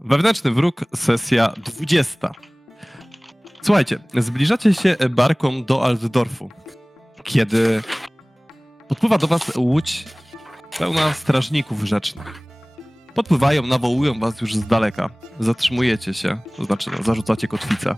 Wewnętrzny wróg, sesja 20. Słuchajcie, zbliżacie się barką do Altdorfu, kiedy podpływa do was łódź pełna strażników rzecznych. Podpływają, nawołują was już z daleka. Zatrzymujecie się, to znaczy no, zarzucacie kotwicę.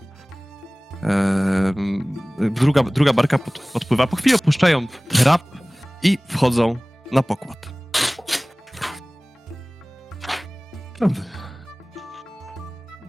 Ehm, druga, druga barka pod, podpływa. Po chwili opuszczają trap i wchodzą na pokład.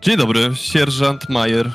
Dzień dobry, sierżant Majer.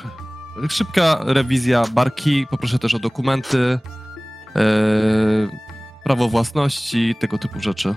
Szybka rewizja barki, poproszę też o dokumenty, e, prawo własności, tego typu rzeczy.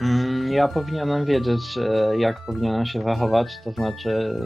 Mm, Ja powinienem wiedzieć, e, jak powinienem się zachować, to znaczy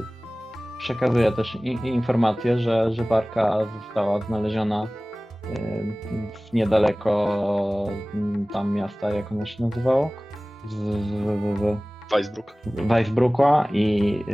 przekazuję też informację, że, że barka została znaleziona e, niedaleko mm, tam miasta, jak ono się nazywało? Z, z, z, Weisbrook. z Weisbrucka i,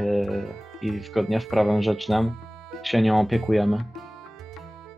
e, i zgodnie z prawem rzecznym się nią opiekujemy.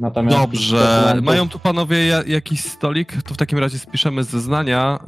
Natomiast Dobrze, dokumentów- mają tu panowie ja, jakiś stolik? To w takim razie spiszemy zeznania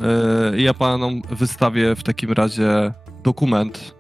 i ja panom wystawię w takim razie dokument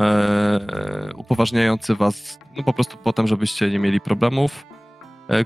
e, upoważniający was, no po prostu potem, żebyście nie mieli problemów,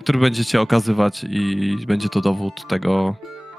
który będziecie okazywać i będzie to dowód tego,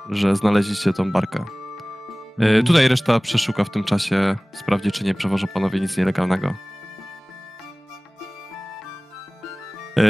że znaleźliście tą barkę. E, Mhm. tutaj reszta przeszuka w tym czasie, sprawdzi, czy nie przewożą panowie nic nielegalnego. E,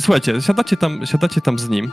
Słuchajcie, siadacie tam, siadacie tam z nim,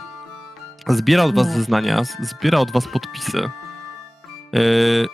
zbiera od was zeznania, zbiera od was podpisy. E,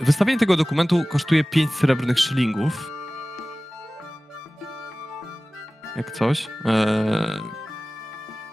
Wystawienie tego dokumentu kosztuje 5 srebrnych szylingów. Jak coś.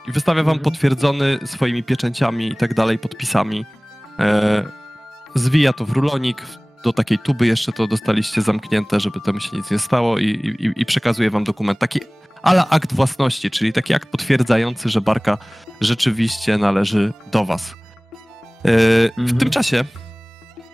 I wystawia wam Mhm. potwierdzony swoimi pieczęciami i tak dalej, podpisami. Zwija to w rulonik, do takiej tuby jeszcze to dostaliście zamknięte, żeby tam się nic nie stało i, i, i przekazuje wam dokument. Taki ale akt własności, czyli taki akt potwierdzający, że barka rzeczywiście należy do was. Yy, W Mhm. tym czasie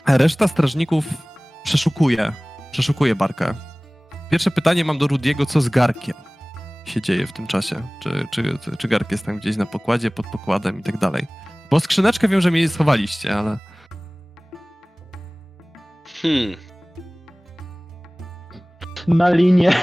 reszta strażników przeszukuje, przeszukuje barkę. Pierwsze pytanie mam do Rudiego, co z garkiem się dzieje w tym czasie? Czy, czy, czy gark jest tam gdzieś na pokładzie, pod pokładem i tak dalej? Bo skrzyneczkę wiem, że mi schowaliście, ale... Hmm. Na linię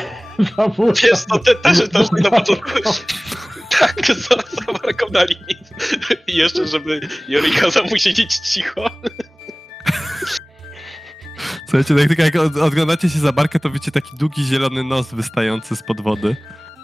zawód. Jest to te, też, też na początku. Tak, za, za marką na linii. I jeszcze, żeby Jori kazał mu siedzieć cicho. Słuchajcie, tak, tak jak od- oglądacie się za barkę, to wiecie taki długi zielony nos wystający spod wody.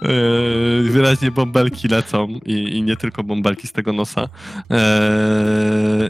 Yy, wyraźnie bąbelki lecą i, i nie tylko bąbelki z tego nosa. Yy,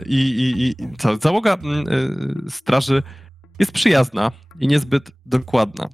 I, i, I co? Załoga mm, yy, straży jest przyjazna i niezbyt dokładna.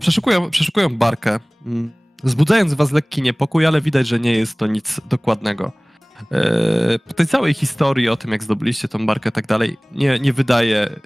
Przeszukują, przeszukują barkę, mm, wzbudzając w was lekki niepokój, ale widać, że nie jest to nic dokładnego. Eee, po tej całej historii o tym, jak zdobyliście tą markę i tak dalej, nie, nie wydaje,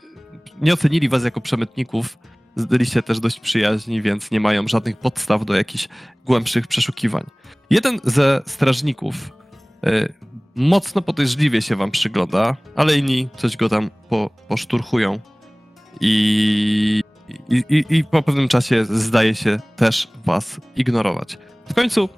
nie ocenili was jako przemytników, zdaliście też dość przyjaźni, więc nie mają żadnych podstaw do jakichś głębszych przeszukiwań. Jeden ze strażników mocno podejrzliwie się wam przygląda, ale inni coś go tam po, poszturchują i, i, i, i po pewnym czasie zdaje się też was ignorować. W końcu,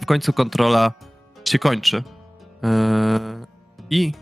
w końcu kontrola się kończy yy, i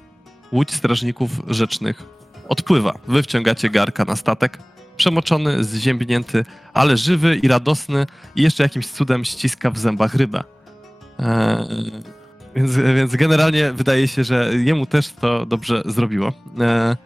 łódź strażników rzecznych odpływa. Wy wciągacie garka na statek, przemoczony, zziębnięty, ale żywy i radosny i jeszcze jakimś cudem ściska w zębach rybę. Yy, więc, więc generalnie wydaje się, że jemu też to dobrze zrobiło. Yy,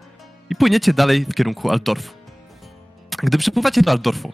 I płyniecie dalej w kierunku Altdorfu. Gdy przypływacie do Altdorfu,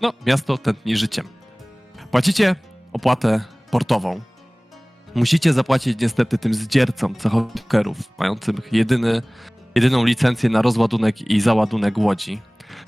no, miasto tętni życiem. Płacicie opłatę portową, musicie zapłacić niestety tym zdziercom cechowikerów, mającym jedyny, jedyną licencję na rozładunek i załadunek łodzi.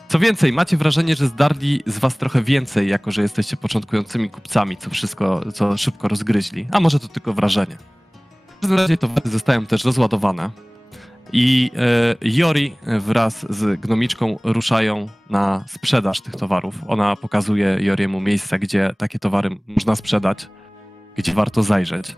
Co więcej, macie wrażenie, że zdarli z was trochę więcej, jako że jesteście początkującymi kupcami, co wszystko, co szybko rozgryźli. A może to tylko wrażenie. W każdym razie towary zostają też rozładowane. I e, Jori wraz z gnomiczką ruszają na sprzedaż tych towarów. Ona pokazuje Joriemu miejsca, gdzie takie towary można sprzedać gdzie warto zajrzeć.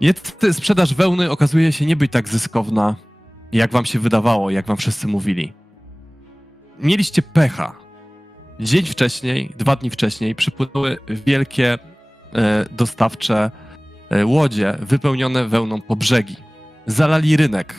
Niestety sprzedaż wełny okazuje się nie być tak zyskowna, jak wam się wydawało, jak wam wszyscy mówili. Mieliście pecha. Dzień wcześniej, dwa dni wcześniej przypłynęły wielkie e, dostawcze e, łodzie wypełnione wełną po brzegi. Zalali rynek.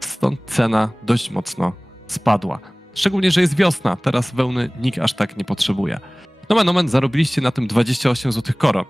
stąd cena dość mocno spadła. Szczególnie, że jest wiosna, teraz wełny nikt aż tak nie potrzebuje. Nomen omen, zarobiliście na tym 28 zł koro.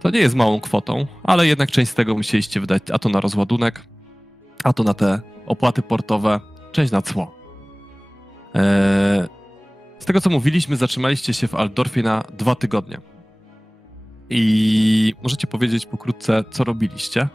To nie jest małą kwotą, ale jednak część z tego musieliście wydać a to na rozładunek, a to na te opłaty portowe, część na cło. Eee, z tego co mówiliśmy, zatrzymaliście się w Altdorfie na dwa tygodnie. I możecie powiedzieć pokrótce, co robiliście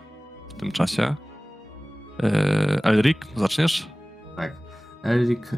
w tym czasie. Eee, Elric, zaczniesz? Tak. Elric y,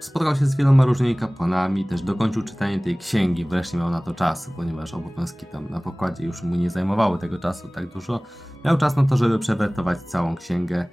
spotkał się z wieloma różnymi kapłanami, też dokończył czytanie tej księgi, wreszcie miał na to czas, ponieważ obowiązki tam na pokładzie już mu nie zajmowały tego czasu tak dużo. Miał czas na to, żeby przewertować całą księgę,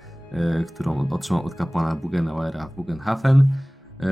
którą otrzymał od kapłana Bugenauera w Bugenhafen y,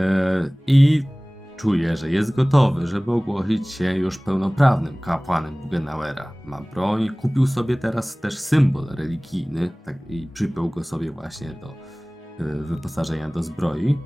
i czuje, że jest gotowy, żeby ogłosić się już pełnoprawnym kapłanem Bugenauera. Ma broń, kupił sobie teraz też symbol religijny tak, i przypiął go sobie właśnie do y, wyposażenia do zbroi.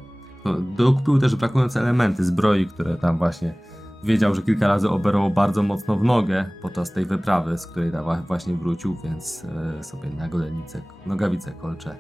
No, dokupił też brakujące elementy zbroi, które tam właśnie wiedział, że kilka razy oberło bardzo mocno w nogę podczas tej wyprawy, z której właśnie wrócił, więc e, sobie na golenicę, nogawice kolcze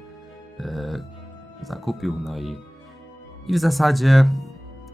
e, zakupił, no i, i w zasadzie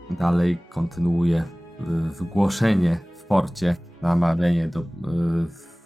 dalej kontynuuje y, wygłoszenie w porcie, namawianie do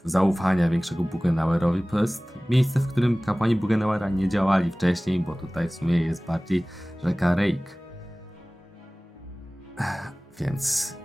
zaufania większego Bugenauerowi. To jest miejsce, w którym kapłani Bugenauera nie działali wcześniej, bo tutaj w sumie jest bardziej rzeka Reik. Więc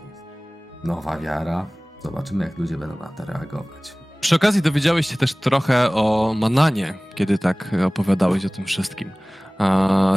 nowa wiara. Zobaczymy, jak ludzie będą na to reagować. Przy okazji dowiedziałeś się też trochę o Mananie, kiedy tak opowiadałeś o tym wszystkim.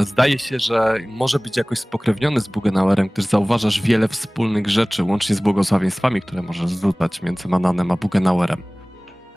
Zdaje się, że może być jakoś spokrewniony z Bugenauerem, gdyż zauważasz wiele wspólnych rzeczy, łącznie z błogosławieństwami, które możesz zrzucać między Mananem a Bugenauerem.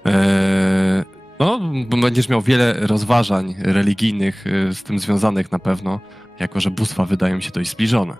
Eee, no, będziesz miał wiele rozważań religijnych e, z tym związanych na pewno, jako że bóstwa wydają się dość zbliżone.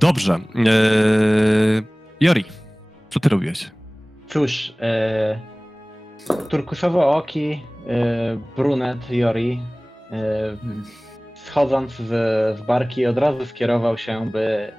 Dobrze. Eee, Jori, co ty robiłeś? Cóż, e, turkusowo oki e, brunet Jori e, schodząc z, z barki od razu skierował się, by e,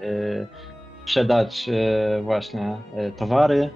sprzedać e, właśnie e, towary,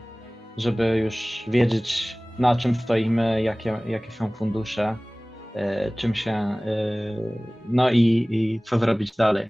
żeby już wiedzieć na czym stoimy, jakie, jakie są fundusze, e, czym się, e, no i, i co zrobić dalej.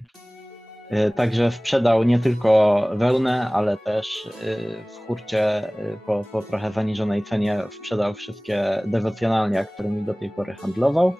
E, Także sprzedał nie tylko wełnę, ale też e, w hurcie e, po, po trochę zaniżonej cenie sprzedał wszystkie dewocjonalnia, którymi do tej pory handlował.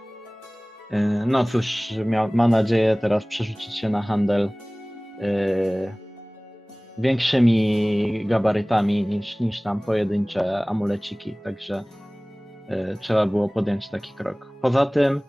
No cóż, miał, ma nadzieję teraz przerzucić się na handel większymi gabarytami niż, niż tam pojedyncze amuleciki, także trzeba było podjąć taki krok. Poza tym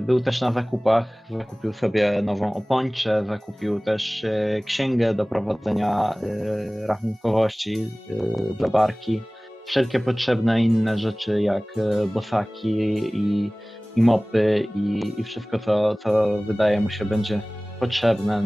był też na zakupach, zakupił sobie nową opończę, zakupił też e, księgę do prowadzenia e, rachunkowości e, dla barki, wszelkie potrzebne inne rzeczy jak e, bosaki i, i mopy i, i wszystko, co, co wydaje mu się będzie potrzebne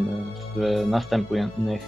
w następnych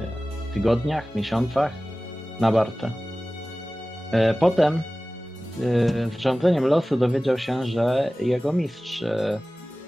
e, tygodniach, miesiącach na Bartę. E, Potem e, z rządzeniem losu dowiedział się, że jego mistrz e,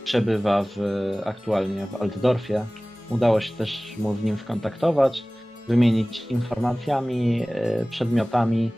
przebywa w, aktualnie w Altdorfie. Udało się też mu z nim skontaktować, wymienić informacjami, e, przedmiotami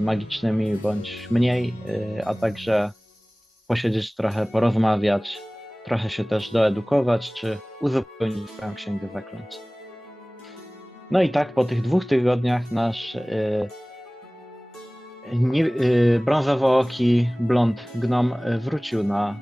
magicznymi bądź mniej, a także posiedzieć trochę, porozmawiać, trochę się też doedukować, czy uzupełnić swoją księgę zaklęć. No i tak po tych dwóch tygodniach nasz nie, yy, brązowooki blond gnom y, wrócił na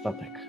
statek.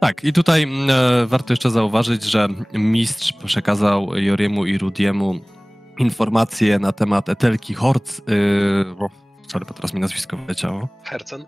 Tak, i tutaj mm, e, warto jeszcze zauważyć, że mistrz przekazał Joriemu i Rudiemu informacje na temat Etelki Horc. Yy, o, sorry, bo teraz mi nazwisko wyleciało. Hercen?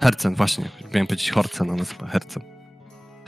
Hercen, właśnie. Miałem powiedzieć Horcen, ona nazywa Hercen.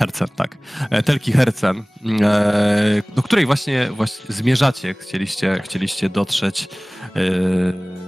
Hercen, tak. E, Telki Hercen, e, do której właśnie, właśnie zmierzacie. Chcieliście, chcieliście dotrzeć e,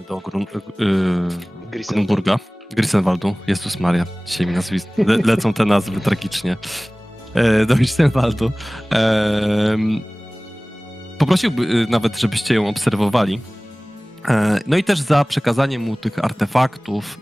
do Grun. Grunburga. Grisenwaldu. Jezus Maria. Dzisiaj mi nazwisk, le, lecą te nazwy tragicznie. Do Grisenwaldu. Poprosiłby nawet, żebyście ją obserwowali. No i też za przekazanie mu tych artefaktów,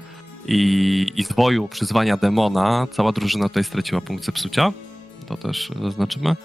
i, i zwoju przyzwania demona, cała drużyna tutaj straciła punkt zepsucia. To też zaznaczymy.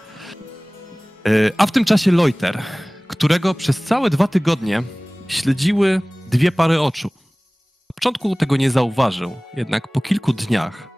Yy, A w tym czasie Loiter, którego przez całe dwa tygodnie śledziły dwie pary oczu. Na początku tego nie zauważył, jednak po kilku dniach,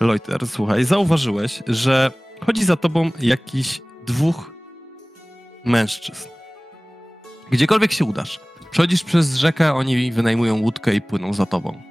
Loiter, słuchaj, zauważyłeś, że chodzi za tobą jakiś dwóch mężczyzn. Gdziekolwiek się udasz. Przechodzisz przez rzekę, oni wynajmują łódkę i płyną za tobą.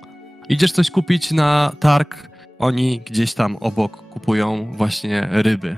Idziesz coś kupić na targ, oni gdzieś tam obok kupują właśnie ryby.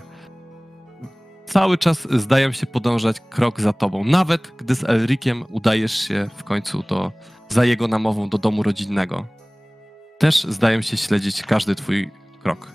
Cały czas zdają się podążać krok za tobą. Nawet gdy z Elrikiem udajesz się w końcu do, za jego namową do domu rodzinnego. Też zdają się śledzić każdy twój krok.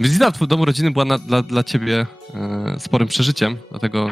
Wizyta w domu rodziny była na, dla, dla ciebie e, sporym przeżyciem, dlatego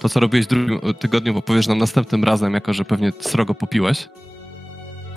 to, co robiłeś w drugim tygodniu, opowiesz nam następnym razem, jako że pewnie srogo popiłeś.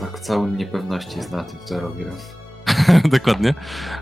Tak, cały niepewności jest na tym, co robiłem. Dokładnie.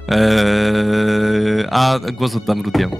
Eee, a głos oddam Rudiemu.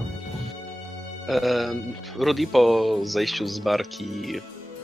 Em, Rudy po zejściu z barki,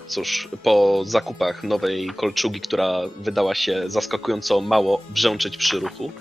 cóż, po zakupach nowej kolczugi, która wydała się zaskakująco mało brzęczeć przy ruchu,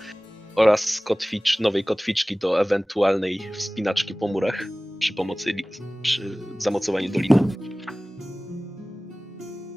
oraz kotwicz, nowej kotwiczki do ewentualnej wspinaczki po murach przy pomocy, li- przy zamocowaniu doliny.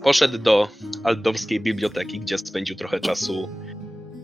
Poszedł do Aldorskiej Biblioteki, gdzie spędził trochę czasu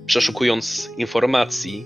przeszukując informacji,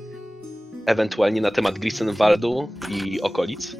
ewentualnie na temat Grisenwaldu i okolic.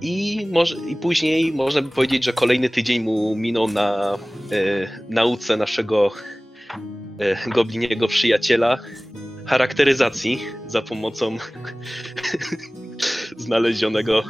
I, może, I później można by powiedzieć, że kolejny tydzień mu minął na e, nauce naszego e, gobliniego przyjaciela charakteryzacji za pomocą znalezionego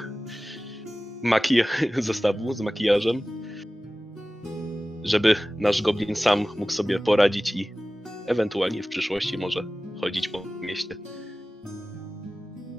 makija- zestawu z makijażem, żeby nasz goblin sam mógł sobie poradzić i ewentualnie w przyszłości może chodzić po mieście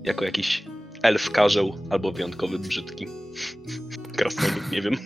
jako jakiś elf karzeł albo wyjątkowy brzydki krasnolud, nie wiem.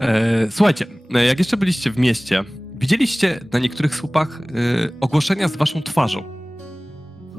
Eee, słuchajcie, e, jak jeszcze byliście w mieście, widzieliście na niektórych słupach e, ogłoszenia z waszą twarzą.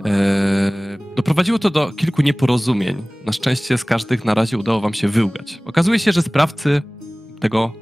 Eee, doprowadziło to do kilku nieporozumień. Na szczęście z każdych na razie udało wam się wyłgać. Okazuje się, że sprawcy tego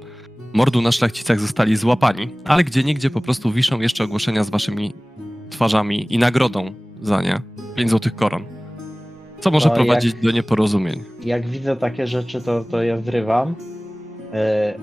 mordu na szlachcicach zostali złapani, ale gdzie niegdzie po prostu wiszą jeszcze ogłoszenia z waszymi twarzami i nagrodą za nie. 5 złotych koron. Co może prowadzić do nieporozumień. Jak widzę takie rzeczy, to, to je zrywam. Yy,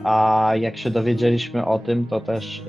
A jak się dowiedzieliśmy o tym, to też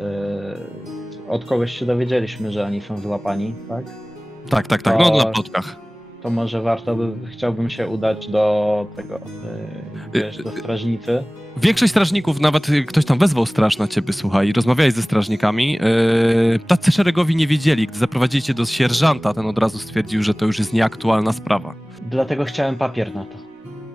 yy, od kogoś się dowiedzieliśmy, że oni są złapani, tak? Tak, tak, tak. No To- na plotkach. To może warto by, chciałbym się udać do tego, yy, wiesz, do strażnicy. Większość strażników, nawet y, ktoś tam wezwał straż na ciebie, słuchaj, rozmawiałeś ze strażnikami. Yy, tacy szeregowi nie wiedzieli. Gdy zaprowadzili cię do sierżanta, ten od razu stwierdził, że to już jest nieaktualna sprawa. Dlatego chciałem papier na to.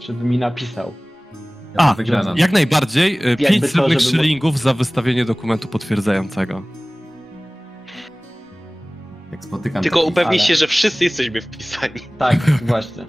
Żeby mi napisał. A, wygrana. jak najbardziej. y, Pięć to, srebrnych szylingów za wystawienie dokumentu potwierdzającego. Jak spotykam Tylko takich- upewnij ale- się, że wszyscy jesteśmy wpisani. Tak, właśnie.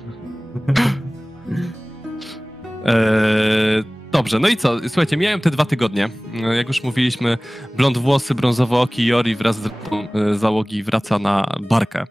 Eee, dobrze, no i co? Słuchajcie, miałem te dwa tygodnie. Jak już mówiliśmy, blond włosy, brązowe oki Jori wraz z resztą e, załogi wraca na barkę.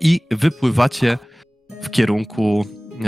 I wypływacie w kierunku e,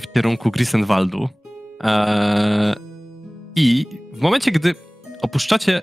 w kierunku Grisenwaldu. E, I w momencie, gdy opuszczacie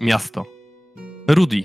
miasto, Rudy,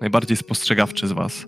najbardziej spostrzegawczy z was,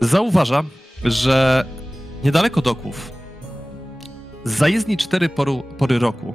zauważa, że niedaleko doków z zajezdni cztery poru, pory roku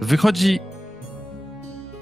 wychodzi.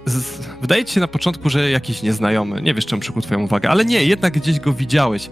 Z, wydaje ci się na początku, że jakiś nieznajomy. Nie wiesz, czemu przykuł twoją uwagę, ale nie, jednak gdzieś go widziałeś.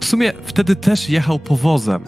W sumie wtedy też jechał powozem.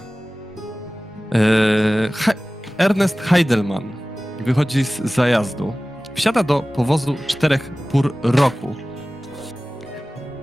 Eee, He- Ernest Heidelman wychodzi z zajazdu. Wsiada do powozu czterech pór roku.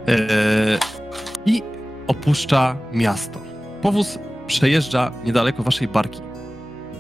Eee, I opuszcza miasto. Powóz przejeżdża niedaleko waszej barki.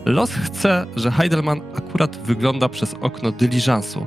Los chce, że Heidelman akurat wygląda przez okno dyliżansu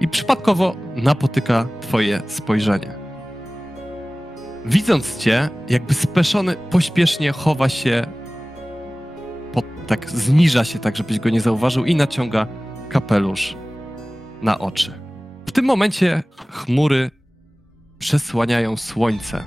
i przypadkowo napotyka twoje spojrzenie. Widząc cię, jakby speszony, pośpiesznie chowa się, pod, tak zniża się tak, żebyś go nie zauważył i naciąga kapelusz na oczy. W tym momencie chmury przesłaniają słońce,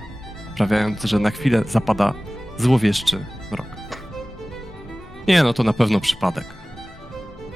sprawiając, że na chwilę zapada złowieszczy mrok. Nie, no to na pewno przypadek.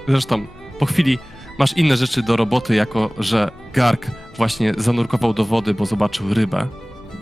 Zresztą po chwili masz inne rzeczy do roboty, jako że Garg właśnie zanurkował do wody, bo zobaczył rybę,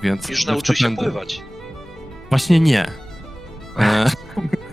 więc... Już nauczył się pływać. Właśnie nie. E,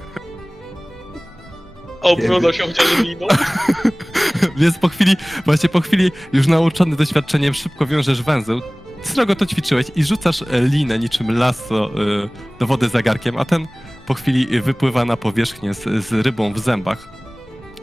się chociaż. Więc po chwili, właśnie po chwili, już nauczony doświadczeniem, szybko wiążesz węzeł, srogo to ćwiczyłeś i rzucasz e, linę niczym lasso y, do wody zagarkiem, a ten po chwili wypływa na powierzchnię z, z rybą w zębach,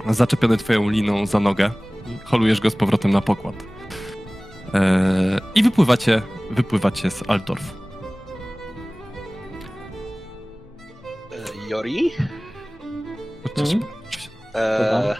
zaczepiony twoją liną za nogę i holujesz go z powrotem na pokład. E, I wypływacie, wypływacie z Altdorf. E, Jori, Mhm. e,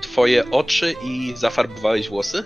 twoje oczy i zafarbowałeś włosy?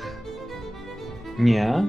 Nie.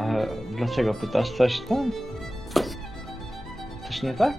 A dlaczego pytasz coś tam? Coś nie tak?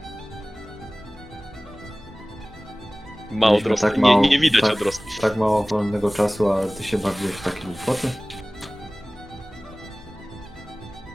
Mało Mieliśmy tak nie, mało- nie widać tak. odrostów. Tak mało wolnego czasu, a ty się bawiłeś w takie głupoty?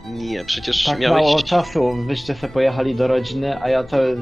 Nie, przecież Tak miałeś... mało czasu, wyście sobie pojechali do rodziny, a ja cały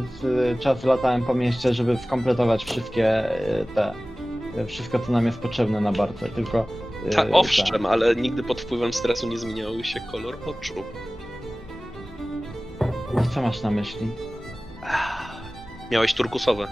czas latałem po mieście, żeby skompletować wszystkie y, te... y, Wszystko, co nam jest potrzebne na barce, tylko... y, Tak, owszem, ale nigdy pod wpływem stresu nie zmieniał się kolor oczu. Co masz na myśli? Miałeś turkusowe.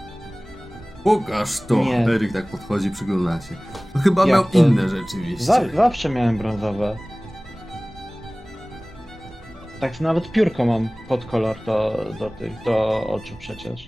Pokaż to! Nie. Eryk tak podchodzi, przygląda się. To chyba Jak miał to? inne rzeczywiście. Za, zawsze miałem brązowe. Tak nawet piórko mam pod kolor do, do tych, do oczu przecież.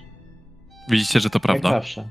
Widzicie, że to prawda. Jak zawsze.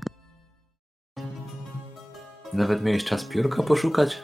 Nawet miałeś czas piórka poszukać?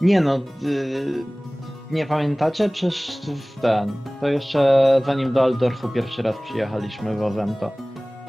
Nie no, yy, nie pamiętacie? Przecież w ten, to jeszcze zanim do Aldorfu pierwszy raz przyjechaliśmy wozem, to,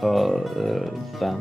to yy, ten,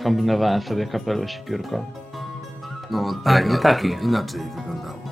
skombinowałem sobie kapelusz i piórko. No Tak, nie ale taki. to Inaczej wyglądało.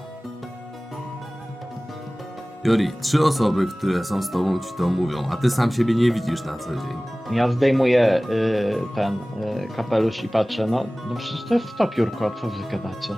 Jori, trzy osoby, które są z tobą ci to mówią, a ty sam siebie nie widzisz na co dzień. Ja zdejmuję yy, ten yy, kapelusz i patrzę, no, no przecież to jest to piórko, co wy gadacie.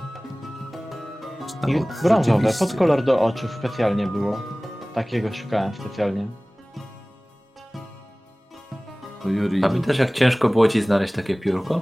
I brązowe, pod kolor do oczu specjalnie było. Takiego szukałem specjalnie. To Jori, Pamiętasz jak ciężko było ci znaleźć takie piórko?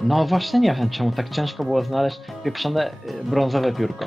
No właśnie nie wiem, czemu tak ciężko było znaleźć pieprzone y, brązowe piórko.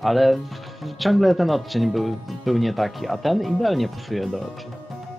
Ale ciągle ten odcień był, był nie taki, a ten idealnie pasuje do oczu.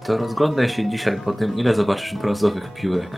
To rozglądaj się dzisiaj po tym, ile zobaczysz brązowych piórek.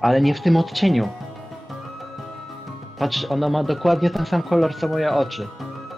Ale nie w tym odcieniu. Patrz, ono ma dokładnie ten sam kolor co moje oczy.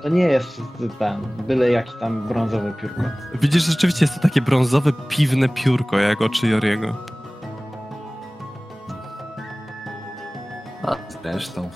To nie jest ten, byle jaki tam brązowe piórko. Widzisz, że rzeczywiście jest to takie brązowe, piwne piórko, jak oczy Joriego. A zresztą.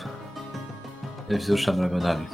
Wzruszam ramionami.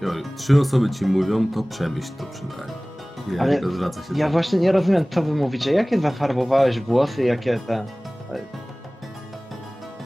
Jori, trzy osoby ci mówią, to przemyśl to przynajmniej. Ja Ale tylko zwraca się Ja właśnie nie rozumiem, co wy mówicie. Jakie zafarbowałeś włosy, jakie te...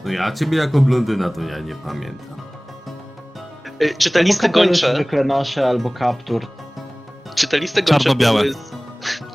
No ja ciebie jako blondyna to ja nie pamiętam. Y, Czy te Albo listy gończe, zwykle noszę, albo kaptur. czy te listy gończe Czarno-białe. były z,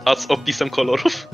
a z opisem kolorów?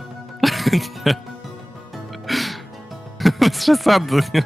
Bez przesady, nie?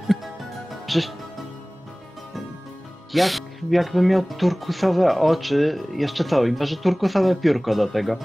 Przecież... Jak, jakbym miał turkusowe oczy, jeszcze co, i może turkusowe piórko do tego,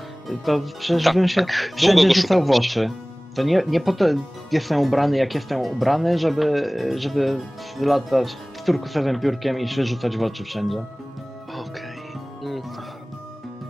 to przecież Tak, bym się Długo wszędzie rzucał w oczy. To nie, nie po to jestem ubrany, jak jestem ubrany, żeby, żeby latać z turkusowym piórkiem i się rzucać w oczy wszędzie. Okej. Mm.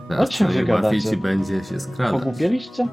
Teraz O czym wy gadacie? ci będzie się skradać. Pogłupieliście?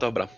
Dobra.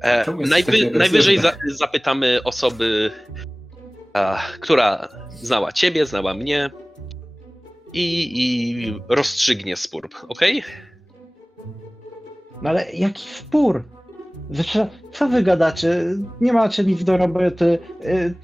E, najwy, najwyżej za, zapytamy osoby, a, która znała ciebie, znała mnie i, i rozstrzygnie spór, ok? No ale jaki spór? Zresztą, co wy gadacie? Nie macie nic do roboty. Y,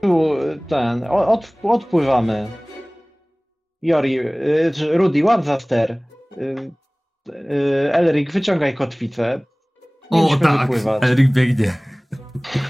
Tu, ten, od, odpływamy. Jori, y, Rudy, łap za ster. Y, Elric, wyciągaj kotwicę. O tak, wypływać. Eryk biegnie.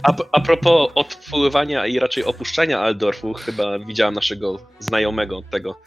A, a propos odpływania i raczej opuszczania Aldorfu, chyba widziałem naszego znajomego, tego,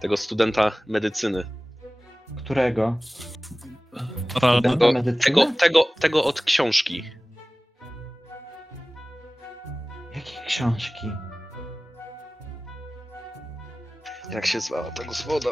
tego studenta medycyny. Którego? Studenta Tego, medycyny? tego, tego, tego od książki. Jakie książki? Jak się zwała ta gospoda?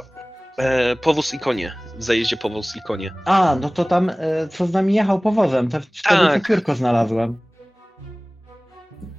E, powóz i konie. W zajeździe powóz i konie. A, no to tam, y, co z nami jechał powozem, to wtedy Tak. piórko znalazłem.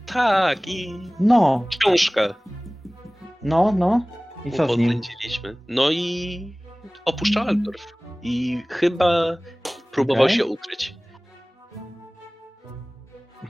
Tak, i No, książkę. no, no. I co z nim? No i opuszcza Altdorf. I chyba próbował Okej. się ukryć.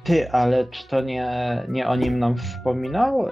Ty, ale czy to nie, nie o nim nam wspominał y,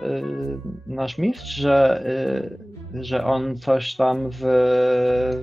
nasz mistrz, że, y, że on coś tam z,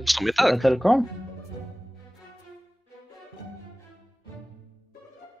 W sumie tak. Etelką?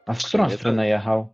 A w W którą stronę jechał?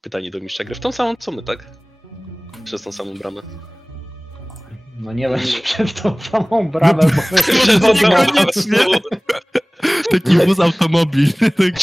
Pytanie do mistrza gry. W tą samą co my, tak? Przez tą samą bramę. No nie będzie przez tą samą bramę, bo Przez tą samą bramę. Taki wóz automobil. Tak,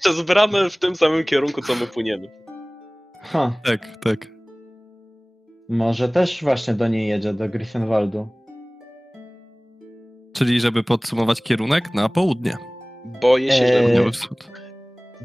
Przez bramę w tym samym kierunku, co my płyniemy. Ha, tak. tak. Może też właśnie do niej jedzie, do Grissenwaldu. Czyli żeby podsumować kierunek na południe. Boję się, że, Eee,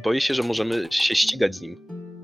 boję się, że możemy się ścigać z nim.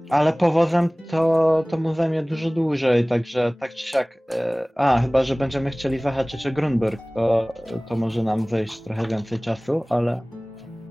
Ale powozem to, to mu zajmie dużo dłużej, także tak czy siak. E, a, chyba, że będziemy chcieli zahaczyć o Grunberg, to, to może nam zejść trochę więcej czasu, ale.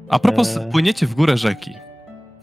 A propos, Eee. płyniecie w górę rzeki.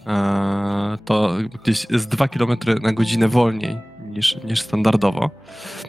Eee, to gdzieś z 2 km na godzinę wolniej niż, niż standardowo.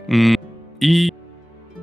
Mm, I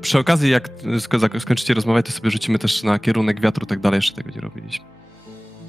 przy okazji, jak sko- skończycie rozmawiać, to sobie rzucimy też na kierunek wiatru i tak dalej. Jeszcze tego nie robiliśmy.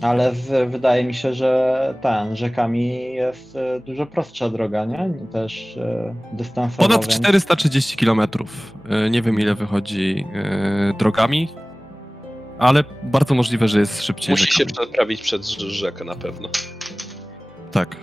Ale w, wydaje mi się, że ten, rzekami jest e, dużo prostsza droga, nie? Też e, dystansowo. Ponad więc- 430 km. Nie wiem, ile wychodzi e, drogami, ale bardzo możliwe, że jest szybciej. Musi się rzekami. przeprawić przez rzekę na pewno. Tak.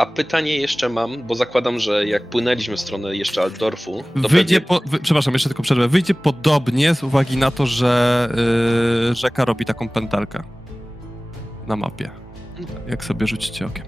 A pytanie jeszcze mam, bo zakładam, że jak płynęliśmy w stronę jeszcze Altdorfu, Wyjdzie pewnie... po, wy, przepraszam, jeszcze tylko przerwę. Wyjdzie podobnie z uwagi na to, że y, rzeka robi taką pętelkę na mapie. Jak sobie rzucicie okiem.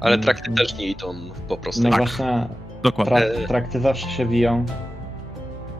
Ale trakty też nie idą po prostu. No Tak. właśnie, Dokładnie. tra, trakty zawsze się wiją.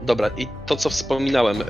Dobra, i to co wspominałem. y,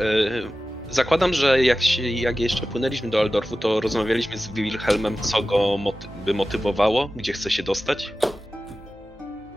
zakładam, że jak, się, jak jeszcze płynęliśmy do Aldorfu, to rozmawialiśmy z Wilhelmem, co go moty- by motywowało, gdzie chce się dostać.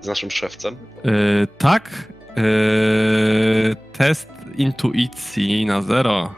Z naszym szewcem. Y, tak. Y, test intuicji na zero.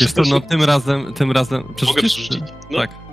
Wiesz co, no tym razem, tym razem... Mogę przerzucić? No. Tak.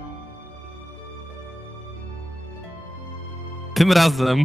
Tym razem.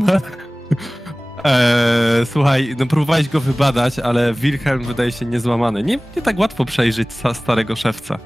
Eee, słuchaj, no próbowałeś go wybadać, ale Wilhelm wydaje się niezłamany. Nie, nie tak łatwo przejrzeć starego szewca.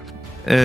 Eee,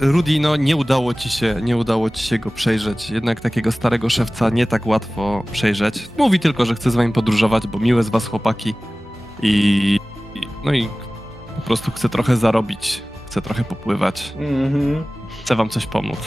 Rudy, no nie udało ci się, nie udało ci się go przejrzeć. Jednak takiego starego szewca nie tak łatwo przejrzeć. Mówi tylko, że chce z wami podróżować, bo miłe z was chłopaki. I, i no i po prostu chce trochę zarobić. Chce trochę popływać. Mhm. Chce wam coś pomóc.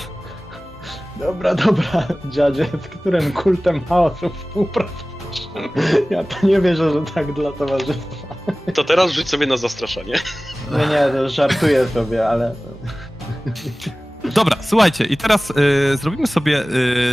Dobra, dobra, dziadzie, z którym kultem chaosu współpracujesz? Ja to nie wierzę, że tak dla towarzystwa. To teraz rzuć sobie na zastraszanie. Nie, nie, to żartuję sobie, ale... Dobra, słuchajcie, i teraz y, zrobimy sobie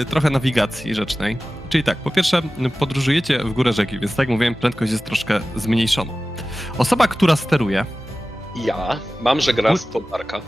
y, trochę nawigacji rzecznej. Czyli tak, po pierwsze, podróżujecie w górę rzeki, więc tak jak mówiłem, prędkość jest troszkę zmniejszona. Osoba, która steruje, Ja mam żeglarstwo Barka.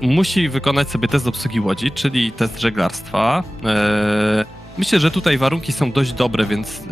Musi wykonać sobie test obsługi łodzi, czyli test żeglarstwa. E, myślę, że tutaj warunki są dość dobre, więc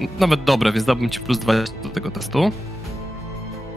e, nawet dobre, więc dałbym ci plus 20 do tego testu.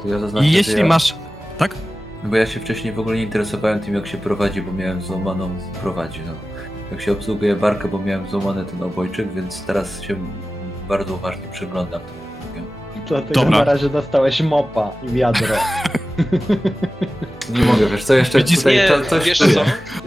To ja zaznaczę, I jeśli ja, masz. Tak? Bo ja się wcześniej w ogóle nie interesowałem tym, jak się prowadzi, bo miałem złamaną prowadzi. No. Jak się obsługuje barkę, bo miałem złamany ten obojczyk, więc teraz się bardzo uważnie przyglądam. Dlatego Dobra. na razie dostałeś mopa i wiadro. Nie mogę, wiesz co, jeszcze Widzisz, tutaj Nie, to, coś wiesz czuję. co?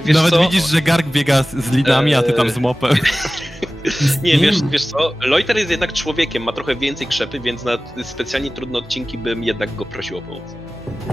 Wiesz Nawet co? widzisz, że Garg biega z, z linami, a ty tam z mopem. Nie, wiesz, wiesz co? Loiter jest jednak człowiekiem, ma trochę więcej krzepy, więc na specjalnie trudne odcinki bym jednak go prosił o pomoc.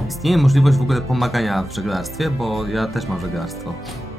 Istnieje możliwość w ogóle pomagania w żeglarstwie, bo ja też mam żeglarstwo.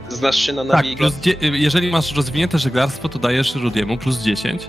Znasz się na Tak, nawigacji? plus dzie- jeżeli masz rozwinięte żeglarstwo, to dajesz Rudiemu plus 10.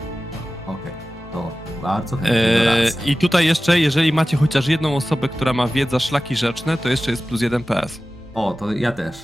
Okej, to bardzo chętnie do E, racji. I tutaj jeszcze, jeżeli macie chociaż jedną osobę, która ma wiedza szlaki rzeczne, to jeszcze jest plus 1 PS. O, to ja też.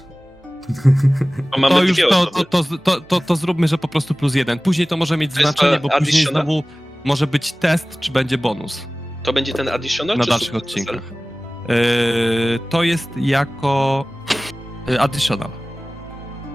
To już to, to, to, to, to, to zróbmy, że po prostu plus jeden. Później to może mieć znaczenie, to bo później znowu może być test, czy będzie bonus To będzie ten additional, na czy dalszych odcinkach. Yy, to jest jako yy, additional.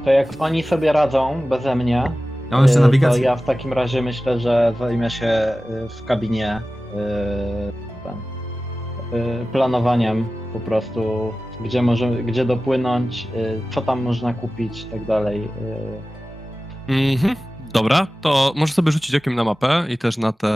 To jak oni sobie radzą beze mnie, Ja mam jeszcze y, to nawigację. ja w takim razie myślę, że zajmę się y, w kabinie y, planowaniem po prostu, gdzie, może, gdzie dopłynąć, co tam można kupić i tak dalej. Mhm. Dobra, to możesz sobie rzucić okiem na mapę i też na te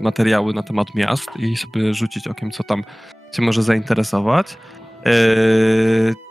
materiały na temat miast i sobie rzucić okiem, co tam cię może zainteresować. E,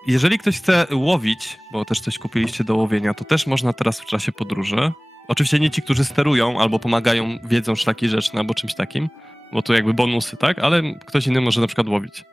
jeżeli ktoś chce łowić, bo też coś kupiliście do łowienia, to też można teraz w czasie podróży. Oczywiście nie ci, którzy sterują albo pomagają, wiedzą szlaki rzeczne albo czymś takim, bo to jakby bonusy, tak? Ale ktoś inny może na przykład łowić.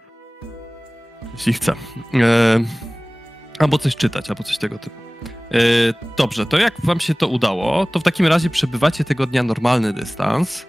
Jeśli chce. E, albo coś czytać, albo coś tego typu. E, Dobrze, to jak wam się to udało, to w takim razie przebywacie tego dnia normalny dystans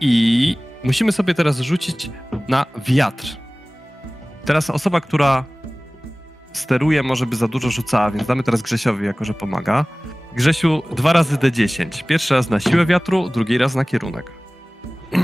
i musimy sobie teraz rzucić na wiatr. Teraz osoba, która steruje, może by za dużo rzucała, więc damy teraz Grzesiowi, jako że pomaga. Grzesiu, dwa razy D10. Pierwszy raz na siłę wiatru, drugi raz na kierunek.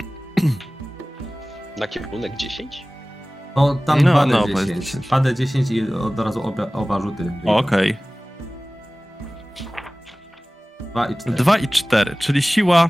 Na kierunek 10? No tam No, 2D10. no, powiedz 10. 2D10 i od razu oba, oba rzuty. Okej. Dwa i cztery. 2 i 4, czyli siła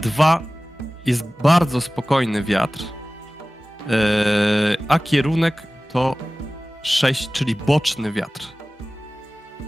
2 jest bardzo spokojny wiatr, e, a kierunek to 6, czyli boczny wiatr.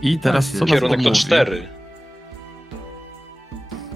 I teraz Właśnie. co Kierunek to mówi? 4.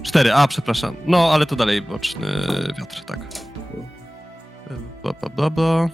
4, a przepraszam. No, ale to dalej boczny wiatr, tak. Bla, bla, bla, bla.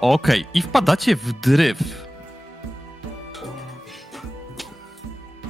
Okej, i wpadacie w dryf.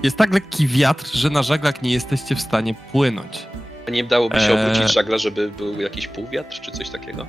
Jest tak lekki wiatr, że na żaglach nie jesteście w stanie płynąć. Nie dałoby się Eee. obrócić żagla, żeby był jakiś półwiatr czy coś takiego?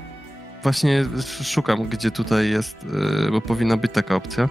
Właśnie szukam, gdzie tutaj jest, yy, bo powinna być taka opcja.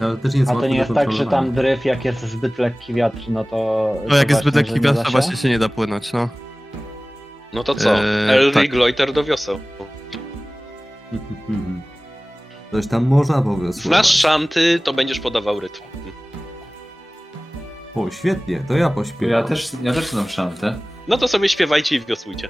Ale też nie jest A to nie jest tak, że tam dryf, jak jest zbyt lekki wiatr, no to... No jak jest zbyt lekki wiatr, to właśnie się nie da płynąć, no. No to co? Eee, Elrig tak. Loiter do wioseł. Mhm. Coś tam można powiosłować. Znasz szanty, to będziesz podawał rytm. O, świetnie, to ja pośpiewam. Ja też, ja też znam szantę. No to sobie śpiewajcie i wiosłujcie.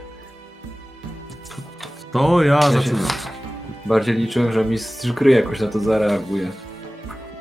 To ja zaczynam. Bardziej liczyłem, że mistrz gry jakoś na to zareaguje.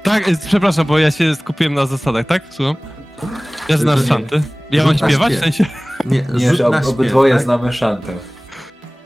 Tak, y, przepraszam, bo ja się skupiłem na zasadach, tak? Słucham? Ja znam szanty. Ja mam śpiewać? W sensie... Nie, Nie, że ob, obydwoje tak? znamy szantę.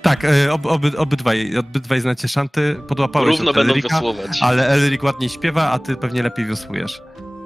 Tak, y, ob, oby, obydwaj, obydwaj znacie szanty, podłapałeś Równo od będą Elrika, wiosłować. ale Elric ładniej śpiewa, a ty pewnie lepiej wiosłujesz.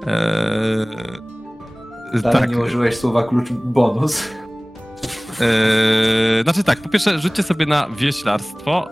Eee, Dalej tak. nie użyłeś słowa klucz bonus. Eee, znaczy tak, po pierwsze rzućcie sobie na wioślarstwo.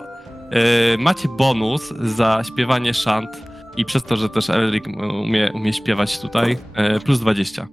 Eee, macie bonus za śpiewanie szant i przez to, że też Elric umie, umie śpiewać tutaj, eee, plus 20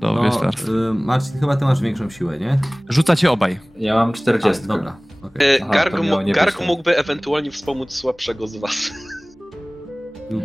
do No, wioślarstwa. y, Marcin, chyba ty masz większą siłę, nie? Rzucacie obaj. Ja mam 40. A, dobra. okej. E, Aha, Garg, Garg tak. mógłby ewentualnie wspomóc słabszego z was.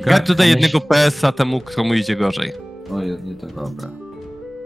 Jak tutaj myśl- jednego PS-a temu, komu idzie gorzej. O, nie, nie tak. Dobra.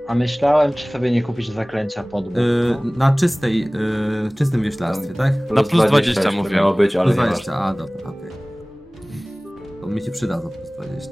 A myślałem, czy sobie nie kupić zaklęcia podwód. Y, na czystej, y, czystym wioślarstwie, tak? Na plus 20 jeszcze mówię. miało być, ale Plus nie 20, a dobra, okej. To mi się przyda to plus 20.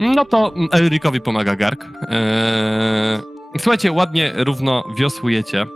No to mm, Elricowi pomaga Garg. Eee, słuchajcie, ładnie, równo wiosłujecie.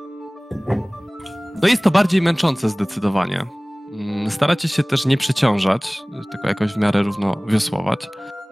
No jest to bardziej męczące zdecydowanie. Mm, Staracie się też nie przeciążać, tylko jakoś w miarę równo wiosłować.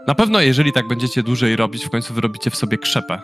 Na pewno, jeżeli tak będziecie dłużej robić, w końcu wyrobicie w sobie krzepę.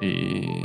I,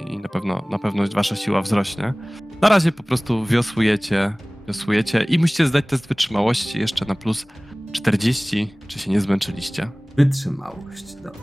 i na pewno na pewno wasza siła wzrośnie. Na razie po prostu wiosłujecie, wiosłujecie i musicie zdać test wytrzymałości jeszcze na plus 40, czy się nie zmęczyliście. Wytrzymałość, dobra.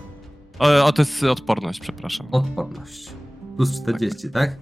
O, o, to jest odporność, przepraszam. Odporność. Plus 40, tak?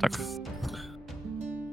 Tak.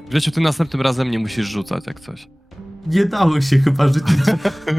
Grzesiu, ty następnym razem nie musisz rzucać jak coś. Nie dało się chyba rzucić.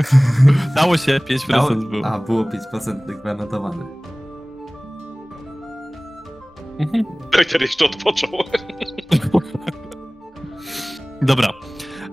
Dało się, 5% Dało... było. A, było 5% gwarantowane. Loiter jeszcze odpoczął. Dobra.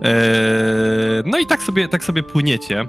Eee, no i tak sobie, tak sobie płyniecie.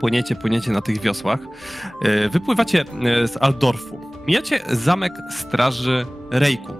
Płyniecie, płyniecie na tych wiosłach. Eee, wypływacie e, z Aldorfu. Mijacie zamek straży Rejku.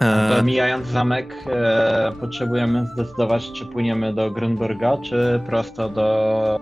Eee, mijając zamek, e, potrzebujemy zdecydować, czy płyniemy do Grunberga, czy prosto do...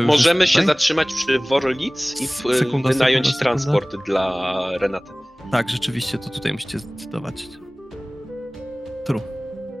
już Możemy się zatrzymać przy Worlic i Sekunda, wynająć sekunda, transport dla Renaty. Tak, rzeczywiście, to tutaj musicie zdecydować. Tru.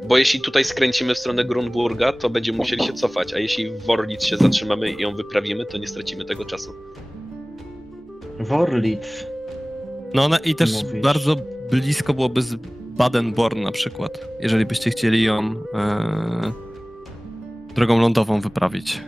Bo jeśli tutaj skręcimy w stronę Grunburga, to będziemy musieli się cofać, a jeśli w Worlic się zatrzymamy i ją wyprawimy, to nie stracimy tego czasu. Worlic. No ona- i też Mówisz. bardzo blisko byłoby z Badenborn na przykład, jeżeli byście chcieli ją e, drogą lądową wyprawić.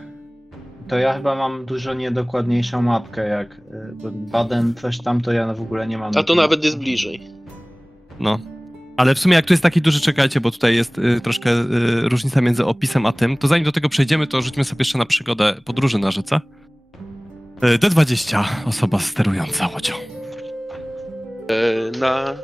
To ja chyba mam dużo niedokładniejszą mapkę, jak bo Baden coś tam, to ja w ogóle nie mam. A to nawet jest bliżej. No. Ale w sumie jak tu jest taki duży, czekajcie, bo tutaj jest y, troszkę y, różnica między opisem a tym, to zanim do tego przejdziemy, to rzućmy sobie jeszcze na przygodę podróży na rzece. Y, D20, osoba sterująca łodzią. Na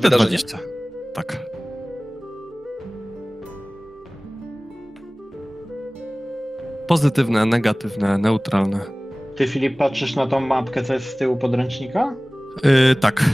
wydarzenie. D20. Tak. Pozytywne, negatywne, neutralne. Ty Filip patrzysz na tą mapkę, co jest z tyłu podręcznika? Yy, tak.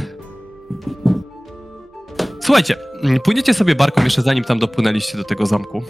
Słuchajcie, mm, płyniecie sobie barką jeszcze zanim tam dopłynęliście do tego zamku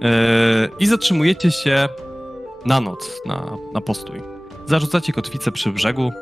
yy, i zatrzymujecie się na noc, na, na postój. Zarzucacie kotwicę przy brzegu,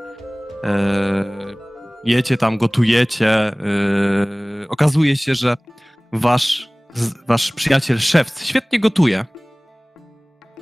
jecie tam, gotujecie. Yy, okazuje się, że wasz, wasz przyjaciel szewc świetnie gotuje.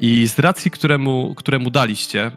I z racji, któremu, któremu daliście,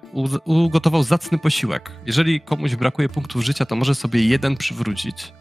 ugotował zacny posiłek. Jeżeli komuś brakuje punktów życia, to może sobie jeden przywrócić.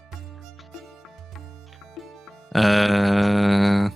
Eee,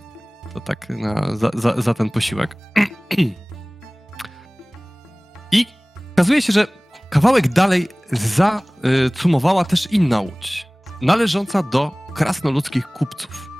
to tak za, za, za ten posiłek. I okazuje się, że kawałek dalej zacumowała też inna łódź, należąca do krasnoludzkich kupców.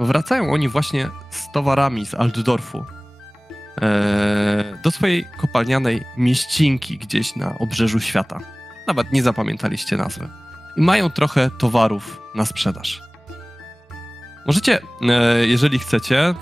Wracają oni właśnie z towarami z Altdorfu e, do swojej kopalnianej mieścinki gdzieś na obrzeżu świata. Nawet nie zapamiętaliście nazwy. I mają trochę towarów na sprzedaż. Możecie, e, jeżeli chcecie,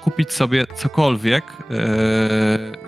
kupić sobie cokolwiek, e,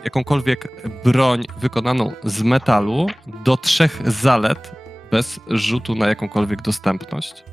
jakąkolwiek broń wykonaną z metalu do trzech zalet bez rzutu na jakąkolwiek dostępność.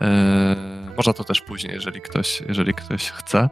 E, Można to też później, jeżeli ktoś, jeżeli ktoś chce.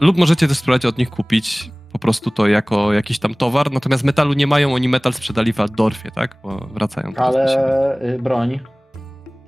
Lub możecie też spróbować od nich kupić po prostu to jako jakiś tam towar, natomiast metalu nie mają, oni metal sprzedali w Altdorfie, tak? Bo wracają. Ale y, broń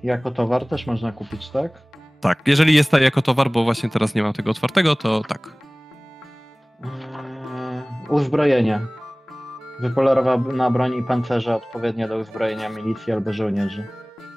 jako towar też można kupić, tak? Tak, jeżeli jest jako towar, bo właśnie teraz nie mam tego otwartego, to tak. Yy, uzbrojenie. Wypolerowana broń i pancerze odpowiednie do uzbrojenia milicji albo żołnierzy.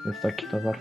Jest taki towar.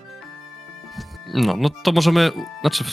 No, no to możemy, znaczy,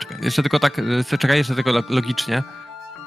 czekaj, jeszcze tylko tak, e, czekaj, jeszcze tylko lo- logicznie.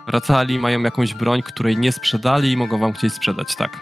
Wracali, mają jakąś broń, której nie sprzedali i mogą wam chcieć sprzedać, tak.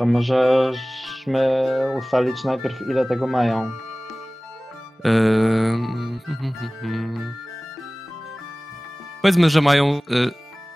To możemy ustalić najpierw ile tego mają. Ym, hmm, hmm, hmm. Powiedzmy, że mają y,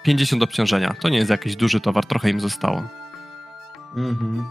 50 obciążenia. To nie jest jakiś duży towar, trochę im zostało. Mhm.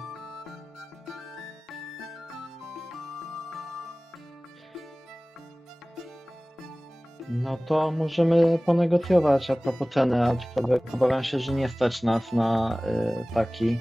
No to możemy ponegocjować a propos ceny, aczkolwiek obawiam się, że nie stać nas na y, taki,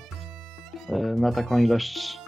na taką ilość.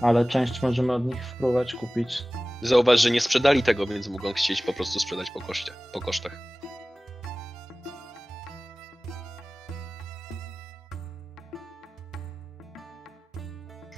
Ale część możemy od nich spróbować kupić. Zauważ, że nie sprzedali tego, więc mogą chcieć po prostu sprzedać po, koszcie, po kosztach.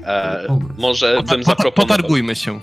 E, może Pota- bym zaproponował. Potargujmy się.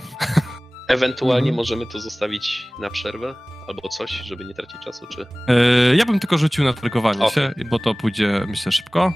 Ewentualnie Mhm. możemy to zostawić na przerwę albo coś, żeby nie tracić czasu, czy. Y, ja bym tylko rzucił na targowanie Okej. się, bo to pójdzie, myślę, szybko.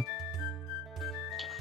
Y,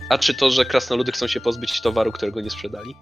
A czy to, że krasnoludy chcą się pozbyć towaru, którego nie sprzedali?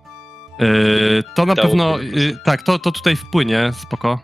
y, to na pewno, po y, tak, to, to tutaj wpłynie, spoko.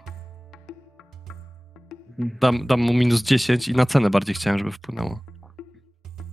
Dam, dam mu minus 10 i na cenę bardziej chciałem, żeby wpłynęło.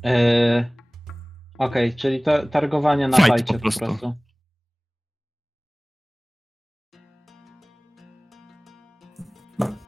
Yy, Okej, czyli ta, targowanie na Fight fajcie po po prostu. prostu.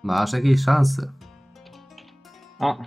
Masz jakieś szanse. O.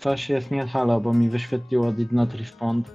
Coś jest nie halo, bo mi wyświetliło did not respond.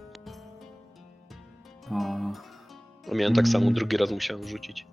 O, Miałem tak samo, Mm. drugi raz musiałem rzucić.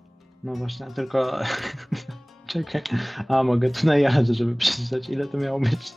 No właśnie, tylko... Czekaj. A, mogę tu najechać, żeby przeczytać ile to miało być.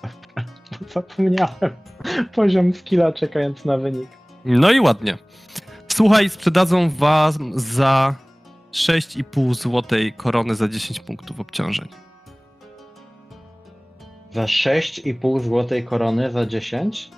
Zapomniałem. Poziom skilla czekając na wynik. No i ładnie. Słuchaj, sprzedadzą wam za 6,5 złotej korony za 10 punktów obciążeń. Za 6,5 złotej korony za 10?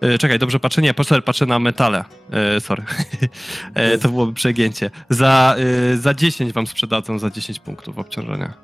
E, czekaj, dobrze patrzę? Nie, sorry, patrzę na metale. E, sorry. e, to byłoby przegięcie. Za, e, za 10 wam sprzedadzą za 10 punktów obciążenia.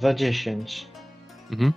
Za 10. Mhm.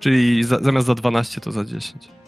Czyli za, zamiast za 12 to za 10.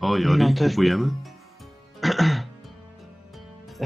Oj, No, Ori, to jest- kupujemy?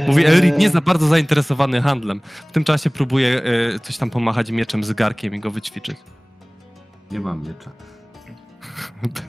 Mówi Eee, Elric nie za bardzo zainteresowany handlem. W tym czasie próbuje e, coś tam pomachać mieczem z garkiem i go wyćwiczyć. Nie mam miecza.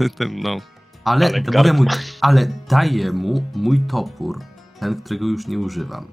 Tym, no. Ale, Ale mu, ale daję mu mój topór, ten, którego już nie używam.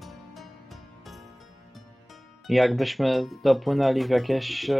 Jakbyśmy dopłynęli w jakieś e,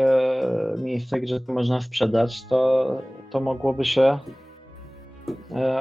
miejsce, gdzie to można sprzedać, to, to mogłoby się e,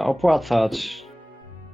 opłacać.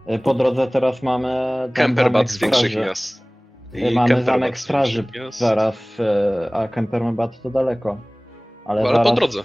E, Po drodze teraz mamy Kemperbat z większych miast. E, I Mamy zamek straży zaraz, e, a Kemperbat to daleko. Ale, Ale zaraz, po drodze.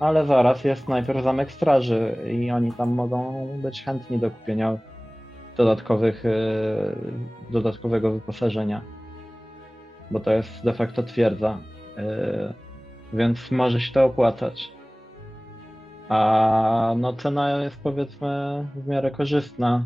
ale zaraz jest najpierw zamek straży i oni tam mogą być chętni do kupienia dodatkowych, e, dodatkowego wyposażenia. Bo to jest de facto twierdza. e, Więc może się to opłacać. A no cena jest powiedzmy w miarę korzystna.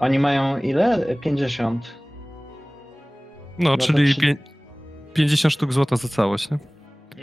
Oni mają ile? 50. No, to czyli przy- pię- 50 sztuk złota za całość, nie?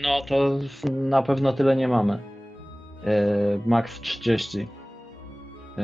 No to na pewno tyle nie mamy. Yy, max 30.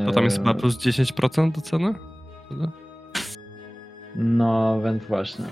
To tam jest Yy, chyba plus 10% do ceny? No więc właśnie.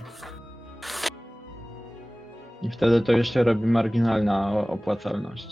I wtedy to jeszcze robi marginalna opłacalność.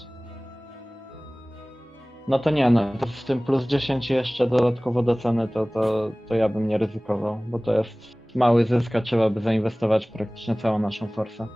No to nie, no to z tym plus 10 jeszcze dodatkowo do ceny to, to, to ja bym nie ryzykował, bo to jest mały zysk, a trzeba by zainwestować praktycznie całą naszą forsę.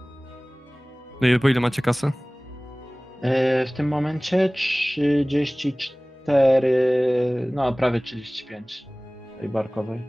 No i po ile macie kasy? Yy, W tym momencie 34, no prawie 35 tej barkowej.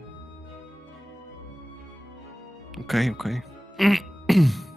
Okej, okej.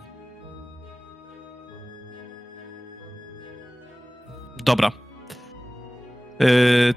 Dobra. Yy,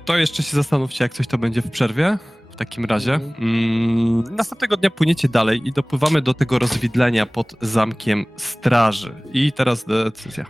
to jeszcze się zastanówcie, jak coś to będzie w przerwie. W takim razie. Mhm. Mm, następnego dnia płyniecie dalej i dopływamy do tego rozwidlenia pod zamkiem straży. I teraz decyzja.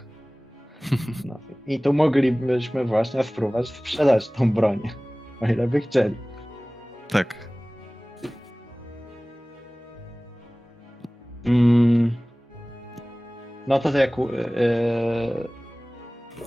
No. I tu moglibyśmy właśnie spróbować sprzedać tą broń, o ile by chcieli. Tak. Mm. No to jak yy,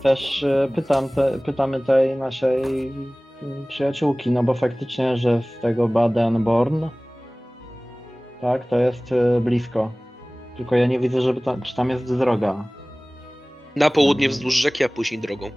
też yy, pytam te, pytamy tej naszej mm, przyjaciółki, no bo faktycznie, że z tego Baden-Born, tak, to jest yy, blisko. Tylko ja nie widzę, żeby tam, czy tam jest droga. Na południe Mhm. wzdłuż rzeki, a później drogą.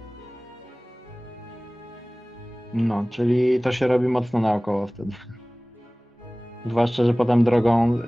No, czyli to się robi mocno naokoło wtedy. Zwłaszcza, że potem drogą.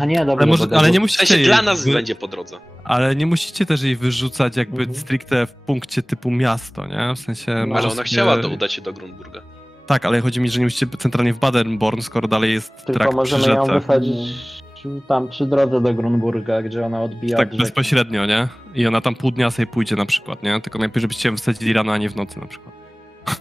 A nie, dobra. Ale, może, ale nie W musicie. sensie jej dla nas wy- będzie po drodze. Ale nie musicie też jej wyrzucać jakby Mhm. stricte w punkcie typu miasto, nie? W sensie. No, Ale może ona sobie- chciała do, udać się do Grunburga. Tak, ale chodzi mi, że nie musicie centralnie w Baden-Born, skoro dalej jest Tylko trakt możemy ją wysadzić tam przy drodze do Grunburga, gdzie ona odbija. Tak bezpośrednio, nie? I ona tam pół dnia sobie pójdzie na przykład, nie? Tylko najpierw, żebyście ją wsadzili rano, a nie w nocy na przykład.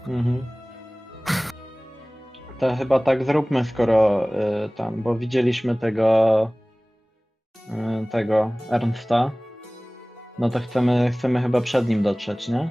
Mhm. To chyba tak zróbmy, skoro y, tam, bo widzieliśmy tego y, tego Ernsta. No to chcemy, chcemy chyba przed nim dotrzeć, nie?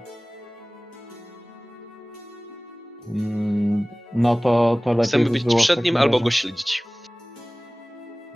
Mm, No to, to lepiej Chcemy by być było w przed takim nim albo razie. go śledzić.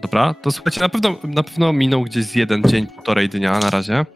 Dobra, to słuchajcie, na pewno, na pewno minął gdzieś z jeden dzień, półtorej dnia na razie.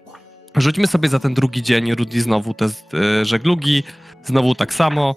Rzućmy sobie za ten drugi dzień Rudy znowu te e, żeglugi, znowu tak samo.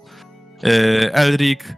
E, Elric e,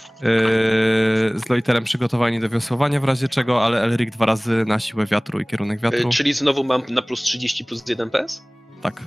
z Loiterem przygotowani do wiosłowania w razie czego, ale Elric dwa razy na siłę wiatru i kierunek wiatru. Y, Czyli znowu mam na plus 30 plus 1 PS? Tak.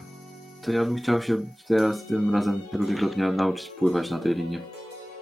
To ja bym chciał się teraz tym razem drugiego dnia nauczyć pływać na tej linii.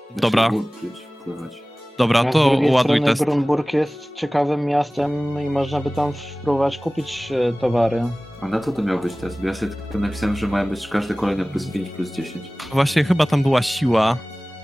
Znaczy, Dobra. Uczyć pływać. Dobra, z to ładuj test. Grunburg jest ciekawym miastem i można by tam spróbować kupić e, towary. A na co to miał być test? Bo ja sobie tylko napisałem, że mają być każde kolejne plus 5, plus 10. Właśnie chyba tam była siła,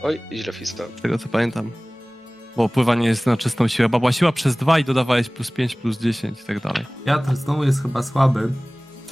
Oj, źle wpisałem. z tego co pamiętam. Bo pływanie jest na czystą siłę. Bo była siła przez 2 i dodawałeś plus 5, plus 10 i tak dalej. Wiatr znowu jest chyba słaby,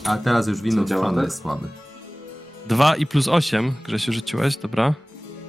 a teraz już Co, działa stronę tak? jest słaby. 2 i plus 8, Grzesiu rzuciłeś, dobra.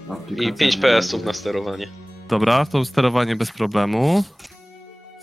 I Aplikacja 5 nie PS-ów na sterowanie. dobra, to sterowanie bez problemu.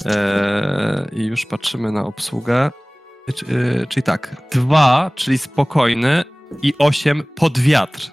Eee, I już patrzymy na obsługę. Czy- e, czyli tak, dwa, czyli spokojny i osiem pod wiatr.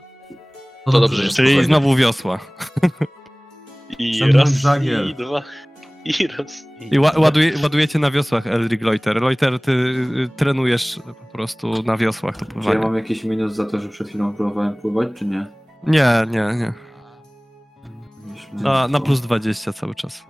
No To dobrze, że Czyli spokojnie. znowu wiosła. I raz, żagiel. i dwa, i raz, I ła- ładuje, ładujecie na wiosłach, Elric Loiter. Loiter, ty y, trenujesz po prostu na wiosłach to Czy ja pływanie. mam jakiś minus za to, że przed chwilą próbowałem pływać, czy nie? Nie, nie, nie. Na, na to- plus 20 cały czas.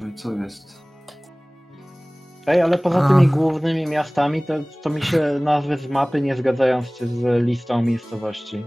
No i co jest? Ej, ale poza tymi głównymi miastami, to, to mi się nazwy z mapy nie zgadzają z, z listą miejscowości.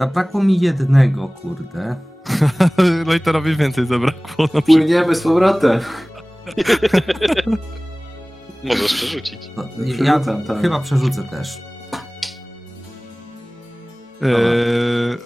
Zabrakło mi jednego, kurde. Loiterowi więcej zabrakło. Na. Płyniemy z powrotem! możesz przerzucić. To Przerzucam, ja tak. chyba przerzucę też. Eee,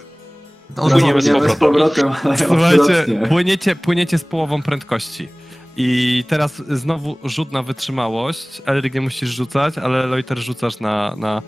To Płyniemy z Płyniemy z powrotem, ale Słuchajcie, płyniecie, płyniecie z połową prędkości. I teraz znowu rzut na wytrzymałość. Elric nie musisz rzucać, ale Loiter rzucasz na, na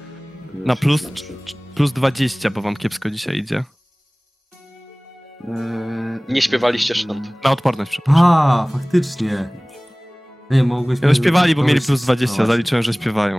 na plus, plus 20, bo wam kiepsko dzisiaj idzie. Eee, Nie śpiewaliście sztant. Na odporność, przepraszam. A, faktycznie. Nie, mogłeś... No, śpiewali, bo mieli plus 20, no, zaliczyłem, że śpiewają.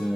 Eee,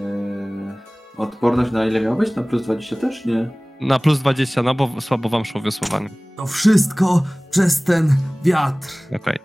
odporność na ile miał być? Na plus 20 też? Nie. Na plus 20, no bo słabo wam szło wiosłowanie. To wszystko przez ten wiatr. Okej.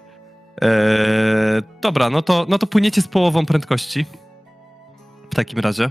Eee, dobra, no to, no to płyniecie z połową prędkości. W takim razie.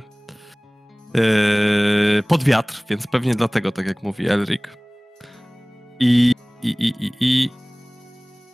Eee, pod wiatr, więc pewnie dlatego, tak jak mówi Elric. I, i, i, i, i,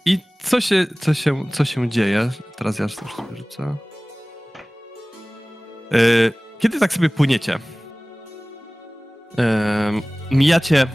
i co, się, co, się, co się dzieje? Teraz ja już sobie rzucę. Eee, kiedy tak sobie płyniecie? Mijacie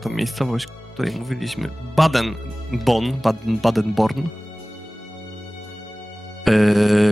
tą miejscowość, o której mówiliśmy, Baden-Bonn, Baden, Baden-Born.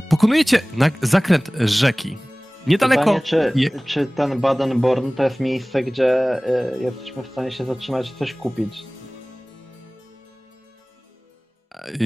Pokonujecie zakręt rzeki. Niedaleko. Pytanie, czy, je- czy ten Baden-Born to jest miejsce, gdzie y, jesteśmy w stanie się zatrzymać coś kupić?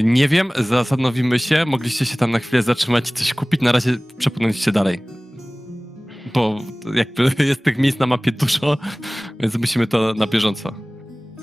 Nie wiem, zastanowimy się. Mogliście się tam na chwilę zatrzymać i coś kupić. Na razie przepłynęliście dalej. Bo jakby jest tych miejsc na mapie dużo, więc musimy to na bieżąco.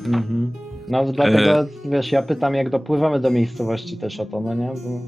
Mhm. No dlatego, wiesz, ja pytam, jak dopływamy do miejscowości też o to, no nie? Bo,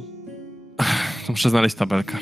To muszę znaleźć tabelkę.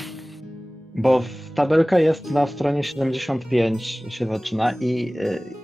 bo tabelka jest na stronie 75 się zaczyna i y,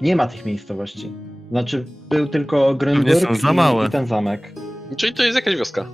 nie ma tych miejscowości. Znaczy, był tylko Grünburg i, i ten zamek. Czyli to jest jakaś wioska.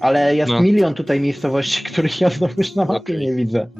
Ale jest No. milion tutaj miejscowości, których ja znowu już na mapie Okej. nie widzę.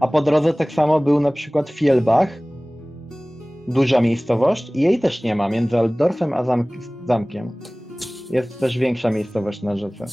A po drodze tak samo był na przykład Fielbach, duża miejscowość i jej też nie ma między Altdorfem a zamk zamkiem. Jest też większa miejscowość na rzece.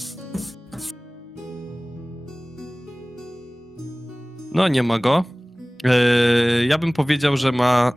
No, nie ma go. Eee, ja bym powiedział, że ma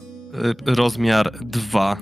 e, rozmiar 2.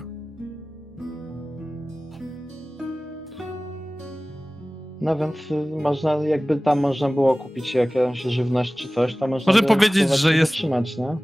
No więc y, można, jakby tam można było kupić jakąś żywność czy coś, to można Możemy by powiedzieć, że jest- zatrzymać, nie?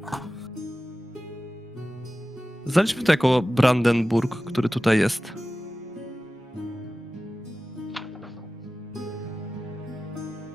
Zaliczmy to jako Brandenburg, który tutaj jest.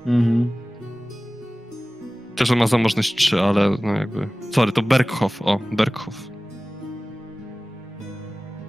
Mhm. Też on ma zamożność 3, ale no jakby... Sorry, to Berghof. O, Berghof.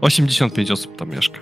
85 osób tam mieszka.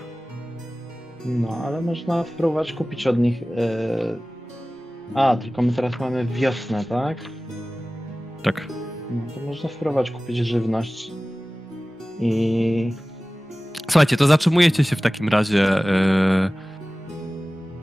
No, ale można spróbować kupić od nich. y, A, tylko my teraz mamy wiosnę, tak? Tak. No, to można spróbować kupić żywność. I Słuchajcie, to zatrzymujecie się w takim razie yy,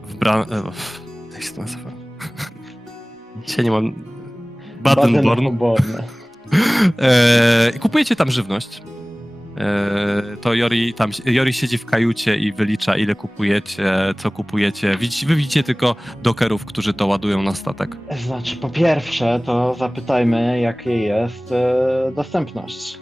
w Bran... e, Jak się to nazywa? Dzisiaj nie mam... Baden-Born. Baden-Born. I kupujecie tam żywność. E, to Jori, tam, Jori siedzi w kajucie i wylicza, ile kupujecie, co kupujecie. Widzicie, wy widzicie tylko dokerów, którzy to ładują na statek. Znaczy, po pierwsze, to zapytajmy, jakie jest e, dostępność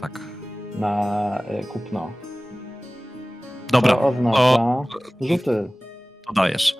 Tak. na e, kupno. Dobra, To oznacza rzuty. to dajesz.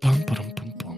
Pum, pum, pum, pum.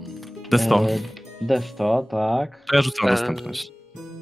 Desto. E, Desto, tak. To ja rzucam e, dostępność.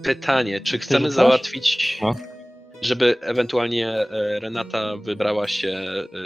Pytanie, czy chcemy załatwić, No. żeby ewentualnie e, Renata wybrała się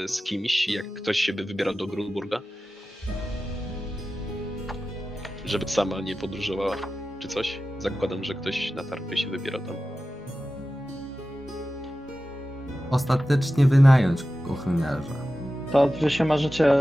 e, z kimś, jak ktoś się by wybierał do Grunburga? Żeby sama nie podróżowała. czy coś. Zakładam, że ktoś na tarpie się wybiera tam. Ostatecznie wynająć ochroniarza. To wy się możecie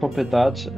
popytać. E,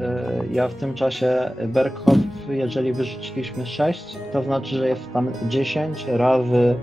Ja w tym czasie Berghoff, jeżeli wyrzuciliśmy 6, to znaczy, że jest tam 10 razy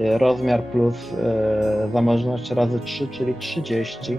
e, rozmiar plus e, zamożność razy 3, czyli 30.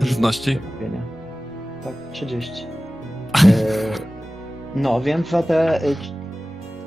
Żywności. Tak, 30. E, No, więc za te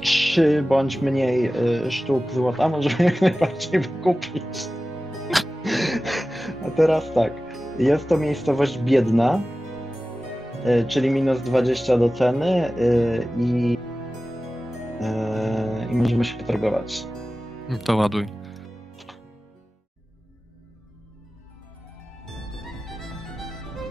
3 bądź mniej sztuk złota możemy jak najbardziej wykupić. A teraz tak. Jest to miejscowość biedna, e, czyli minus 20 do ceny e, i, e, i możemy się potargować. To ładuj.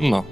No.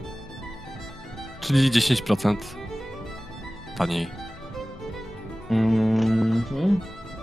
Czyli 10% taniej. Mhm.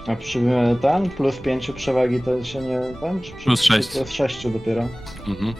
A przy e, ten plus 5 przewagi to się nie ten? Czy przy, Plus czy sześć. Plus 6 dopiero. Mhm.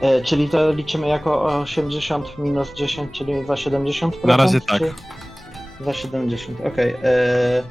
E, czyli to liczymy jako 80 minus 10, czyli za 70%? Na razie tak. Czy... Za 70, okej. E,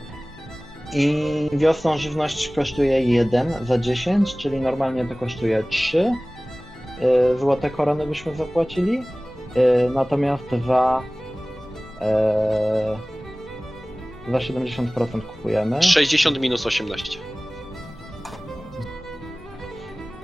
I wiosną żywność kosztuje 1 za 10, czyli normalnie to kosztuje 3. E, złote korony byśmy zapłacili. E, natomiast za. E, za 70% kupujemy. 60 minus 18.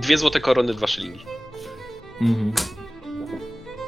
Dwie złote korony, dwa szylingi. Mhm.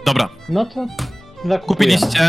Dobra, No to zakupujemy. kupiliście.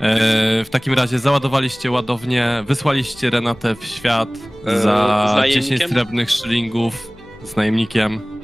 E, w takim razie załadowaliście ładownię, wysłaliście Renatę w świat E, za z najemnikiem? 10 srebrnych szylingów z najemnikiem.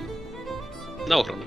Na ochronę.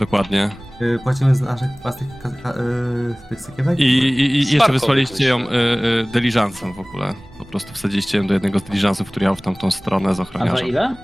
Dokładnie. Yy, płacimy z naszych własnych yy, tych sakiewek? I, i, i jeszcze wysłaliście ją y, y, dyliżansem w ogóle. Po prostu wsadziliście ją do jednego z dyliżansów, który jechał w tamtą stronę z A za ochroniarzem. ile?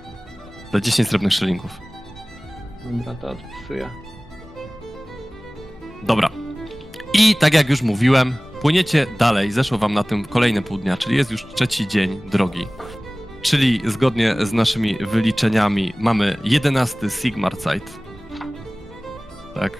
Za 10 srebrnych szylingów. Dobra, to odpisuję. Dobra. I tak jak już mówiłem, płyniecie dalej. Zeszło wam na tym kolejne pół dnia, czyli jest już trzeci dzień drogi. Czyli zgodnie z naszymi wyliczeniami mamy 11 Sigmarzeit. Tak.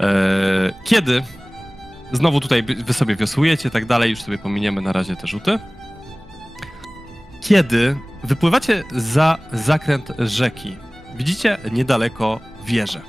Eee, kiedy znowu tutaj wy sobie wiosłujecie, tak dalej, już sobie pominiemy na razie te rzuty. Kiedy wypływacie za zakręt rzeki, widzicie niedaleko wieżę.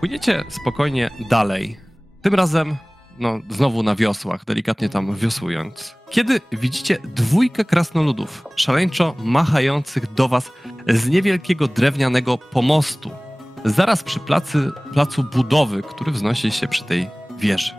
Płyniecie spokojnie dalej. Tym razem, no, znowu na wiosłach, delikatnie tam wiosłując. Kiedy widzicie dwójkę krasnoludów, szaleńczo machających do was z niewielkiego drewnianego pomostu, zaraz przy placy, placu budowy, który wznosi się przy tej wieży.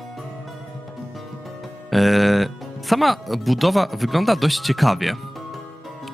E, sama budowa wygląda dość ciekawie.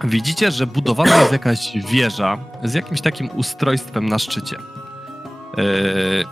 Widzicie, że budowana jest jakaś wieża z jakimś takim ustrojstwem na szczycie. E,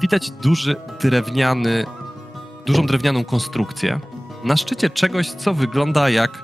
widać duży drewniany, dużą drewnianą konstrukcję. Na szczycie czegoś, co wygląda jak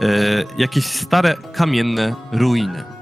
e, jakieś stare kamienne ruiny.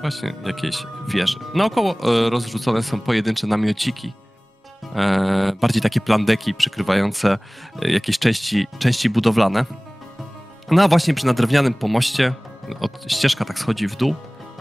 Właśnie jakiejś wieży. Naokoło e, rozrzucone są pojedyncze namiociki. E, bardziej takie plandeki przykrywające e, jakieś części, części budowlane. No a właśnie przy na drewnianym pomoście, od, ścieżka tak schodzi w dół,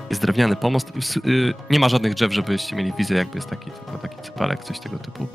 jest drewniany pomost. y, Nie ma żadnych drzew, żebyście mieli wizję, jakby jest taki, tylko taki cypelek, coś tego typu.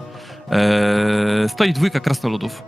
Eee, stoi dwójka krasnoludów,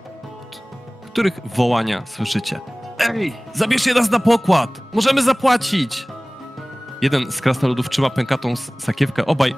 których wołania słyszycie. Ej, zabierzcie nas na pokład! Możemy zapłacić! Jeden z krasnoludów trzyma pękatą sakiewkę, obaj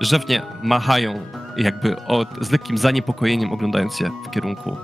rzewnie machają, jakby od, z lekkim zaniepokojeniem oglądając się w kierunku,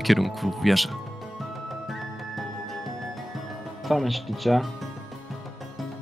w kierunku wieży. Co myślicie?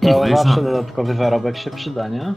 To no i zawsze dodatkowy zarobek się przyda, nie?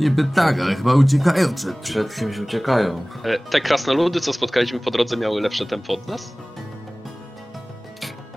Niby tak, ale chyba uciekają przed. Przed kimś uciekają. E, Te krasnoludy, co spotkaliśmy po drodze, miały lepsze tempo od nas?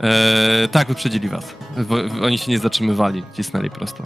Eee, tak, wyprzedzili was. W, oni się nie zatrzymywali, cisnęli prosto.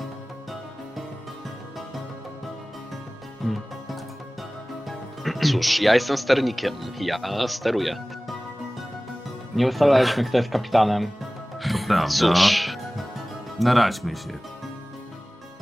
Cóż, ja jestem sternikiem. Ja steruję. Nie ustalaliśmy, kto jest kapitanem. To prawda. Cóż, Naradźmy się.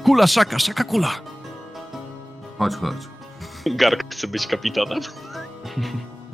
Kula, szaka, szaka, kula! Chodź, chodź. Gark chce być kapitanem.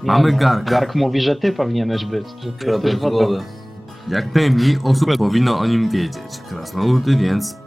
Nie Mamy no, Garka. Gark mówi, że ty powinieneś być, że ty jesteś wodą. Jak najmniej osób Dokładnie. powinno o nim wiedzieć. Krasnoludy, więc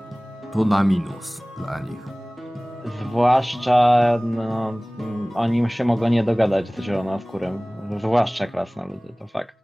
to na minus dla nich. Zwłaszcza no, mm, oni się mogą nie dogadać z zielonoskórym. Zwłaszcza krasnoludy, to fakt.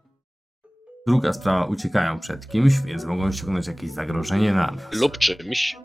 Druga sprawa, uciekają przed kimś, więc mogą ściągnąć jakieś zagrożenie na nas. Lub czymś.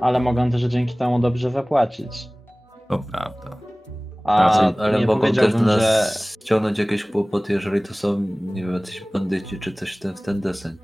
Ale mogą też dzięki temu dobrze zapłacić. To prawda. A Ale nie mogą też nas że ściągnąć jakieś kłopoty, jeżeli to są, nie wiem, jacyś bandyci czy coś w ten, w ten deseń.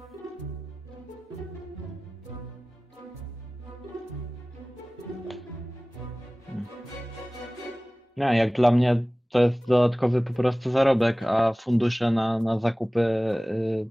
nie, jak dla mnie to jest dodatkowy po prostu zarobek, a fundusze na, na zakupy y,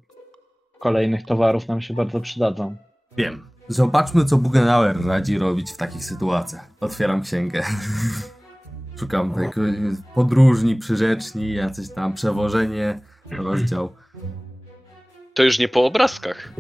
kolejnych towarów nam się bardzo przydadzą. Wiem. Zobaczmy, co Bugenauer radzi robić w takich sytuacjach. Otwieram księgę. Szukam tego, podróżni, przyrzeczni, jacyś tam przewożenie, rozdział. To już nie po obrazkach.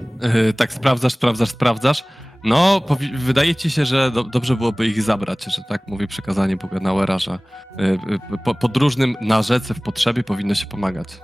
Yy, tak sprawdzasz, sprawdzasz, sprawdzasz. No, wydaje ci się, że do- dobrze byłoby ich zabrać, że tak mówi przekazanie Bugenauera, że yy, yy, po- podróżnym na rzece w potrzebie powinno się pomagać.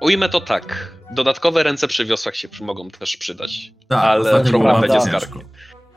Ujmę to tak. Dodatkowe ręce przy wiosłach się mogą też przydać. Tak, Ale problem będzie z garkiem.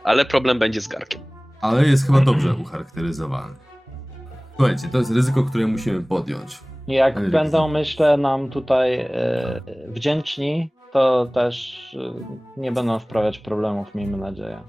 Ale problem będzie z garkiem. Ale jest chyba dobrze ucharakteryzowany. Słuchajcie, to jest ryzyko, które musimy podjąć. Jak Ale będą, myślę, nam tutaj y, wdzięczni, to też y, nie będą sprawiać problemów, miejmy nadzieję.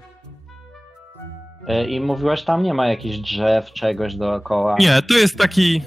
Y, I mówiłeś, tam nie ma jakichś drzew, czegoś dookoła. Nie, to jest taki...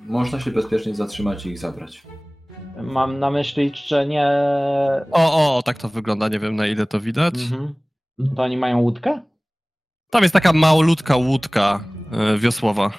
Można się bezpiecznie zatrzymać i ich zabrać. Mam na myśli, że nie. O, o, tak to wygląda, nie wiem na ile to widać. Mhm. To oni mają łódkę? Tam jest taka malutka łódka wiosłowa.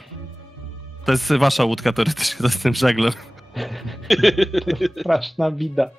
To jest wasza łódka teoretycznie z tym żaglem. Straszna bida.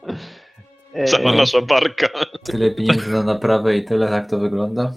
Cała nasza barka. Tyle pieniędzy na naprawę i tyle, tak to wygląda.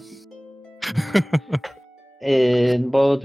y, bo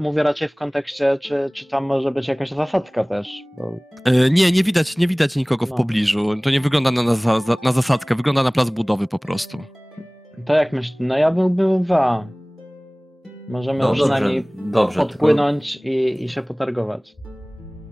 mówię raczej w kontekście, czy, czy tam może być jakaś zasadzka też. Bo Yy, nie, nie widać, nie widać nikogo w No. pobliżu. To nie wygląda na, na, na zasadzkę, wygląda na plac budowy po prostu. to jak myślisz? No ja byłbym za. Możemy No, dobrze, przynajmniej dobrze. podpłynąć i, i się potargować.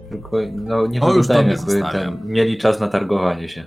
Tylko, tylko no, nie tobie jakby zostawiam. ten, mieli czas na targowanie się.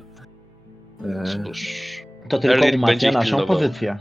E, Cóż, To tylko Elric będzie umacnia naszą pilnował. pozycję.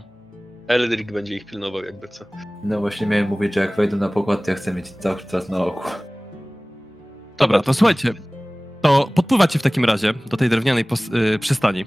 Eldrick będzie ich pilnował jakby co. no właśnie miałem mówić, że jak wejdę na pokład, to ja chcę mieć cały czas na oku. Dobra, to słuchajcie. To podpływacie w takim razie do tej drewnianej pos- y, przystani.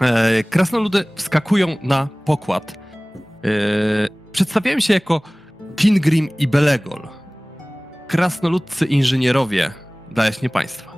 E, krasnoludy wskakują na pokład. E, przedstawiają się jako Pingrim i Belegol. Krasnoludcy inżynierowie dla jaśnie państwa.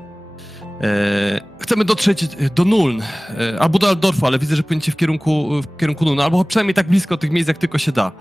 E, chcemy dotrzeć do Nuln e, albo do Aldorfu, ale widzę, że płyniecie w kierunku, w kierunku Nuln, albo przynajmniej tak blisko tych miejsc, jak tylko się da.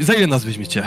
E, za ile nas weźmiecie?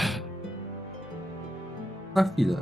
Na chwilę.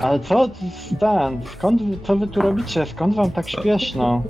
Ale co, Stan, skąd, co wy tu robicie? Skąd wam tak śpieszno?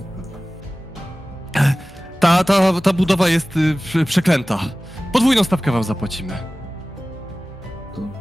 Ta, ta, ta budowa jest y, prze- przeklęta. Podwójną stawkę wam zapłacimy.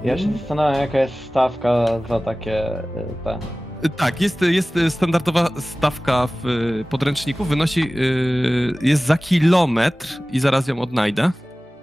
Ja się zastanawiam, jaka jest stawka za takie y, te... Y, Tak, jest, jest standardowa stawka w y, podręczniku, wynosi, y, jest za kilometr i zaraz ją odnajdę.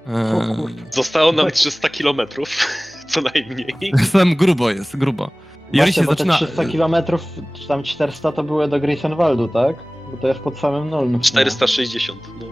O Eee, kurde. Zostało nam Tak. 300 kilometrów, co najmniej. Tam grubo jest, grubo. Jori się Właśnie, bo zaczyna... te 300 kilometrów, czy tam 400 to były do Grisenwaldu, tak? Bo to jest pod samym Nuln. 460, no.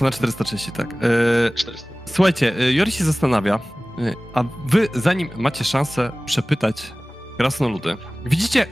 Na 430, tak. Eee, 400. Słuchajcie, y, Jori się zastanawia, y, a wy zanim macie szansę przepytać krasnoludy, widzicie,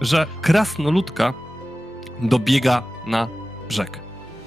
że krasnoludka dobiega na brzeg.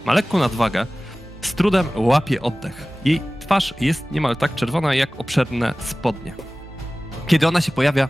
Ma lekką nadwagę, z trudem łapie oddech. Jej twarz jest niemal tak czerwona jak obszerne spodnie. Kiedy ona się pojawia,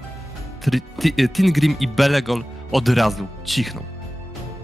y, Tingrim i Belegol od razu cichną.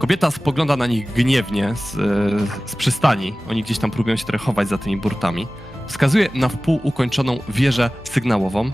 Kobieta spogląda na nich gniewnie z, e, z przystani. Oni gdzieś tam próbują się trochę chować za tymi burtami. Wskazuje na wpół ukończoną wieżę sygnałową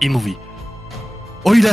i mówi: O ile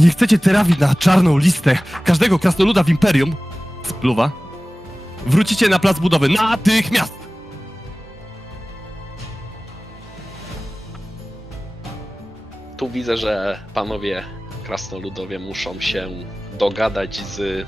nie chcecie trafić na czarną listę każdego krasnoluda w imperium, spluwa, wrócicie na plac budowy natychmiast! Tu widzę, że panowie krasnoludowie muszą się dogadać z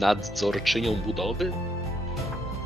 nadzorczynią budowy.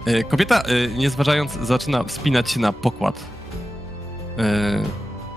E, Kobieta, e, nie zważając, zaczyna wspinać się na pokład.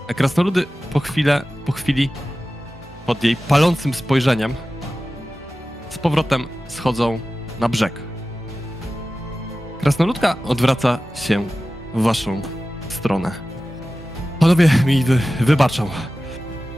E, Krasnoludy po, chwilę, po chwili pod jej palącym spojrzeniem z powrotem schodzą na brzeg. Krasnoludka odwraca się w waszą stronę. Panowie mi wy, wybaczą.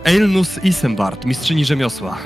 Eilnus Isembard, mistrzyni rzemiosła.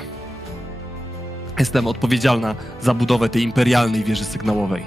Jestem odpowiedzialna za budowę tej imperialnej wieży sygnałowej.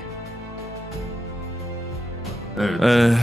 E, E,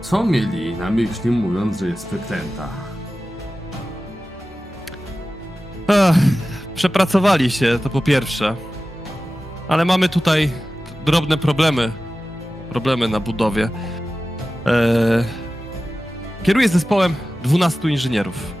co mieli na myśli mówiąc, że jest wyklęta? Ech, przepracowali się, to po pierwsze. Ale mamy tutaj drobne problemy. Problemy na budowie. Eee, kieruję zespołem 12 inżynierów.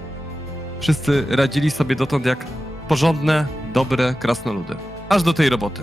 Wszyscy radzili sobie dotąd jak porządne, dobre krasnoludy. Aż do tej roboty.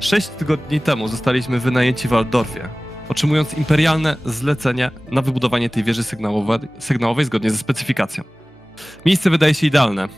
Sześć tygodni temu zostaliśmy wynajęci w Waldorfie, otrzymując imperialne zlecenie na wybudowanie tej wieży sygnałowej, sygnałowej zgodnie ze specyfikacją. Miejsce wydaje się idealne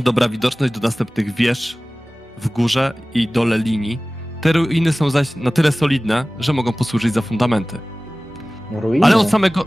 dobra widoczność do następnych wież w górze i dole linii. Te ruiny są zaś na tyle solidne, że mogą posłużyć za fundamenty. Ruiny. Ale od samego.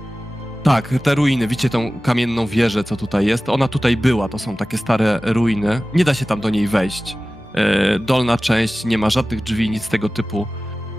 Tak, te ruiny, widzicie tą kamienną wieżę, co tutaj jest? Ona tutaj była, to są takie stare ruiny. Nie da się tam do niej wejść. E, dolna część nie ma żadnych drzwi, nic tego typu.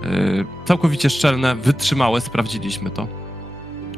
E, całkowicie szczelne, wytrzymałe, sprawdziliśmy to.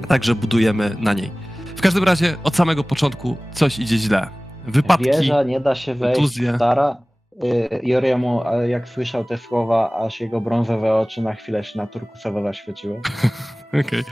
Także budujemy na niej. W każdym razie od samego początku coś idzie źle. Wypadki. Wieża nie da się wejść, stara. Y, Joriemu, jak słyszał te słowa, aż jego brązowe oczy na chwilę się na turkusowo zaświeciły. Okej.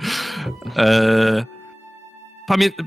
Eee, Pamię p-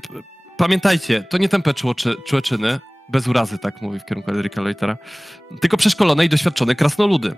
pamiętajcie, to nie człoczy, człeczyny, bez urazy, tak mówi w kierunku Erika Leutera, tylko przeszkolone i doświadczone krasnoludy.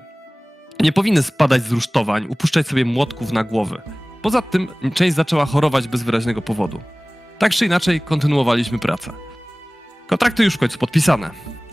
Nie powinny spadać z rusztowań, upuszczać sobie młotków na głowy. Poza tym część zaczęła chorować bez wyraźnego powodu. Tak czy inaczej kontynuowaliśmy pracę. Kontrakty już w końcu podpisane,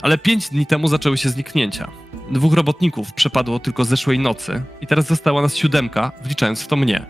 ale pięć dni temu zaczęły się zniknięcia. Dwóch robotników przepadło tylko zeszłej nocy i teraz została nas siódemka, wliczając w to mnie.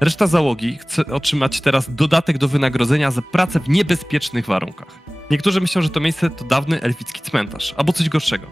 Reszta załogi chce otrzymać teraz dodatek do wynagrodzenia za pracę w niebezpiecznych warunkach. Niektórzy myślą, że to miejsce to dawny elficki cmentarz, albo coś gorszego.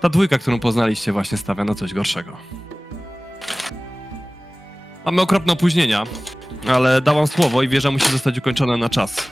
Ta dwójka, którą poznaliście, właśnie stawia na coś gorszego. Mamy okropne opóźnienia, ale dałam słowo i wieża musi zostać ukończona na czas.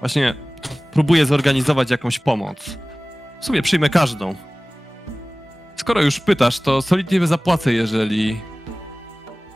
Właśnie próbuję zorganizować jakąś pomoc. W sumie przyjmę każdą. Skoro już pytasz, to solidnie zapłacę, jeżeli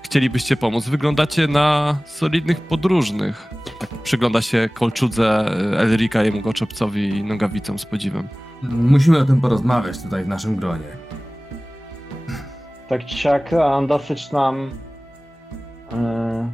chcielibyście pomóc. Wyglądacie na solidnych podróżnych. Tak przygląda się kolczudze e, Elrika, jemu goczopcowi i nogawicom z podziwem. Musimy o tym porozmawiać tutaj w naszym gronie. Tak czy siak, dosyć nam e,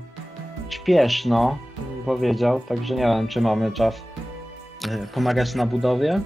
śpieszno powiedział, także nie wiem, czy mamy czas pomagać na budowie.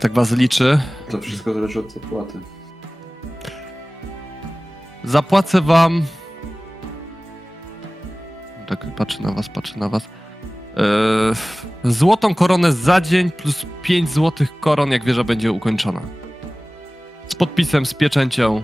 Tak was liczy. To wszystko zależy od zapłaty. Zapłacę wam. Tak, patrzę na was, patrzę na was. Eee, złotą koronę za dzień plus 5 złotych koron, jak wieża będzie ukończona. Z podpisem, z pieczęcią.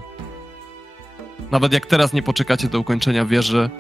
Nawet jak teraz nie poczekacie do ukończenia wieży,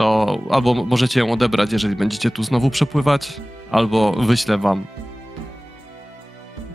to albo możecie ją odebrać, jeżeli będziecie tu znowu przepływać, albo wyślę wam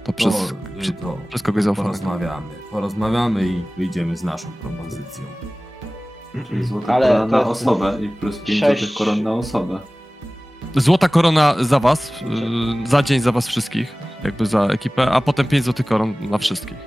to przez, to, przy- to przez kogoś zaufanego. porozmawiamy. Porozmawiamy i wyjdziemy z naszą propozycją. Czyli złota Ale korona na osobę i plus 5 sześć- złotych koron na osobę. Złota korona za was, yy, za dzień za was wszystkich, jakby za ekipę, a potem 5 złotych koron dla wszystkich.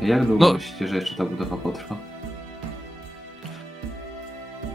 Jak długo No. myślicie, że jeszcze ta budowa potrwa?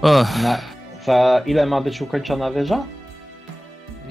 Ech, Na, za ile ma być ukończona wieża?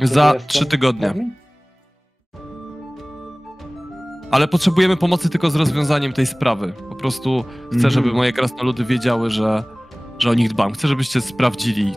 za Kiedy 3 ten tygodnie. termin? Ale potrzebujemy pomocy tylko z rozwiązaniem tej sprawy. Po prostu chcę, Mhm. żeby moje krasnoludy wiedziały, że, że o nich dbam. Chcę, żebyście sprawdzili,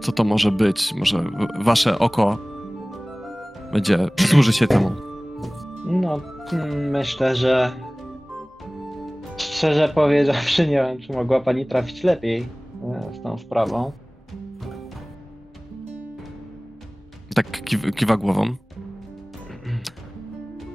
co to może być. Może wasze oko będzie, przysłuży się temu. No, myślę, że szczerze powiedziawszy, nie wiem, czy mogła pani trafić lepiej e, z tą sprawą. Tak kiw, kiwa głową.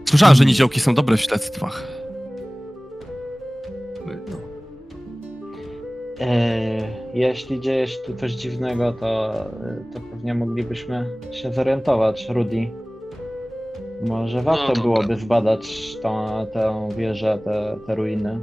Słyszałem, że niziołki są dobre w śledztwach. No. E, jeśli dzieje się tu coś dziwnego, to, to pewnie moglibyśmy się zorientować, Rudy. Może warto dobra. byłoby zbadać tą, tę wieżę, te, te ruiny.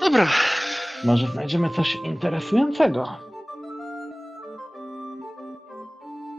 Dobra. Może znajdziemy coś interesującego.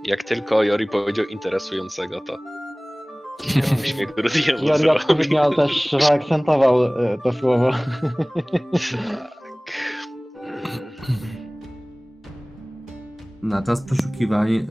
Jak tylko Jori powiedział interesującego, to Uśmiech Rudiemu Jori odpowiednio też zaakcentował e, to słowo. Na czas poszukiwań y,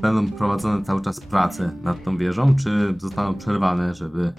będą prowadzone cały czas prace nad tą wieżą, czy zostaną przerwane, żeby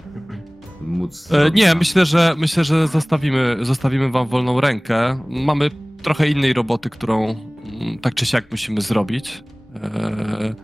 móc... Zrobić Nie, tam- myślę, że myślę, że zostawimy, zostawimy wam wolną rękę. Mamy trochę innej roboty, którą mm, tak czy siak musimy zrobić. E,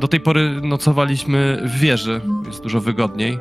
Do tej pory nocowaliśmy w wieży, jest dużo wygodniej.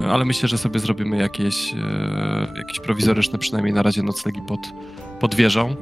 E, Ale myślę, że sobie zrobimy jakieś, e, jakieś prowizoryczne, przynajmniej na razie noclegi pod, pod wieżą,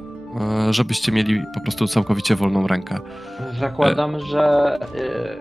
e, żebyście mieli po prostu całkowicie wolną rękę. Zakładam, że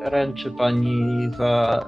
y, ręczy pani za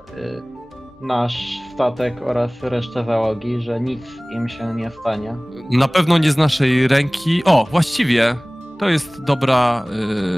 nasz statek oraz resztę załogi, że nic im się nie stanie. Na pewno nie z naszej ręki. O, właściwie to jest dobra,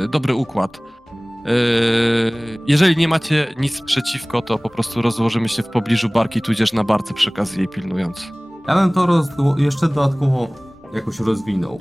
y, dobry układ. Y, jeżeli nie macie nic przeciwko, to po prostu rozłożymy się w pobliżu barki, tudzież na barce przy okazji jej pilnując. Ja bym to jeszcze dodatkowo jakoś rozwinął.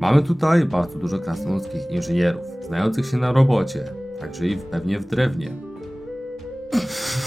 Mamy tutaj bardzo dużo krasnoludzkich inżynierów, znających się na robocie, także i w- pewnie w drewnie.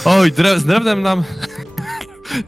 Oj, dre- z drewnem nam...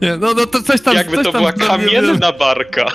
Nie, no, no to coś tam... Jakby coś to tam była kamienna barka.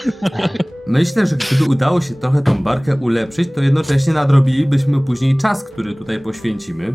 Myślę, że gdyby udało się trochę tą barkę ulepszyć, to jednocześnie nadrobilibyśmy później czas, który tutaj poświęcimy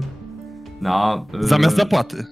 na... y, Zamiast zapłaty.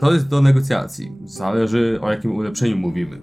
To jest do negocjacji. Zależy o jakim ulepszeniu mówimy.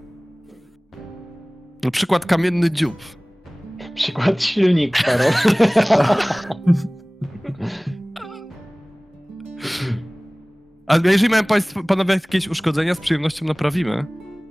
Na przykład kamienny dziób. Przykład silnik parowy. Ale jeżeli mają państwo, panowie jakieś uszkodzenia, z przyjemnością naprawimy.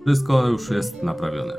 Wszystko już jest naprawione.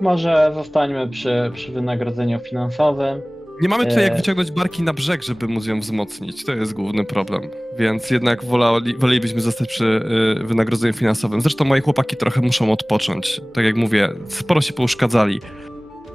Może zostańmy przy, przy wynagrodzeniu finansowym. Nie mamy tutaj jak Eee. wyciągnąć barki na brzeg, żeby móc ją wzmocnić. To jest główny problem. Więc jednak wolali, wolelibyśmy zostać przy y, wynagrodzeniu finansowym. Zresztą moi chłopaki trochę muszą odpocząć. Tak jak mówię, sporo się pouszkadzali.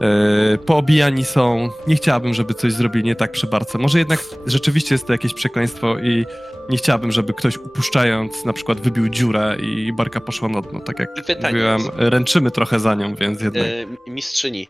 Y, poobijani są. Nie chciałabym, żeby coś zrobili nie tak przy barce. Może jednak rzeczywiście jest to jakieś przekleństwo i nie chciałabym, żeby ktoś upuszczając na przykład wybił dziurę i barka poszła na dno. Tak jak pytanie mówiłem, jest, ręczymy trochę za nią, więc jednak... e, mistrzyni.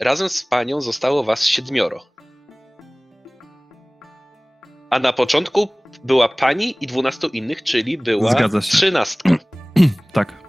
Razem z panią zostało was siedmioro. A na początku była pani i dwunastu innych, czyli była Zgadza się. trzynastka. Tak.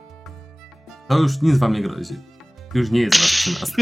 To już nic wam nie grozi. Już nie jest was 13.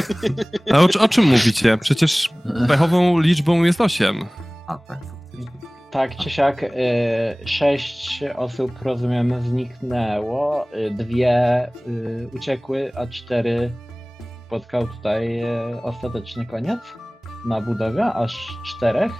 A o, o czym mówicie? Przecież pechową liczbą jest 8. A tak, faktycznie. Tak czy siak, y, sześć osób, rozumiem, zniknęło, y, dwie y, uciekły, a cztery spotkał tutaj y, ostateczny koniec na budowie, aż czterech.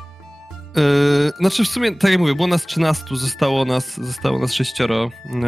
Yy, znaczy w sumie, tak jak mówię, było nas 13, zostało nas, zostało nas sześcioro. Yy,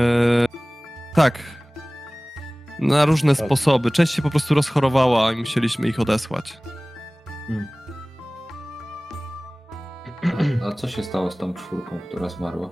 tak. Na różne Tak. sposoby. Część się po prostu rozchorowała i musieliśmy ich odesłać. A co się stało z tą czwórką, która zmarła?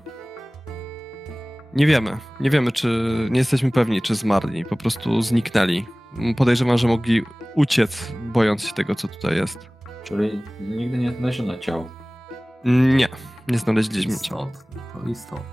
Nie wiemy. Nie wiemy, czy. Nie jesteśmy pewni, czy zmarli. Po prostu zniknęli. Podejrzewam, że mogli uciec, bojąc się tego, co tutaj jest. Czyli nigdy nie znaleziono ciał. Nie, nie znaleźliśmy. Istotne, to istotne.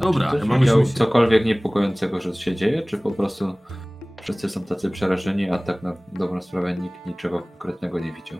Dobra, musimy się... cokolwiek niepokojącego, że się dzieje, czy po prostu wszyscy są tacy przerażeni, a tak na dobrą sprawę nikt niczego konkretnego nie widział?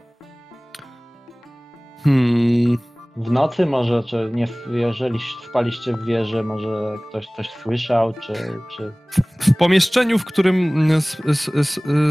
Hmm. W nocy może, czy nie, jeżeli spaliście w wieży, może ktoś coś słyszał, czy, czy W pomieszczeniu, w którym mm,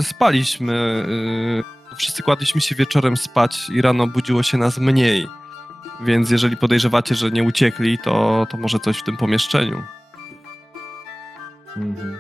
spaliśmy, y, wszyscy kładliśmy się wieczorem spać i rano budziło się nas mniej. Więc jeżeli podejrzewacie, że nie uciekli, to, to może coś w tym pomieszczeniu. Mhm.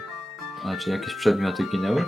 A czy jakieś przedmioty ginęły?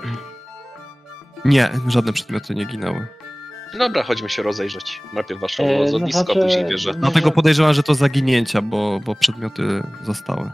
Nie, żadne przedmioty nie ginęły. Dobra, chodźmy się rozejrzeć. Najpierw wasze E, no lotnisko, znaczy- później wieżę. Dlatego podejrzewam, że to zaginięcia, bo, bo przedmioty zostały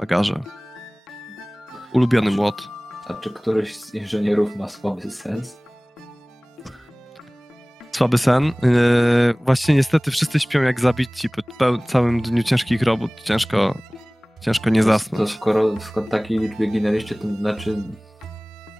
bagaże. Ulubiony młot. a czy któryś z inżynierów ma słaby sens? Słaby sen. Yy, właśnie niestety wszyscy śpią jak zabici po całym dniu ciężkich robót. Ciężko, ciężko nie To zasnąć. skoro, skoro takiej liczbie ginęliście, to znaczy,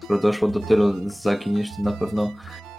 skoro doszło do tylu zaginięć, to na pewno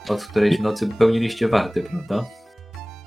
od którejś nocy pełniliście warty, prawda?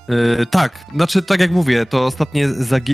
Yy, tak, znaczy tak jak mówię, to ostatnie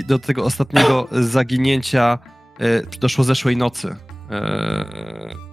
do tego ostatniego zaginięcia yy, doszło zeszłej nocy. Yy,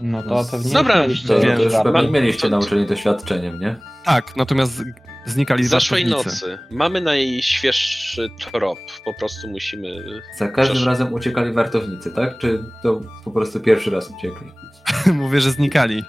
No to No, pewnie dobra, To, to już pewnie mieliście nauczeni doświadczeniem, nie? Tak, natomiast z- znikali Z zeszłej nocy mamy najświeższy trop. Po prostu musimy. Za każdym razem uciekali wartownicy, tak? Czy to po prostu pierwszy raz uciekli? Mówię, że znikali.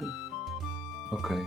Okej.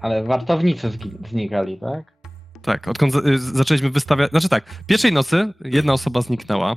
Ale wartownicy znikali, tak? Tak, odkąd y, zaczęliśmy wystawiać. Znaczy tak, pierwszej nocy jedna osoba zniknęła.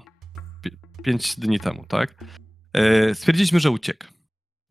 pi- Pięć dni temu, tak? E, Stwierdziliśmy, że uciekł.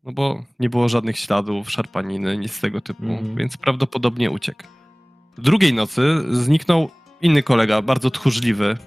No bo nie było żadnych śladów, szarpaniny, nic tego typu, Mhm. więc prawdopodobnie uciekł. Drugiej nocy zniknął inny kolega, bardzo tchórzliwy.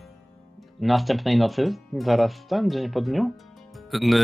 Następnej nocy, zaraz ten, dzień po dniu? N-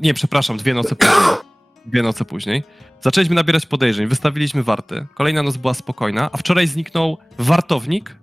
Nie, przepraszam, dwie noce później. Dwie noce później. Zaczęliśmy nabierać podejrzeń, wystawiliśmy warty. Kolejna noc była spokojna, a wczoraj zniknął wartownik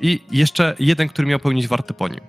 i jeszcze jeden, który miał pełnić wartę po nim.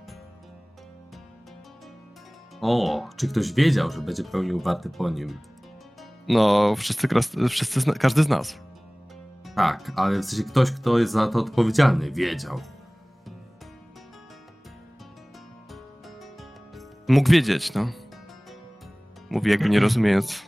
O, czy ktoś wiedział, że będzie pełnił warty po nim? No, wszyscy, wszyscy każdy z nas. Tak, ale w sensie ktoś, kto jest za to odpowiedzialny, wiedział. Mógł wiedzieć, no. Mówi jakby nie rozumiejąc.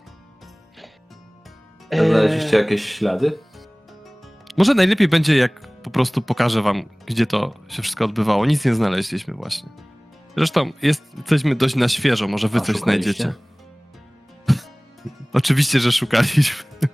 Eee, Znaleźliście jakieś ślady? Może najlepiej będzie, jak po prostu pokażę wam, gdzie to się wszystko odbywało. Nic nie znaleźliśmy właśnie. Zresztą jest, jesteśmy dość na świeżo, może wy A, coś znajdziecie. Oczywiście, że szukaliśmy.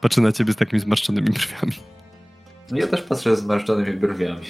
Patrzę na ciebie z takimi zmarszczonymi brwiami. No ja też patrzę z zmarszczonymi brwiami.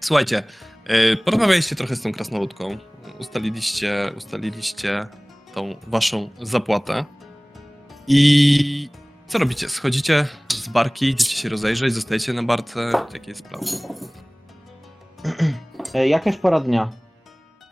Słuchajcie, yy, porozmawialiście trochę z tą krasnoludką. Ustaliliście, ustaliliście tą waszą zapłatę. I co robicie? Schodzicie z barki, idziecie się rozejrzeć, zostajecie na barce. Jaki jest plan? e, Jaka jest pora dnia?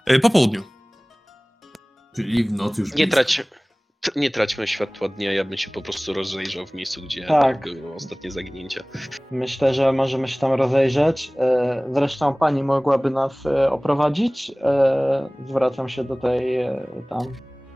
Yy, po południu. Czyli w nocy już Nie, blisko. trać, t- nie traćmy światła dnia, ja bym się po prostu rozejrzał w miejscu, gdzie Tak. było ostatnie zaginięcie. Myślę, że możemy się tam rozejrzeć. E, Zresztą pani mogłaby nas e, oprowadzić. E, Zwracam się do tej e, tam.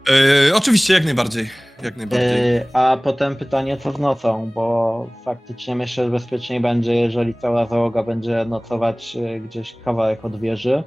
Yy, oczywiście, jak najbardziej. Jak najbardziej. E, A potem pytanie, co z nocą, bo faktycznie myślę, że bezpieczniej będzie, jeżeli cała załoga będzie nocować e, gdzieś kawałek od wieży,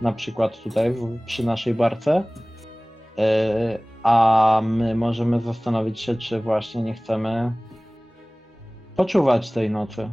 na przykład tutaj w, przy naszej barce. E, A my możemy zastanowić się, czy właśnie nie chcemy poczuwać tej nocy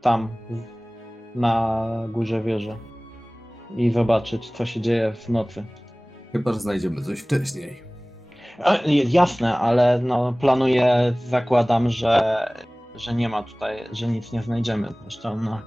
tam, na górze wieży i zobaczyć, co się dzieje w nocy. Chyba, że znajdziemy coś wcześniej. Jasne, ale no, planuję, zakładam, że, że nie ma tutaj, że nic nie znajdziemy. Zresztą no,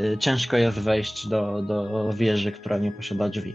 y, ciężko jest wejść do, do wieży, która nie posiada drzwi.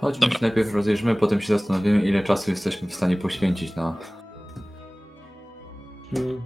Chodźmy Dobra. się najpierw rozejrzymy, potem się zastanowimy, ile czasu jesteśmy w stanie poświęcić na Mm,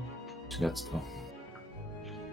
śledztwo.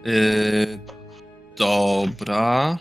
Yy, dobra.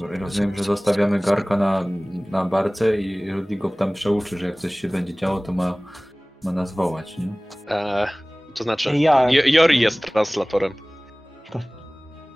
Rozumiem, że zostawiamy Garka na, na barce i Rudy go tam przeuczy, że jak coś się będzie działo, to ma, ma nas wołać, nie? E, to znaczy, Ja- Jo- Jori jest translatorem.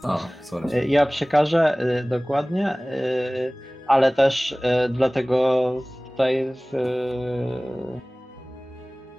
A, sorry. y, Ja przekażę y, dokładnie, y, ale też y, dlatego tutaj z,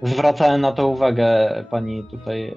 zwracałem na to uwagę pani tutaj,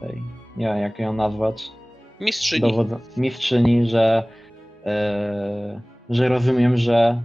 tej, nie wiem jak ją nazwać, Mistrzyni. dowodza- mistrzyni, że, e, że rozumiem, że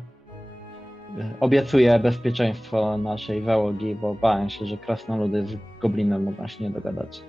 e, obiecuje bezpieczeństwo naszej załogi, bo bałem się, że krasnoludy z goblinem mogą się nie dogadać.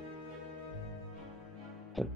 Tak,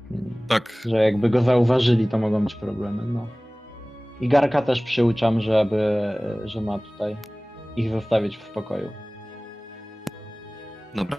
Tak. że jakby go zauważyli, to mogą być problemy. No. I Garka też przyuczam, żeby, e, że ma tutaj ich zostawić w spokoju. Dobra.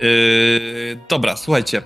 Yy, dobra, słuchajcie.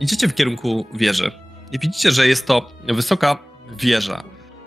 Idziecie w kierunku wieży i widzicie, że jest to wysoka wieża.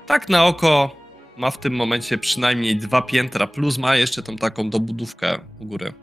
Tak na oko ma w tym momencie przynajmniej dwa piętra, plus ma jeszcze tą taką dobudówkę u góry.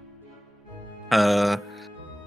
E,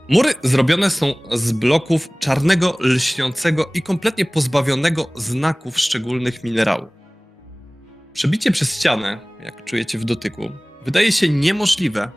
mury zrobione są z bloków czarnego, lśniącego i kompletnie pozbawionego znaków szczególnych minerałów. Przebicie przez ścianę, jak czujecie w dotyku, wydaje się niemożliwe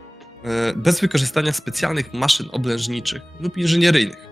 e, bez wykorzystania specjalnych maszyn oblężniczych lub inżynieryjnych.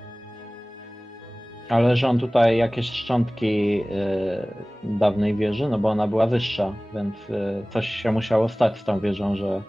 Ale że on tutaj jakieś szczątki e, dawnej wieży, no bo ona była wyższa, więc e, coś się musiało stać z tą wieżą, że E,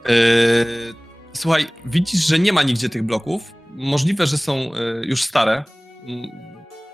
Słuchaj, widzisz, że nie ma nigdzie tych bloków. możliwe, że są y, już stare. Mm,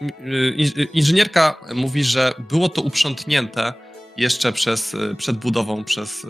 y, inż- Inżynierka mówi, że było to uprzątnięte jeszcze przez, y, przed budową przez, y,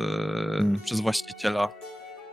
przez właściciela.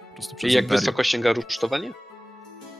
Po prostu przez I jak imperium. wysoko sięga rusztowanie?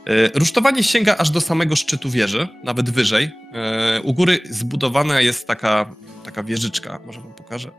Y, Rusztowanie sięga aż do samego szczytu wieży, nawet wyżej. Y, U góry zbudowana jest taka, taka wieżyczka, może wam pokażę.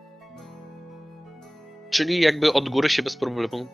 Czyli jakby od góry się bez problemu.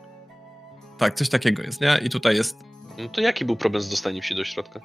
Tak, coś takiego jest, nie? I tutaj jest. No to jaki był problem z dostaniem się do środka?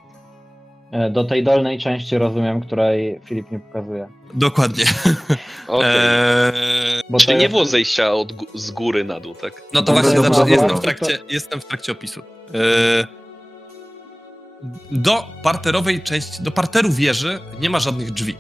E, Do tej dolnej części rozumiem, której Filip nie pokazuje. Dokładnie. Okej. Eee, Bo Czyli to nie jest- było zejścia od, z góry na dół, tak? No to właśnie dobra. jestem, w trakcie, jestem w trakcie opisu. Eee, Do parterowej części, do parteru wieży nie ma żadnych drzwi.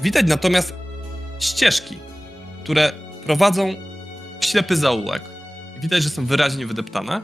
Widać natomiast ścieżki, które prowadzą w ślepy zaułek. Widać, że są wyraźnie wydeptane.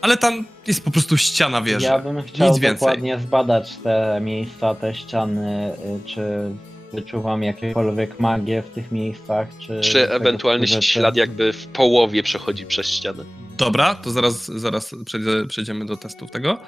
Ale tam jest po prostu ściana wieży. Ja bym chciał Nic więcej. dokładnie zbadać te miejsca, te ściany, y, czy wyczuwam jakiekolwiek magię w tych miejscach, czy... Czy ewentualny ślad jakby w połowie przechodzi przez ścianę? Dobra, to zaraz, zaraz przejdzie- przejdziemy do testów tego.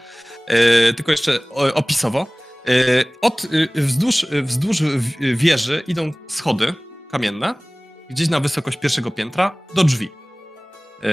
E, tylko jeszcze opisowo. E, od, e, wzdłuż, wzdłuż wieży idą schody kamienne, gdzieś na wysokość pierwszego piętra, do drzwi. E,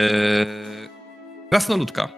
krasnoludka.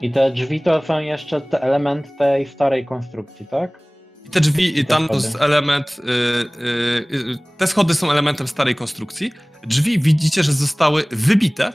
I te drzwi to są jeszcze te element tej starej konstrukcji, tak? I te drzwi, i tam to schody. jest element. y, y, y, te schody są elementem starej konstrukcji. Drzwi widzicie, że zostały wybite.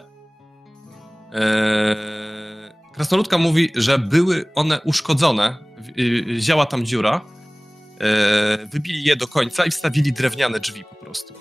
E, Krasnoludka mówi, że były one uszkodzone. w- y, Ziała tam dziura. E, Wybili je do końca i wstawili drewniane drzwi po prostu.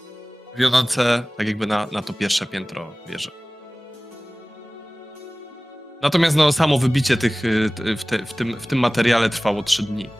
Wiodące tak jakby na, na to pierwsze piętro wieży. Natomiast no, samo wybicie tych y, w, te, w, tym, w tym materiale trwało 3 dni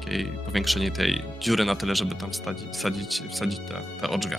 takiej powiększenie tej dziury na tyle, żeby tam wsadzić, wsadzić, wsadzić te, te odrzwia.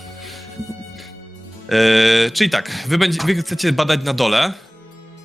Yy, czyli tak, wy, będzie, wy chcecie badać na dole.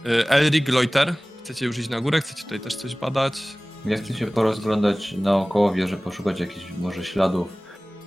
Yy, Elric, Loiter, chcecie już iść na górę, chcecie tutaj też coś badać. Ja chcę się porozglądać naokoło wieży, poszukać jakichś może śladów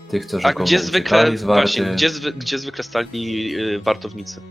tych, co A rzekomo gdzie zwykle, właśnie, gdzie, zwy, gdzie zwykle stali y, wartownicy?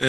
Yy,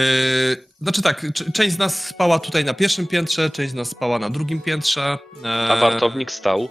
znaczy tak, część z nas spała tutaj na pierwszym piętrze, część z nas spała na drugim piętrze. Yy, A wartownik stał?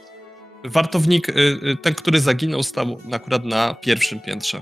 Wartownik, yy, yy, ten, który zaginął, stał akurat na pierwszym piętrze.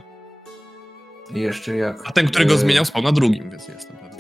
I jeszcze jak... A ten, którego e, zmieniał, spał na drugim, więc nie jestem pewny.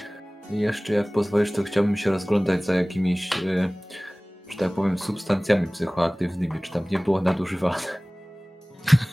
I jeszcze jak pozwolisz, to chciałbym się rozglądać za jakimiś, e, że tak powiem, substancjami psychoaktywnymi, czy tam nie było nadużywane.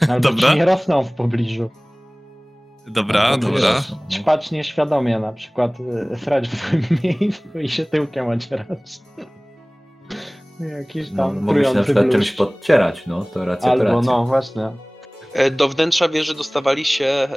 Albo Dobra. nie rosną w pobliżu. Dobra, Albo dobra. rosną, no. Ćpać nieświadomie na przykład y, srać w złym miejscu i się tyłkiem ocierać. Jakiś No, tam mogę się na przykład bluszcz. czymś podcierać, no, to racja to Albo racja. no właśnie. E, Do wnętrza wieży dostawali się e,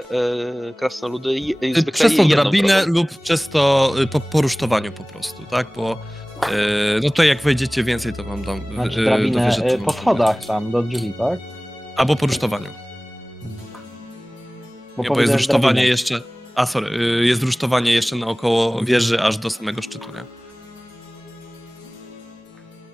krasnoludy zwykle Przez tą drabinę lub przez to y, po, po rusztowaniu po prostu, tak? Bo y, no to jak wejdziecie więcej, to wam dam. Znaczy y, drabinę dowiecie, co y, wam po schodach tam do drzwi, tak? Albo po rusztowaniu. nie, bo jest rusztowanie drabinę. jeszcze. A sorry, jest rusztowanie jeszcze naokoło wieży aż do samego szczytu, nie?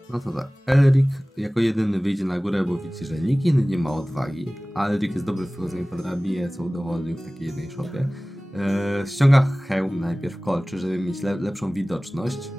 No to tak. Elric jako jedyny wyjdzie na górę, bo widzi, że nikt inny nie ma odwagi. A Elric jest dobry w wchodzeniu po drabinie, co udowodnił w takiej jednej szopie. Eee, ściąga hełm najpierw kolczy, żeby mieć le- lepszą widoczność.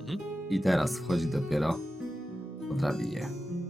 Mhm. I teraz wchodzi dopiero po drabinie,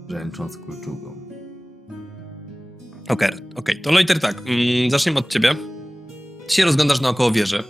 rzęcząc kulczugą. Okej, okej. To Loiter tak, mm, zaczniemy od ciebie. Ty się rozglądasz naokoło wieży.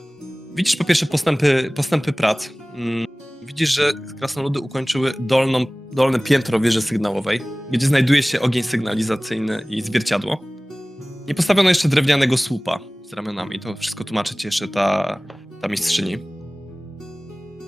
Widzisz po pierwsze postępy, postępy prac. Mm, Widzisz, że krasnoludy ukończyły dolną, dolne piętro wieży sygnałowej, gdzie znajduje się ogień sygnalizacyjny i zwierciadło. Nie postawiono jeszcze drewnianego słupa z ramionami. To wszystko tłumaczy ci jeszcze ta, ta mistrzyni.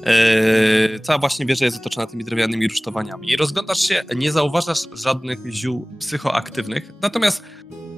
Eee, cała właśnie wieża jest otoczona tymi drewnianymi rusztowaniami. Rozglądasz się, nie zauważasz żadnych ziół psychoaktywnych, natomiast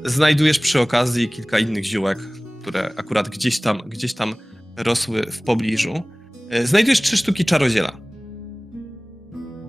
znajdujesz przy okazji kilka innych ziółek, które akurat gdzieś tam, gdzieś tam rosły w pobliżu. E, Znajdujesz trzy sztuki czaroziela.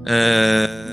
Eee...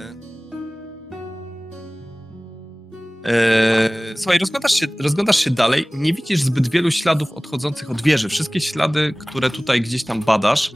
Eee, słuchaj, rozglądasz się, rozglądasz się dalej, nie widzisz zbyt wielu śladów odchodzących od wieży. Wszystkie ślady, które tutaj gdzieś tam badasz,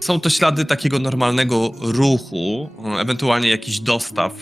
są to ślady takiego normalnego ruchu, ewentualnie jakiś dostaw.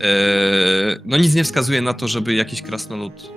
Eee, no nic nie wskazuje na to, żeby jakiś krasnolud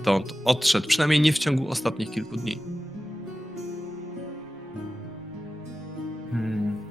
stąd odszedł, przynajmniej nie w ciągu ostatnich kilku dni.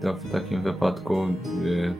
To w takim wypadku y,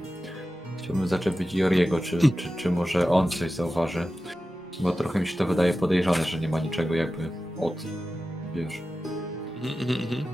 chciałbym zaczepić Joriego, czy, czy, czy może on coś zauważy. Bo trochę mi się to wydaje podejrzane, że nie ma niczego jakby od, wiesz. Mhm, mhm, mhm.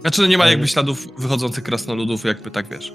Znaczy, no nie ma jakby śladów wychodzących krasnoludów, jakby tak wiesz.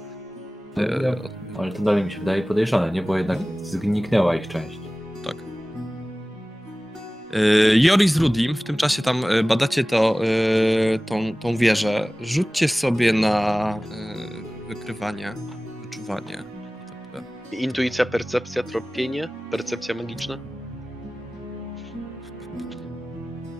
E, Ale to dalej mi się wydaje podejrzane, nie? Bo jednak zniknęła ich część. E, Jori z Rudim, w tym czasie tam e, badacie to, e, tą, tą wieżę. Rzućcie sobie na wykrywanie, wyczuwanie. Intuicja, percepcja, tropienie, percepcja magiczna.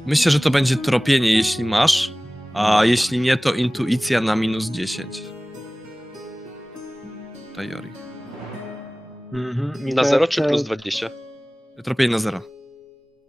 Myślę, że to będzie tropienie, jeśli masz, a jeśli nie, to intuicja na minus 10. Tutaj Jori. Mhm. Na to 0 jest, czy plus 20? Tropienie na 0.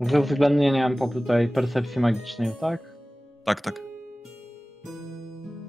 Z uwzględnieniem po tutaj percepcji magicznej, tak? Tak, tak.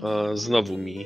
A, znowu mi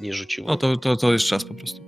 nie rzuciło. No to, to, to jeszcze raz po prostu.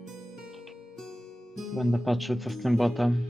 Będę patrzył, co z tym botem.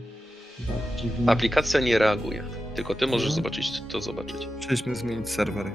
Aplikacja nie reaguje. Tylko ty możesz Mhm. zobaczyć, to zobaczyć. Chcieliśmy zmienić serwer.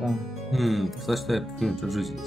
Tak. Hmm, to coś tutaj powinien przerzucić.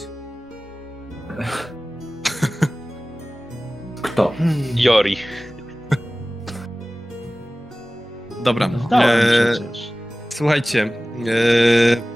Kto? Jori. Dobra. Zdałem e, przecież. Słuchajcie. E,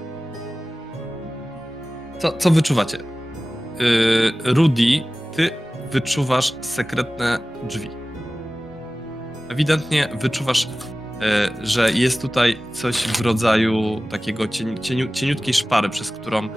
co, co wyczuwacie? E, Rudy, ty wyczuwasz sekretne drzwi. Ewidentnie wyczuwasz, e, że jest tutaj coś w rodzaju takiego cień, cieniu, cieniutkiej szpary, przez którą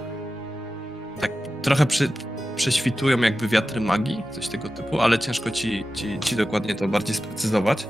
tak trochę przy, prześwitują jakby wiatry magii, coś tego typu, ale ciężko ci, ci, ci dokładnie to bardziej sprecyzować.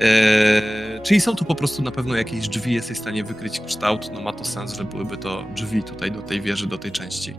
Eee, czyli są tu po prostu na pewno jakieś drzwi, jesteś w stanie wykryć kształt, no ma to sens, że byłyby to drzwi tutaj do tej wieży, do tej części.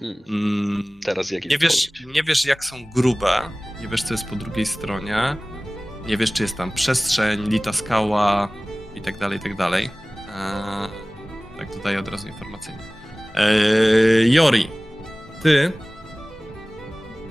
Hmm. Mm, Teraz jaki nie wiesz, nie wiesz jak są grube, nie wiesz co jest po drugiej stronie, nie wiesz czy jest tam przestrzeń, lita skała i tak dalej, i tak dalej. Eee, tak dodaję od razu informacyjnie. Eee, Jori, ty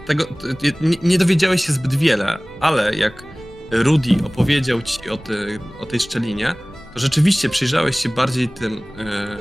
tego, ty, nie, nie dowiedziałeś się zbyt wiele, ale jak Rudy opowiedział ci o, ty, o tej szczelinie, to rzeczywiście przyjrzałeś się bardziej tym, e,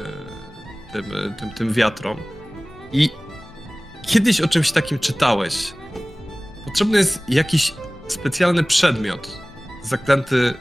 tym, e, tym, tym wiatrom i kiedyś o czymś takim czytałeś. Potrzebny jest jakiś specjalny przedmiot zaklęty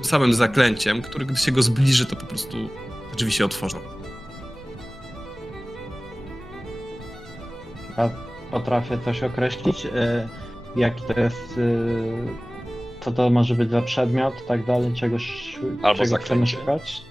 tym samym zaklęciem, który gdy się go zbliży, to po prostu drzwi się otworzą. A potrafię coś określić? E, jaki to jest. Co to może być za przedmiot, tak dalej, czegoś, Albo czego chcemy szukać?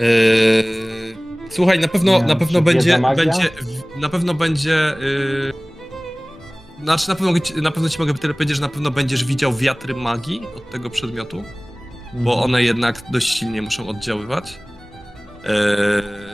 Eee, słuchaj, na pewno, Nie na pewno będzie, będzie, na pewno będzie, yy, znaczy na pewno, ci- na pewno ci mogę tyle powiedzieć, że na pewno będziesz widział wiatry magii od tego przedmiotu, bo Mhm. one jednak dość silnie muszą oddziaływać. Eee,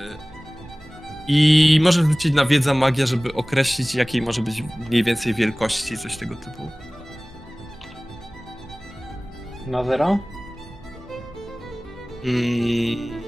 I możesz wrócić na wiedza magia, żeby określić, jakiej może być mniej więcej wielkości, coś tego typu. Na zero? Mm,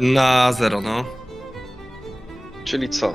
na zero, no. Czyli co?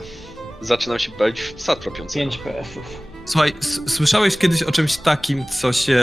Zaczynam się bawić w psa tropiącego. 5 PS-ów. Słuchaj, słyszałeś kiedyś o czymś takim, co się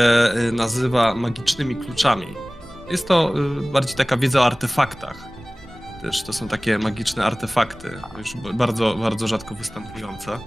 y, nazywa magicznymi kluczami. Jest to y, bardziej taka wiedza o artefaktach. Też to są takie magiczne artefakty, już bardzo, bardzo rzadko występujące.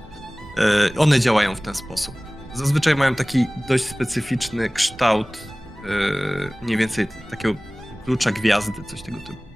Y, One działają w ten sposób. Zazwyczaj mają taki dość specyficzny kształt, y, mniej więcej takiego klucza gwiazdy, coś tego typu.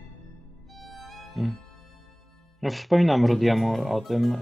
No, wspominam Rudiemu o tym. y,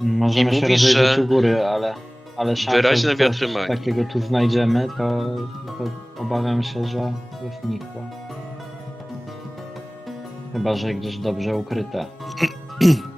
Możemy I się mówisz, rozejrzeć że u góry, ale, ale szansa, wyraźne że wiatry takiego tu znajdziemy, to, to obawiam się, że jest nikłe. Chyba, że gdzieś dobrze ukryte.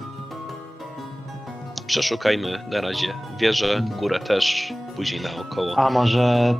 Przeszukajmy na razie wieżę, górę też, później naokoło. A może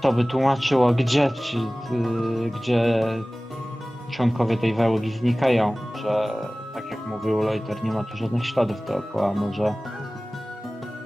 to by tłumaczyło, gdzie ci, y, gdzie członkowie tej załogi znikają, że tak jak mówił Leuter, nie ma tu żadnych śladów dookoła, może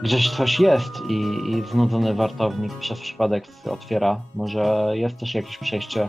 gdzieś coś jest i, i znudzony wartownik przez przypadek otwiera, może jest też jakieś przejście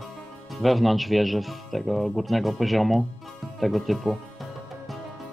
wewnątrz wieży z tego górnego poziomu, tego typu.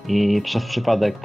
I przez przypadek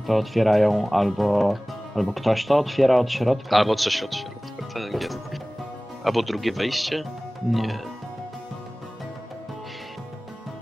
to otwierają albo, albo ktoś to otwiera od środka. Albo coś od środka, tak jest. Albo drugie wejście? No. Nie.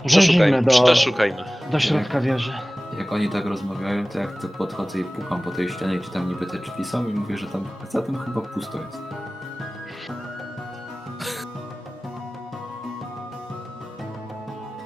Przeszukajmy, do, przeszukajmy. do środka wieży. Jak oni tak rozmawiają, to jak to podchodzę i pukam po tej ścianie, gdzie tam niby te drzwi są i mówię, że tam za tym chyba pusto jest.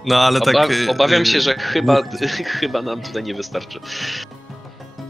No ale tak... Oba- y, obawiam y, się, że chyba, chyba nam tutaj nie wystarczy.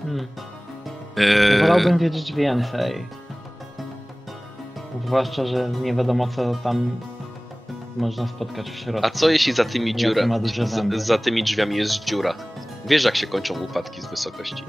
Hmm. y, Wolałbym wiedzieć więcej. Zwłaszcza, że nie wiadomo co tam można spotkać w środku. A co jeśli za tymi dziurami, ma duże zęby? z, za tymi drzwiami jest dziura? Wiesz jak się kończą upadki z wysokości.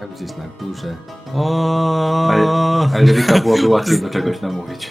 Tak gdzieś na górze. O. Ale Rika byłoby łatwiej do czegoś namówić.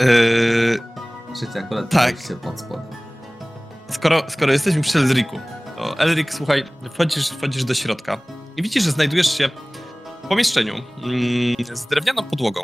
y, Trzecia akurat Tak. się pod spodem. skoro, skoro jesteśmy przy Elriku, to Elrik, słuchaj, wchodzisz, wchodzisz do środka i widzisz, że znajdujesz się w pomieszczeniu mm, z drewnianą podłogą.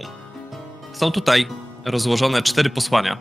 Są tutaj rozłożone cztery posłania,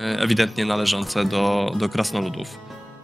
e, ewidentnie należące do, do krasnoludów.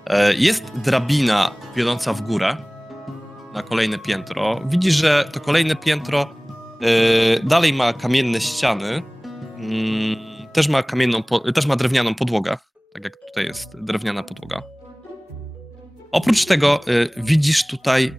E, Jest drabina wiodąca w górę na kolejne piętro. Widzisz, że to kolejne piętro e, dalej ma kamienne ściany, mm, też ma kamienną, też ma drewnianą podłogę, tak jak tutaj jest drewniana podłoga. Oprócz tego y, widzisz tutaj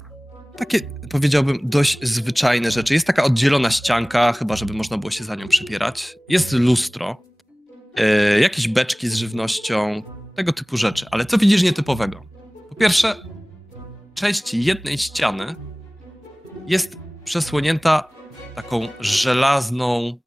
takie, powiedziałbym, dość zwyczajne rzeczy. Jest taka oddzielona ścianka, chyba żeby można było się za nią przypierać. Jest lustro, y, jakieś beczki z żywnością, tego typu rzeczy. Ale co widzisz nietypowego? Po pierwsze, część jednej ściany jest przesłonięta taką żelazną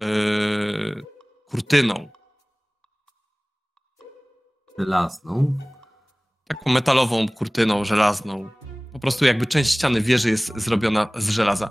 yy, kurtyną. Żelazną. Taką metalową kurtyną żelazną. Po prostu jakby część ściany wieży jest zrobiona z żelaza.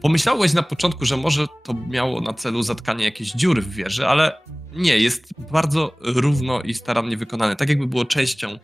Pomyślałeś na początku, że może to miało na celu zatkanie jakiejś dziury w wieży, ale nie, jest bardzo równo i starannie wykonane. Tak jakby było częścią,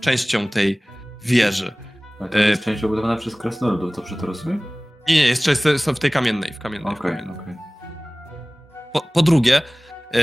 częścią tej wieży. Ale to E, jest część obudowana przez krasnoludów, dobrze to rozumiem? Nie, nie, jest są w tej kamiennej, w kamiennej. Okej, okej. Po, po drugie, yy,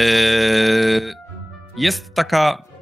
jest taka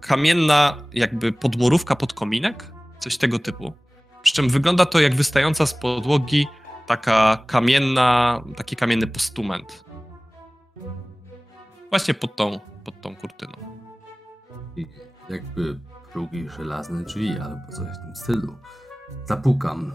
kamienna jakby podmurówka pod kominek, coś tego typu. Przy czym wygląda to jak wystająca z podłogi taka kamienna, taki kamienny postument. Właśnie pod tą, pod tą kurtyną. Jakby progi żelazne drzwi albo coś w tym stylu. Zapukam.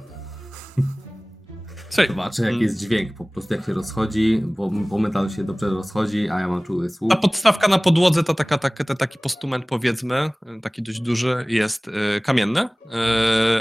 Słuchaj, Zobaczę jaki mm, jest dźwięk, po prostu jak się rozchodzi, bo, bo metal się dobrze rozchodzi, a ja mam czuły słuch. Ta podstawka na podłodze, to taka, taka, te- taki postument powiedzmy, taki dość duży, jest y, kamienny, y,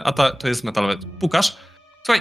a ta, to jest metalowe. Pukasz, słuchaj,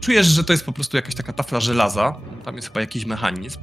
czujesz, że to jest po prostu jakaś taka tafla żelaza, tam jest chyba jakiś mechanizm,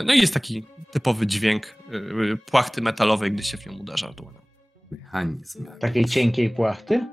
y, no i jest taki typowy dźwięk y, y, płachty metalowej, gdy się w nią uderza dłonią. Mechanizm. Takiej cienkiej płachty?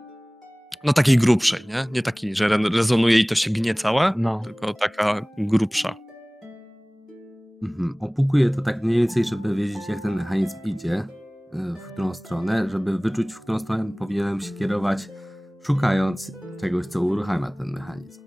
No takiej grubszej, nie? Nie taki, że re- rezonuje i to się gnie całe, No. tylko taka grubsza. Mhm. Opukuję to tak mniej więcej, żeby wiedzieć jak ten mechanizm idzie, y, w którą stronę, żeby wyczuć w którą stronę powinienem się kierować, szukając czegoś, co uruchamia ten mechanizm.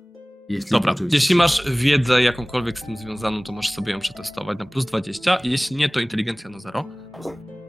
Jeśli Dobra, jeśli masz wiedzę jakąkolwiek z tym związaną, to możesz sobie ją przetestować na plus 20, i jeśli nie, to inteligencja na 0.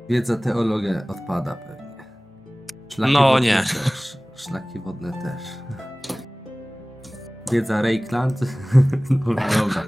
Wiedza teologia odpada pewnie. Szlaki No nie. Też. Szlaki wodne też. Wiedza Reikland. dobra, dobra.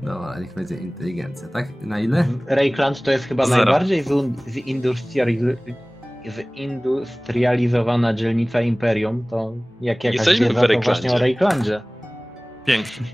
Dobra, niech będzie inteligencja, tak? Na ile? Reikland to jest chyba Zero. najbardziej zindustrializ- zindustrializowana dzielnica Imperium, to jak jakaś Jesteśmy w wiedza, to Reiklandzie. właśnie o Reiklandzie. Pięknie.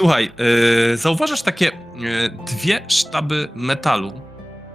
Słuchaj, yy, zauważasz takie yy, dwie sztaby metalu,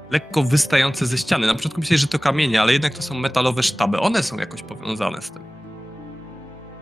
lekko wystające ze ściany. Na początku myślałeś, że to kamienie, ale jednak to są metalowe sztaby. One są jakoś powiązane z tym.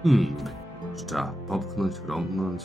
Hmm. Trzeba popchnąć, rąbnąć.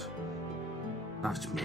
Sprawdźmy.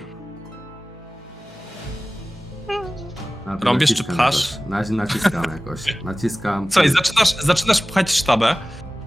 Rąbiesz czy pchasz? jakoś. Na, naciskam jakoś. Naciskam. Słuchaj, zaczynasz, zaczynasz pchać sztabę.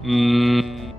Mm,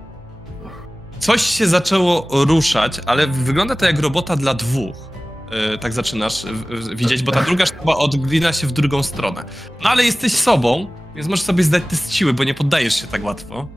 coś się zaczęło ruszać, ale wygląda to jak robota dla dwóch. Yy, tak zaczynasz w- w- widzieć, bo ta druga sztaba odglina się w drugą stronę. No ale jesteś sobą, więc możesz sobie zdać test siły, bo nie poddajesz się tak łatwo.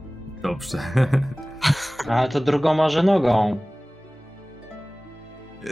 Dobrze. A to drugą może nogą.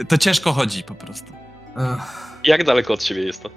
To ciężko chodzi po prostu. Ech, Jak daleko od siebie jest to?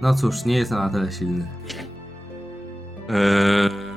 No cóż, nie jestem na tyle silny. Yy,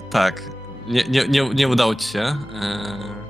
tak. Nie, nie, nie, nie udało ci się. Yy...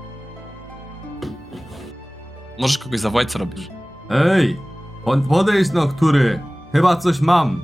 Możesz kogoś zawołać, co robisz? Ej! Pod- Podejdź no, który? Chyba coś mam.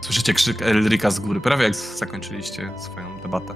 Słyszycie krzyk Elrika z góry, prawie jak zakończyliście swoją debatę.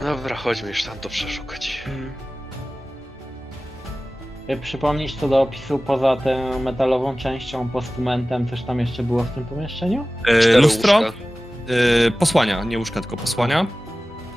Dobra, chodźmy już tam to przeszukać. Y, Przypomnieć co do opisu poza tą metalową częścią, postumentem, coś tam jeszcze było w tym pomieszczeniu? E, lustro, e, posłania, nie łóżka, tylko posłania.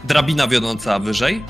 Drabina wiodąca wyżej.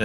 E,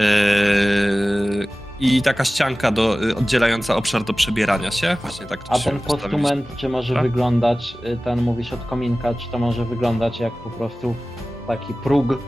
I taka ścianka do, e, oddzielająca obszar do przebierania się. Właśnie tak A ten postument, czy może Tak. wyglądać, y, ten mówisz od kominka, czy to może wyglądać jak po prostu taki próg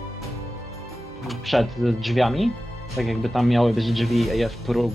przed drzwiami? Tak jakby tam miały być drzwi, a jest próg.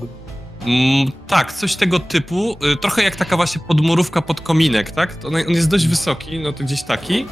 Mm, tak, coś tego typu. Y, Trochę jak taka właśnie podmurówka pod kominek, tak? On, on jest dość wysoki, no to gdzieś taki. Y,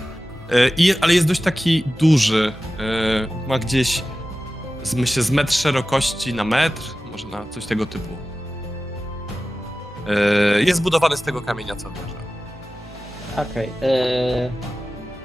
I, ale jest dość taki duży. Y, Ma gdzieś, z, myślę, z metr szerokości na metr, może na coś tego typu. Y, Jest zbudowany z tego kamienia, co wierzę. Okej.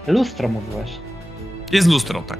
y, Lustro mówiłeś. Jest lustro, tak.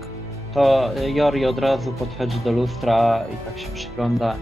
To Jori od razu podchodzi do lustra i tak się przygląda.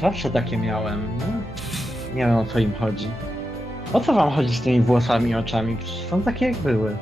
Zawsze takie miałem, no. Nie wiem o co im chodzi. O co wam chodzi z tymi włosami i oczami? Przecież są takie jak były.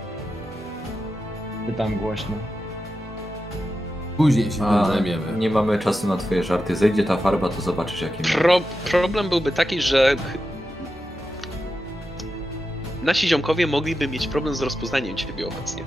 Pytam głośno. Później się tym zajmiemy. nie mamy czasu na twoje żarty. Zejdzie ta farba, to zobaczysz jaki. Pro, problem byłby taki, że nasi ziomkowie mogliby mieć problem z rozpoznaniem ciebie obecnie.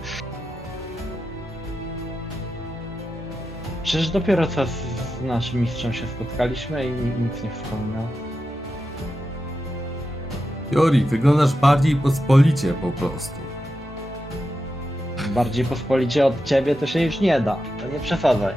Przecież dopiero co z, z naszym mistrzem się spotkaliśmy i ni- nic nie wspomniał. Jori, wyglądasz bardziej pospolicie po prostu. Bardziej pospolicie od ciebie to się już nie da. To nie przesadzaj.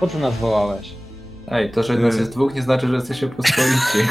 Po co nas wołałeś? Ej, to, że nas jest dwóch nie znaczy, że jesteście pospolici.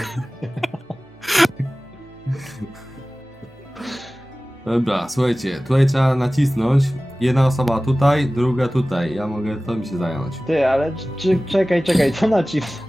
Dobra, słuchajcie, tutaj trzeba nacisnąć. Jedna osoba tutaj, druga tutaj. Ja mogę to mi się zająć. Ty, ale czy, czekaj, czekaj, co nacis?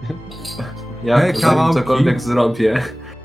Ja Ej, zanim kawałki. cokolwiek zrobię,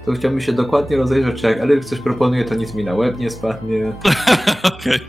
to chciałbym się dokładnie rozejrzeć, czy jak Eryk coś proponuje, to nic mi na łeb nie spadnie. Okej.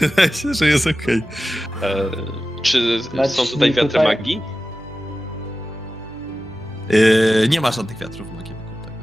Wydaje się, że jest okej. E, czy Znaczy, są tutaj wiatry tutaj- magii? Yy, Nie ma żadnych wiatrów magii wokół tego.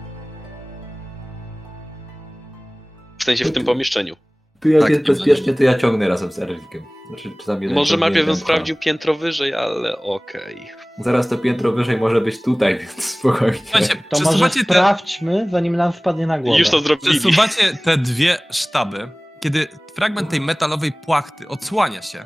W sensie w tym pomieszczeniu. Tu jak Tak. jest bezpiecznie, to ja ciągnę razem z Erykiem. Znaczy, Może najpierw bym sprawdził piętro wyżej, ale okej. Zaraz to piętro wyżej może być tutaj, więc spokojnie. Słuchajcie, To może te, sprawdźmy, zanim nam spadnie na głowę. Już to zrobili. przesuwacie te dwie sztaby, kiedy fragment tej metalowej płachty odsłania się.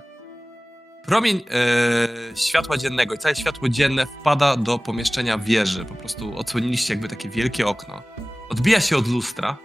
Promień e, światła dziennego i całe światło dzienne wpada do pomieszczenia wieży. Po prostu odsłoniliście jakby takie wielkie okno. Odbija się od lustra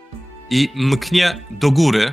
i mknie do góry,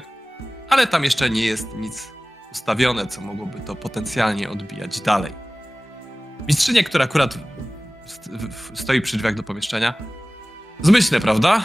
ale tam jeszcze nie jest nic ustawione, co mogłoby to potencjalnie odbijać dalej. Mistrzynie, która akurat stoi przy drzwiach do pomieszczenia, zmyślne, prawda?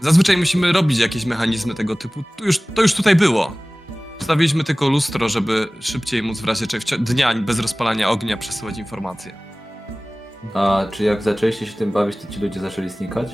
Zazwyczaj musimy robić jakieś mechanizmy tego typu. To już, to już tutaj było. Wstawiliśmy tylko lustro, żeby szybciej móc w razie dnia bez rozpalania ognia przesyłać informacje. A czy jak zaczęliście się tym bawić, to ci ludzie zaczęli znikać?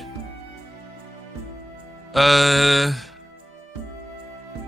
Eee,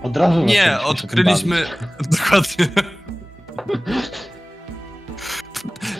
Od razu nie, odkryliśmy. Dokładnie.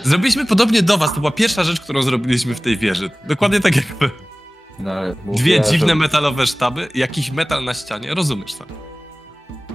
Zrobiliśmy podobnie do was. To była pierwsza rzecz, którą zrobiliśmy w tej wieży. Dokładnie tak jak wy. No ale Dwie mówiła, dziwne że... metalowe sztaby, jakiś metal na ścianie, rozumiesz to?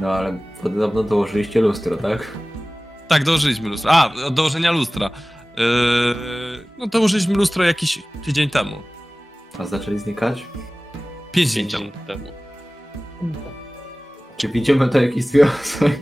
No ale podobno dołożyliście lustro, tak? Tak, dołożyliśmy lustro. A, od dołożenia lustra. Eee, no dołożyliśmy lustro jakiś tydzień temu. A zaczęli znikać? Pięć dni temu. dni temu. Czy widzimy to jakiś związek?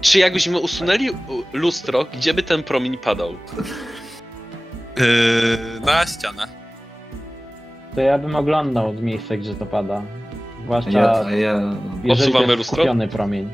Czy jakbyśmy usunęli lustro, gdzie by ten promień padał? Eee, na ścianę. To ja bym oglądał z miejsca, gdzie to pada. Zwłaszcza Ja, ja... jeżeli to Odsuwamy jest lustro? skupiony promień.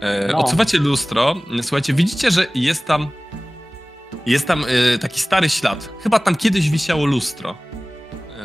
E, No. Odsuwacie lustro. Słuchajcie, widzicie, że jest tam. Jest tam e, taki stary ślad. Chyba tam kiedyś wisiało lustro.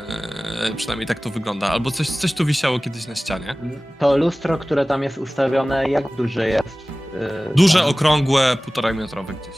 E, przynajmniej tak to wygląda. Albo coś, coś tu wisiało kiedyś na ścianie. To lustro, które tam jest ustawione, jak duże jest? Yy, Duże, tam? okrągłe, półtora metrowe gdzieś.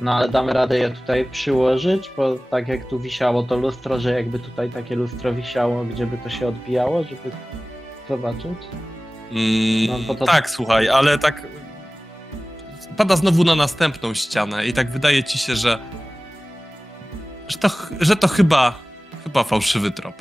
No ale damy radę je tutaj przyłożyć, bo tak jak tu wisiało to lustro, że jakby tutaj takie lustro wisiało, gdzie by to się odbijało, żeby zobaczyć? Mm, No, to- Tak, słuchaj, ale tak. Pada znowu na następną ścianę i tak wydaje ci się, że że to, że to chyba, chyba fałszywy trop.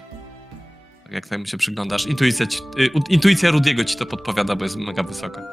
Tak jak temu się przyglądasz. Intuicja, ci, y, intuicja Rudiego ci to podpowiada, bo jest mega wysoka.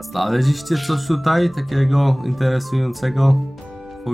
Znaleźliście coś tutaj takiego interesującego?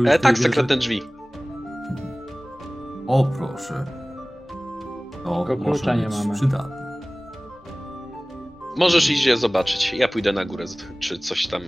E, tak, twój sekretne drzwi. O proszę. To Tylko klucza nie mamy. przydatne. Możesz iść je zobaczyć. Ja pójdę na górę, czy coś tam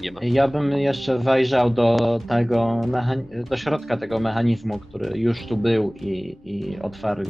nie ma. Ja bym jeszcze zajrzał do tego, mechan- do środka tego mechanizmu, który już tu był i, i otwarł.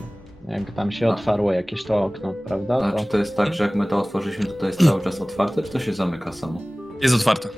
Jak tam się A. otwarło jakieś to okno, prawda? A To, czy to jest tak, że jak my to otworzyliśmy, to to jest cały czas otwarte, czy to się zamyka samo? Jest otwarta.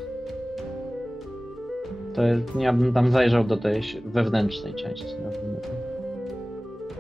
to jest, ja bym tam zajrzał do tej wewnętrznej części. nazwijmy to.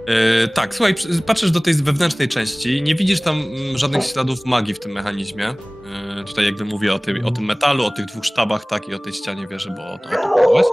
E, tak, słuchaj, patrzysz do tej wewnętrznej części, nie widzisz tam mm, żadnych śladów magii w tym mechanizmie. E, tutaj jakby mówię o tym, o tym metalu, o tych dwóch sztabach, tak, i o tej ścianie wieży, bo o to, o to pytałeś.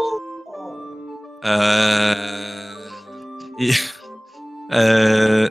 Eee, eee,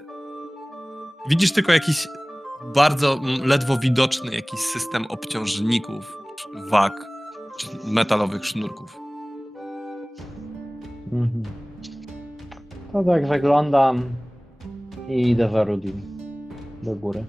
widzisz tylko jakiś bardzo mm, ledwo widoczny jakiś system obciążników, wag, metalowych sznurków. Mhm. To tak wyglądam i idę za Rudim do góry.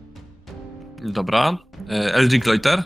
Dobra. E, Eldrick Loiter?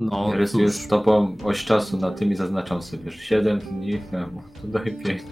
No, Rysuję cóż, stopą oś czasu na tym i zaznaczam sobie, że 7 dni temu. To daje 5.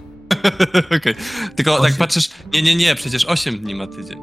Okej. Tylko tak Osiem. patrzysz, nie, nie, nie, przecież 8 dni ma tydzień.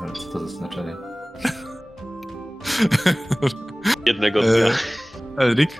Ale co to za znaczenie? Jednego E, dnia. Elric?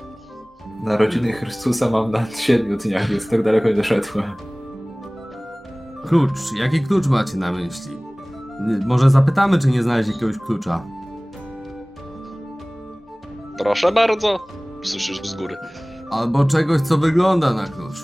Narodziny Chrystusa mam na 7 dniach, więc tak daleko nie doszedłem. klucz. Jaki klucz macie na myśli? Może zapytamy, czy nie znaleźli jakiegoś klucza. Proszę bardzo. Słyszysz z góry. Albo czegoś, co wygląda na klucz.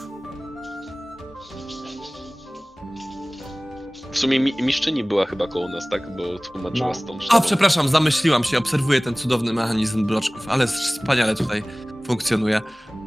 W sumie mi, mistrzyni była chyba koło nas, tak? Bo tłumaczyła No. A, sztabą. przepraszam, zamyśliłam się, obserwuję ten cudowny mechanizm bloczków, ale wspaniale tutaj funkcjonuje.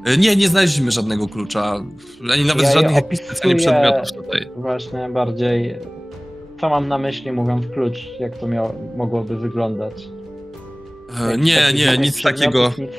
E, Nie, nie znaleźliśmy żadnego klucza, ani nawet Ja żadnych jakichś specjalnie przedmiotów tutaj. Właśnie bardziej, co mam na myśli mówiąc klucz, jak to miało, mogłoby wyglądać. E, Jak- Nie, nie, nic takiego. nic-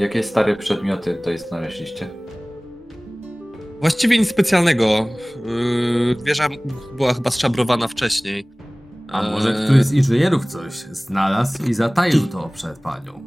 Jakie stare przedmioty tutaj znaleźliście? Właściwie nic specjalnego. Yy, Wieża była chyba szczabrowana wcześniej. A może któryś z inżynierów coś znalazł i zataił to przed panią.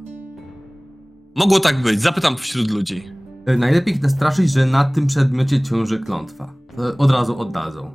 Mogło tak być, zapytam wśród ludzi. E, Najlepiej ich nastraszyć, że na tym przedmiocie ciąży klątwa. Od razu oddadzą.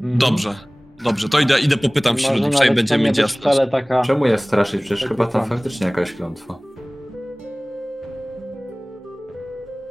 Dobrze, dobrze, to idę, idę popytam wśród ludzi, przynajmniej będziemy mieć jasność. taka... Czemu ja straszyć? Przecież Tak chyba tam faktycznie jakaś klątwa.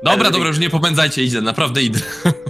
Dobra, Elric. dobra, już nie popędzajcie, idę, naprawdę idę.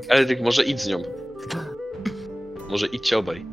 Elryk, może idź z nią. Może idźcie obaj.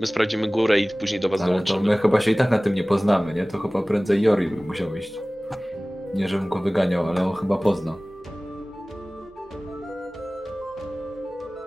My sprawdzimy górę i później do was Ale to dołączymy. my chyba się i tak na tym nie poznamy, nie? To chyba prędzej Jori by musiał iść. Nie, żebym go wyganiał, ale on chyba pozna.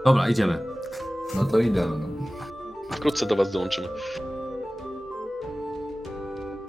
Dobra, idziemy. No to idę, no. Wkrótce do was dołączymy.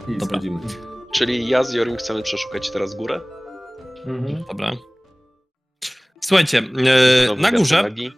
I Dobra. schodzimy. Czyli ja z Jorim chcemy przeszukać teraz górę. Mhm. Dobra. Słuchajcie, Znowu na górze, magii.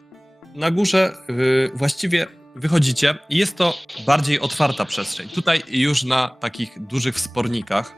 na górze y, właściwie wychodzicie i jest to bardziej otwarta przestrzeń. Tutaj już na takich dużych wspornikach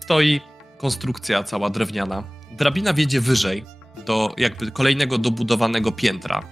stoi konstrukcja cała drewniana. Drabina wiedzie wyżej do jakby kolejnego dobudowanego piętra.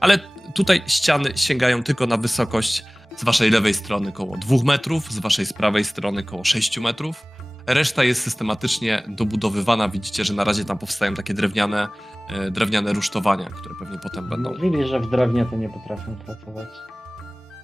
Ale tutaj ściany sięgają tylko na wysokość z waszej lewej strony około 2 metrów, z waszej prawej strony około 6 metrów. Reszta jest systematycznie dobudowywana. Widzicie, że na razie tam powstają takie drewniane, e, drewniane rusztowania, które pewnie potem będą. Mówili, że w drewnie to nie potrafią pracować.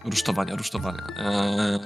Rusztowania, rusztowania. Eee...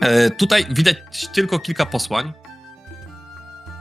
E, tutaj widać tylko kilka posłań.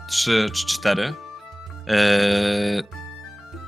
Trzy czy cztery. Eee...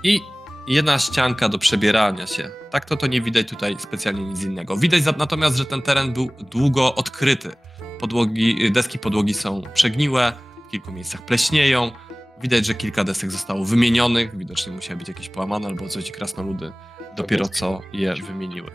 I jedna ścianka do przebierania się. Tak to to nie widać tutaj specjalnie nic innego. Widać natomiast, że ten teren był długo odkryty. Podłogi, deski podłogi są przegniłe, w kilku miejscach pleśnieją. Widać, że kilka desek zostało wymienionych. Widocznie musiały być jakieś połamane albo coś krasnoludy dopiero co je wymieniły.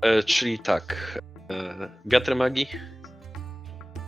E, czyli tak. E, wiatr magii.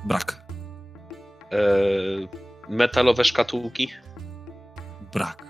Brak. E, metalowe szkatułki. Brak.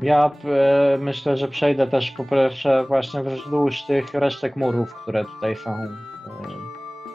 Ja e, myślę, że przejdę też po pierwsze właśnie wzdłuż tych resztek murów, które tutaj są. E,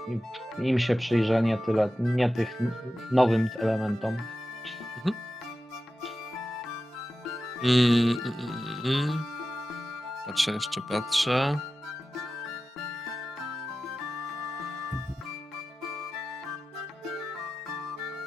im- im się przyjrzę, nie tyle, nie tych nowym elementom. Mm, mm, mm, mm. Patrzę jeszcze, patrzę.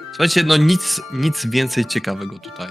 Słuchajcie, no nic, nic więcej ciekawego tutaj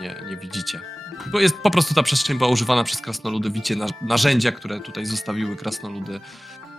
nie, nie widzicie. Bo jest po prostu ta przestrzeń była używana przez krasnoludy. Widzicie na, narzędzia, które tutaj zostawiły krasnoludy.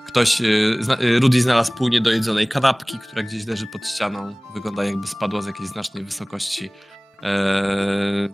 Ktoś, y, zna, y, Rudy znalazł pół niedojedzonej kanapki, która gdzieś leży pod ścianą. Wygląda jakby spadła z jakiejś znacznej wysokości. Eee,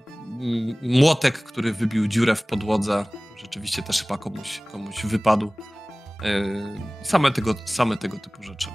młotek, który wybił dziurę w podłodze. Rzeczywiście też chyba komuś, komuś wypadł. Eee, same, tego, same tego typu rzeczy.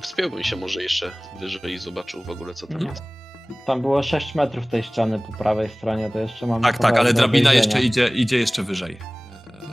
Wspiąłbym się może jeszcze wyżej i zobaczył w ogóle, co tam Mhm. jest. Tam było 6 metrów tej ściany po prawej stronie, to jeszcze mam. Tak, tak, ale drabina jeszcze idzie, idzie jeszcze wyżej.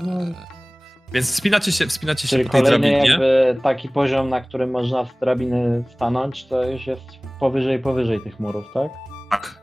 No. Więc wspinacie się, wspinacie się po tej kolejny drabinie. jakby taki poziom, na którym można z drabiny stanąć, to już jest powyżej, powyżej tych murów, tak? Tak.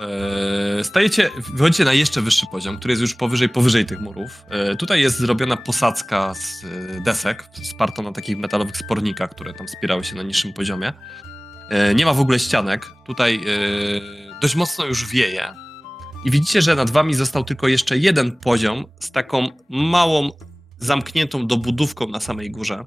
Eee, Stajecie, wychodzicie na jeszcze wyższy poziom, który jest już powyżej, powyżej tych murów. Eee, Tutaj jest zrobiona posadzka z e, desek, sparta na takich metalowych spornikach, które tam wspierały się na niższym poziomie. Eee, Nie ma w ogóle ścianek. Tutaj eee, dość mocno już wieje. I widzicie, że nad wami został tylko jeszcze jeden poziom z taką małą, zamkniętą dobudówką na samej górze.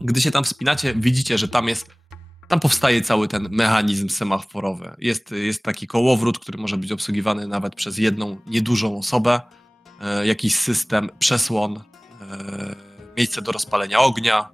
Gdy się tam wspinacie, widzicie, że tam jest tam powstaje cały ten mechanizm semaforowy. Jest, jest taki kołowrót, który może być obsługiwany nawet przez jedną niedużą osobę, e, jakiś system, przesłon, e, miejsce do rozpalenia ognia,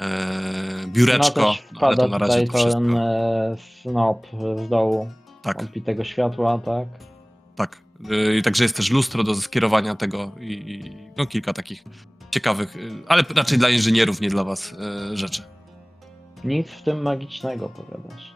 e, biureczko. No też No, ale to wpada na razie tutaj to wszystko. ten e, snop z dołu Tak, odbitego światła, tak? tak. E, I także jest też lustro do skierowania tego i, i no, kilka takich ciekawych, e, ale raczej dla inżynierów, nie dla was e, rzeczy. Nic w tym magicznego, powiadasz.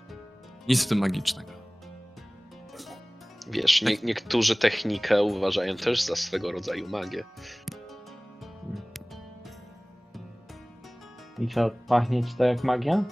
Nic w tym magicznego. Wiesz, nie, niektórzy technikę uważają też za swego rodzaju magię. I co, pachnie ci to jak magia?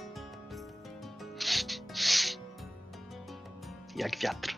Jak wiatr.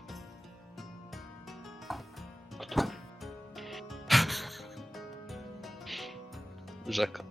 Rzeka.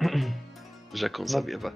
Rzeką zawiewa.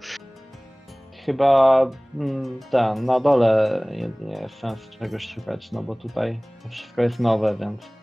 Chyba mm, ten, na dole jedynie jest sens czegoś szukać, no bo tutaj wszystko jest nowe, więc...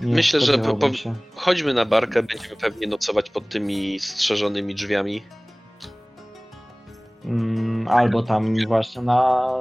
Nie Myślę, że po- po-. Chodźmy na barkę, będziemy pewnie nocować pod tymi strzeżonymi drzwiami. Mm, albo tam właśnie na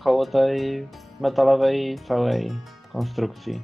koło tej metalowej całej konstrukcji.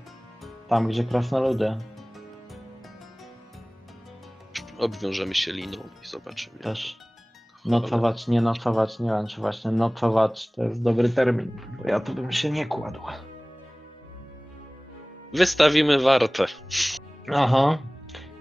Tam, gdzie krasnoludy Obwiążemy się liną i zobaczymy. też. Nocować, nie nocować, nie wiem czy właśnie nocować to jest dobry termin, bo ja to bym się nie kładł. Wystawimy wartę. Aha.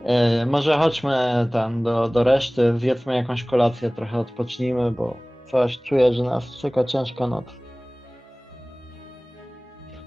E, może chodźmy tam do, do reszty, zjedzmy jakąś kolację, trochę odpocznijmy, bo coś czuję, że nas czeka ciężka noc.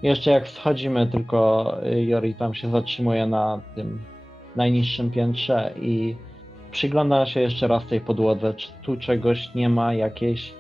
Jeszcze jak schodzimy, tylko y, Jori tam się zatrzymuje na tym najniższym piętrze i przygląda się jeszcze raz tej podłodze, czy tu czegoś nie ma, jakieś...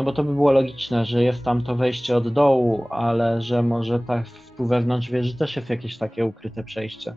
No bo to by było logiczne, że jest tam to wejście od dołu, ale że może tak tu wewnątrz wieży też jest jakieś takie ukryte przejście.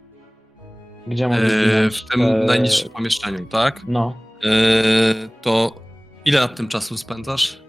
Gdzie mogę E, zginąć w tym te- najniższym pomieszczeniu, tak? No, E, to ile nad tym czasu spędzasz?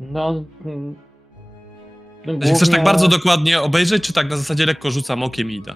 no... mm, Jeśli chcesz tak głównie- bardzo dokładnie obejrzeć, czy tak na zasadzie lekko rzucam okiem i idę?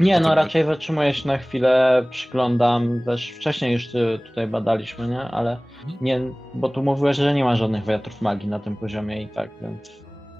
Nie, no raczej zatrzymuję się na chwilę, przyglądam, też wcześniej już tu- tutaj badaliśmy, nie? Ale Mhm. nie, bo tu mówiłeś, że nie ma żadnych wiatrów magii na tym poziomie i tak, więc...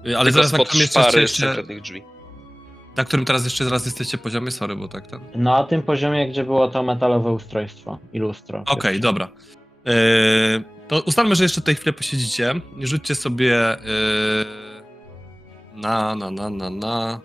E, Ale Tylko zaraz na którym jeszcze, sekretnych drzwi. na którym teraz jeszcze zaraz jesteście poziomie, sorry, bo tak ten. No a tym poziomie, gdzie było to metalowe ustrojstwo i lustro. Okej, dobra. E, to ustalmy, że jeszcze tutaj chwilę posiedzicie. Rzućcie sobie e, na, na, na, na, na.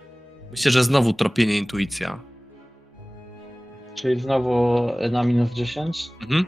Myślę, że znowu tropienie intuicja. Czyli znowu na minus 10? Mhm.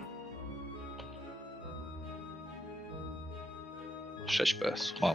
6 PS. Wow.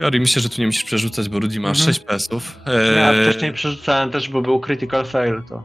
Jori, myślę, że tu nie musisz przerzucać, bo Rudy ma Mhm. 6 PS-ów. Ja E, wcześniej przerzucałem też, bo był critical fail, to...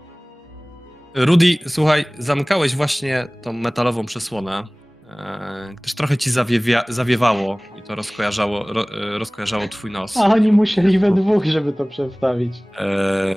Rudy, słuchaj, zamkałeś właśnie tą metalową przesłonę e, gdyż trochę ci zawiewia, zawiewało i to rozkojarzało, ro, e, rozkojarzało twój nos. A oni musieli we dwóch, żeby to przedstawić. E,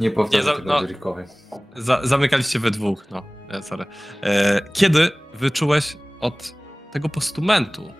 Nie powtarzam Nie, za- tego no. Za, zamykaliście we dwóch, no, e, sorry. E, kiedy wyczułeś od tego postumentu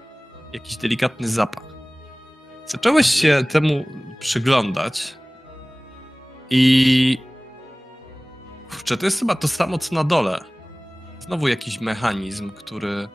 jakiś delikatny zapach? Zacząłeś się temu przyglądać i kurczę, to jest chyba to samo co na dole. Znowu jakiś mechanizm, który,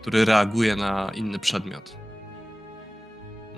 który reaguje na inny przedmiot.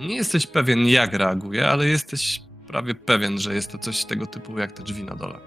Nie jesteś pewien jak reaguje, ale jesteś prawie pewien, że jest to coś tego typu jak te drzwi na dole.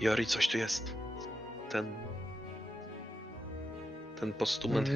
Jori, coś tu jest. Ten. Ten postument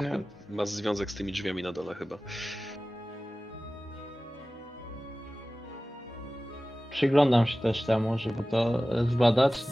ma związek z tymi drzwiami na dole chyba. Przyglądam się też temu, żeby to zbadać.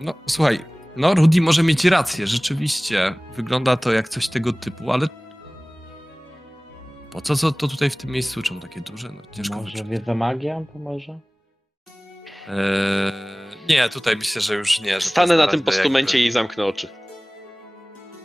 No, słuchaj, no Rudy może mieć rację, rzeczywiście wygląda to jak coś tego typu, ale po co co to tutaj w tym miejscu? Czemu takie duże? No, ciężko Może wyczuć. wiedza magia pomoże? Eee, nie, tutaj myślę, że już nie. Że Stanę na tym postumencie jakby- i zamknę oczy.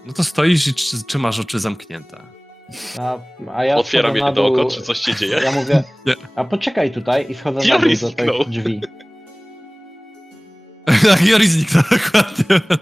No to stoisz i czy, czy masz oczy zamknięte? A, a ja Otwieram je na do oko, czy coś się dzieje. Ja mówię, a poczekaj tutaj i schodzę na Jori dół do tych drzwi. Tak, Jori zniknął dokładnie.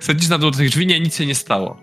Sadzisz na dół tych drzwi, nie, nic się nie stało.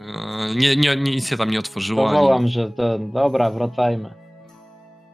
Eee, Nie, nie, nic się tam nie otworzyło. ani- Powołam, że to, dobra, wracajmy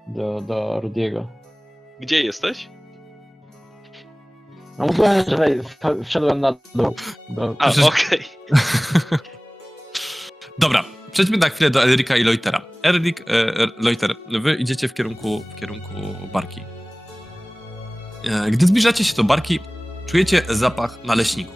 do, do Rudiego. Gdzie jesteś? No mówiłem, że wszedłem na dół. Do, A, Przecież- okej. Dobra, przejdźmy na chwilę do Elrika i Loitera. Elrik, e, e, Loiter, wy idziecie w kierunku, w kierunku barki. E, gdy zbliżacie się do barki, czujecie zapach naleśników.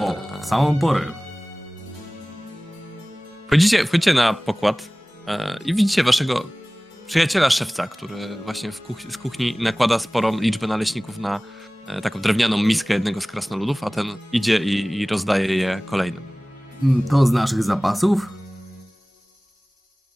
O, samą porę. Wchodzicie, wchodzicie na pokład e, i widzicie waszego przyjaciela szewca, który właśnie w kuch- z kuchni nakłada sporą liczbę naleśników na e, taką drewnianą miskę jednego z krasnoludów, a ten idzie i, i rozdaje je kolejnym. Mm, To z naszych zapasów?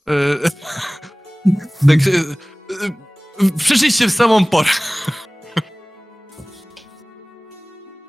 Tak, przyszliście w samą porę.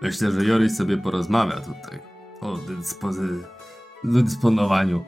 Myślę, że Joris sobie porozmawia tutaj o dyspozy... dysponowaniu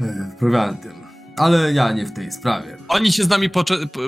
e, prowiantem. Ale ja nie w tej sprawie. Oni się z nami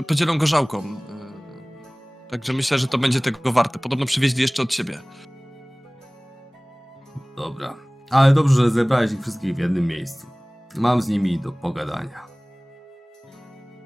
podzielą gorzałką. e, Także myślę, że to będzie tego warte. Podobno przywieźli jeszcze od siebie. Dobra. Ale dobrze, że zebrałeś ich wszystkich w jednym miejscu. Mam z nimi do pogadania.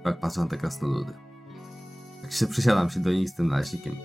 Tak patrzę na te krasnoludy. Jak się przysiadam się do nich z tym naleśnikiem.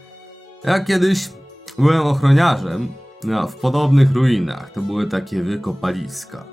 Ja kiedyś byłem ochroniarzem no, w podobnych ruinach. To były takie wykopaliska.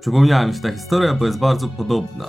Przypomniała mi się ta historia, bo jest bardzo podobna.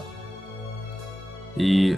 I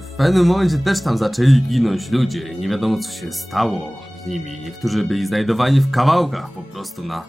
w pewnym momencie też tam zaczęli ginąć ludzie i nie wiadomo co się stało z nimi. Niektórzy byli znajdowani w kawałkach po prostu na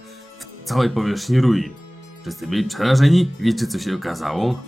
całej powierzchni ruin. Wszyscy byli przerażeni. Wiecie co się okazało?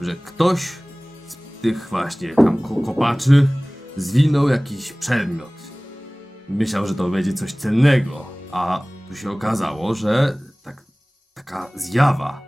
Że ktoś z tych właśnie tam ko- kopaczy zwinął jakiś przedmiot. Myślał, że to będzie coś cennego, a tu się okazało, że tak, taka zjawa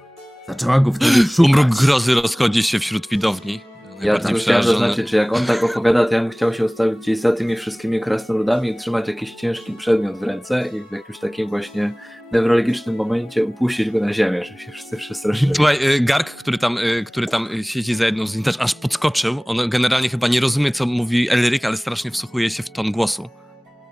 zaczęła go wtedy szukać. Umruk grozy rozchodzi się wśród widowni. Ja tylko chciałem zaznaczyć, że jak on tak opowiada, to ja bym chciał się ustawić gdzieś za tymi wszystkimi krasnoludami i trzymać jakiś ciężki przedmiot w ręce i w jakimś takim właśnie newrologicznym momencie upuścić go na ziemię, żeby się wszyscy przestraszyli. Słuchaj, y, Garg, który tam, y, który tam siedzi za jedną z nich, aż podskoczył. On generalnie chyba nie rozumie, co mówi Elryk, ale strasznie wsłuchuje się w ton głosu.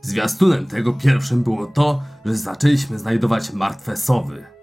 Zwiastunem tego pierwszym było to, że zaczęliśmy znajdować martwe sowy.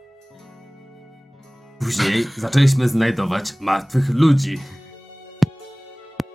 Później zaczęliśmy znajdować martwych ludzi.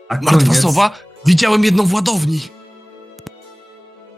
A Martwa koniec sowa? Widziałem jedną w ładowni.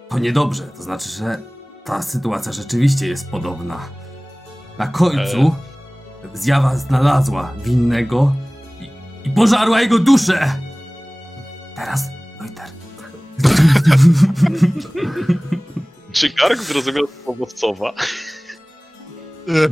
to niedobrze, to znaczy, że ta sytuacja rzeczywiście jest podobna. Na końcu zjawa znalazła winnego i, i pożarła jego duszę. Teraz, Lojter, Czy Garg zrozumiał słowo sowa?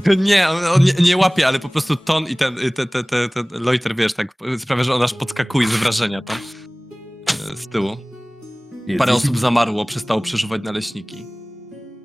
Y, Nie, on, on nie, nie łapie, ale po prostu ton i ten, te, te, te, ten Loiter, wiesz, tak sprawia, że on aż podskakuje z wrażenia tam y, z tyłu. Parę jeśli- osób zamarło, przestało przeżywać naleśniki.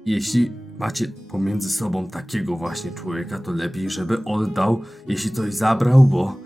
Jeśli macie pomiędzy sobą takiego właśnie człowieka, to lepiej, żeby oddał, jeśli coś zabrał, bo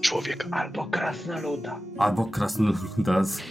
człowiek. Albo krasnoluda. Albo krasnoludas.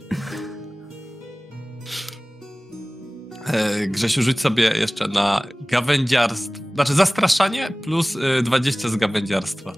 Grzesiu, rzuć sobie jeszcze na gawędziarstwo. Znaczy zastraszanie plus y, 20 z gawędziarstwa.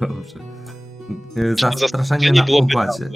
Dobrze. Y, Zastraszanie Zastraszenie na byłoby układzie.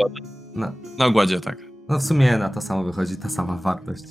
Na, Na ogładzie, tak. no w sumie na to samo wychodzi, ta sama wartość.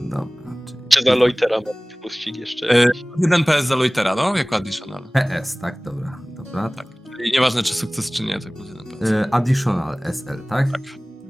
Dobra, czyli... Czy za Loitera mam wypuścić jeszcze? E? Jeden PS za Loitera, no? Jako additional. PS, tak, dobra, dobra. Tak. Czyli nieważne, czy sukces, czy nie, to plus jeden PS. Additional SL, tak?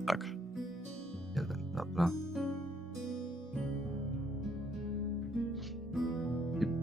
Tak. Jeden,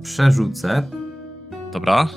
przerzucę. Dobra.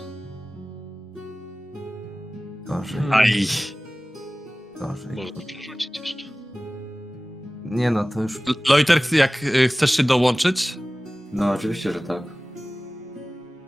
Gorzej, Aj. gorzej. Można przerzucić jeszcze. Nie no, to już... Loiter, jak y, chcesz się dołączyć, No oczywiście, że tak.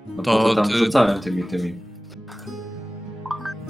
No To to, tam rzucałem tymi, tymi.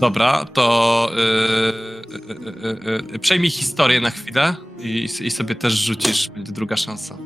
dobra, to y, y, y, y, y, przejmij historię na chwilę i, i sobie też rzucisz, będzie druga szansa.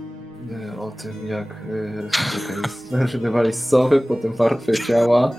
O tym jak yy, z sowy, potem martwe ciała.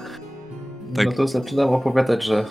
Tak. No to zaczynam opowiadać, że,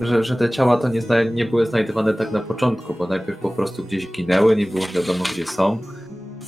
yy, że, że te ciała to nie, zna, nie były znajdowane tak na początku, bo najpierw po prostu gdzieś ginęły, nie było wiadomo gdzie są.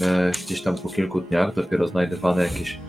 E, gdzieś tam po kilku dniach dopiero znajdowane jakieś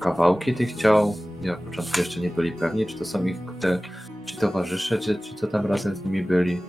kawałki tych ciał. Ja w początku jeszcze nie byli pewni, czy to są ich te, czy towarzysze, czy, czy to tam razem z nimi byli.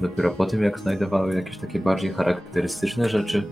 Dopiero po tym, jak znajdowały jakieś takie bardziej charakterystyczne rzeczy,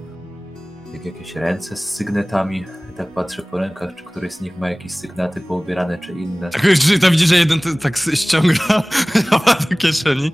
jak jakieś ręce z sygnetami. I tak patrzę po rękach, czy któryś z nich ma jakieś sygnaty poubierane, czy inne. Tak, już to widzisz, że jeden t- tak ściąga do kieszeni.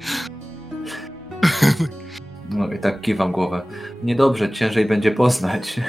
No i tak kiwam głowę. Niedobrze, ciężej będzie poznać.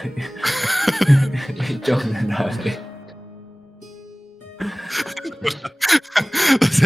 I ciągnę dalej.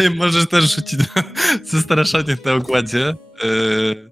Możesz też rzucić na zastraszanie na ogładzie. Yy,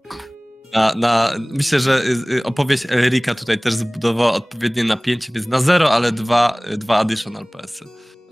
Na, na, myślę, że y, opowieść Erika tutaj też zbudowała odpowiednie napięcie, więc na zero, ale dwa, y, dwa additional PS-y.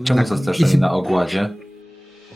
Czemu zastraszenie na ogładzie?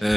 Yy,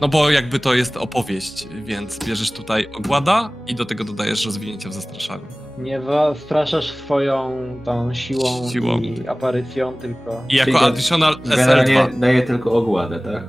no bo jakby to jest opowieść, więc bierzesz tutaj ogłada i do tego dodajesz rozwinięcie w zastraszaniu. Nie zastraszasz swoją tą siłą, Siłą. i aparycją, tylko... I jako Czyli additional Generalnie SL2. daje tylko ogładę, tak?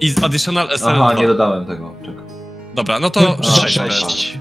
I z additional SL2. Aha, nie dodałem tego. Czekaj. Dobra, no to A, 6 Sześć.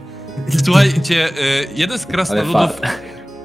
Słuchajcie, y, jeden z krasnoludów,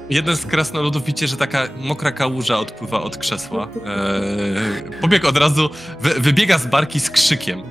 jeden z krasnoludów widzicie, że taka mokra kałuża odpływa od krzesła. Eee, pobieg od razu, wy, wybiega z barki z krzykiem.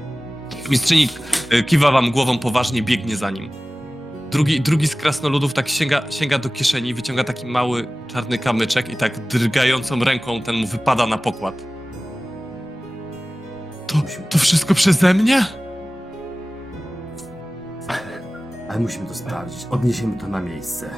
Mistrzyni y, kiwa wam głową poważnie, biegnie za nim. Drugi, drugi z krasnoludów tak sięga, sięga do kieszeni, wyciąga taki mały czarny kamyczek i tak drgającą ręką ten mu wypada na pokład. To, to wszystko przeze mnie? Ale musimy to sprawdzić. Odniesiemy to na miejsce.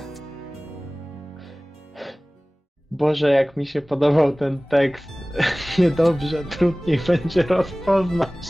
Boże, jak mi się podobał ten tekst. Niedobrze, trudniej będzie rozpoznać.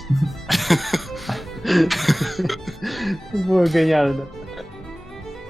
to było genialne.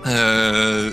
Eee,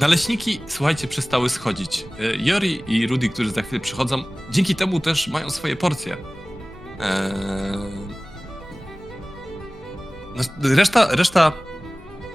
naleśniki, słuchajcie, przestały schodzić. Eee, Jori i Rudy, którzy za chwilę przychodzą, dzięki temu też mają swoje porcje. Eee, no, reszta, reszta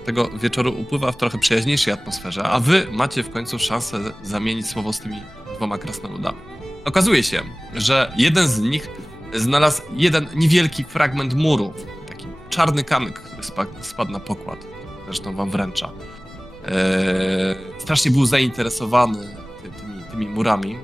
tego wieczoru upływa w trochę przyjaźniejszej atmosferze, a wy macie w końcu szansę zamienić słowo z tymi dwoma krasnoludami. Okazuje się, że jeden z nich znalazł jeden niewielki fragment muru, taki czarny kamyk, który spadł, na pokład zresztą wam wręcza. Eee, strasznie był zainteresowany ty, tymi, tymi murami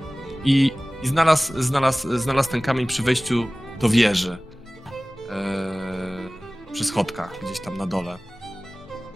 i, i znalazł, znalazł, znalazł ten kamień przy wejściu do wieży. Eee, przy schodkach, gdzieś tam na dole.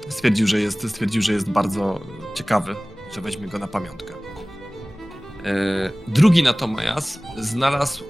Stwierdził, że jest, stwierdził, że jest bardzo ciekawy, że weźmie go na pamiątkę. Eee, drugi natomiast znalazł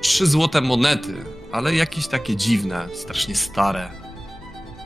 trzy złote monety, ale jakieś takie dziwne, strasznie stare.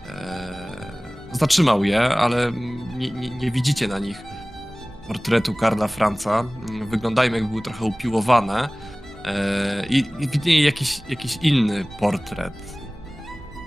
Eee, zatrzymał je, ale nie, nie, nie widzicie na nich portretu Karla Franca. Wyglądają jakby były trochę upiłowane. Eee, I, i widnieje jakiś, jakiś inny portret.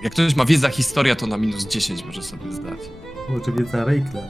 Jak ktoś ma wiedza historia, to na minus 10 może sobie zdać. Może wiedza Rejkla.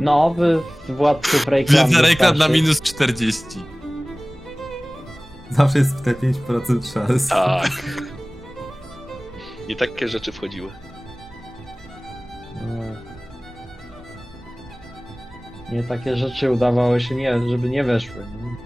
No, wy władców reklam. Wiedza reklam na minus 40. Zawsze jest w te 5% szans. Tak. Nie takie rzeczy wchodziły. Nie takie rzeczy udawało się nie, żeby nie weszły. nie?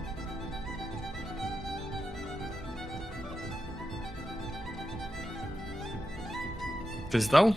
Ktoś zdał?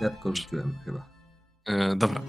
Ja tylko rzuciłem chyba. E, dobra.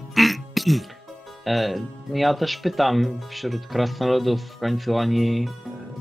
E, ja też pytam wśród krasnoludów, w końcu oni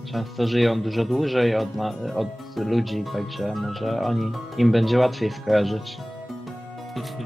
e, często żyją dużo dłużej od, na, od ludzi, także może oni, im będzie łatwiej skojarzyć,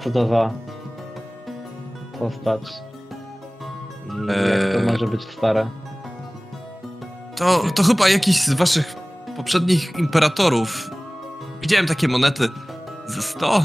co to za postać i jak Eee. to może być stare. To, to chyba jakiś z waszych poprzednich imperatorów. Widziałem takie monety ze 100,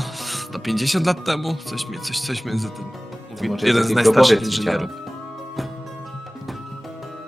150 lat temu. Coś, coś, coś między tym. Mówi jeden z najstarszych inżynierów.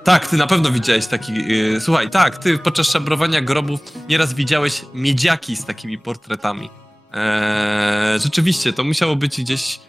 Tak, ty na pewno widziałeś taki. Yy, słuchaj, tak, ty podczas szabrowania grobów nieraz widziałeś miedziaki z takimi portretami. Eee, rzeczywiście, to musiało być gdzieś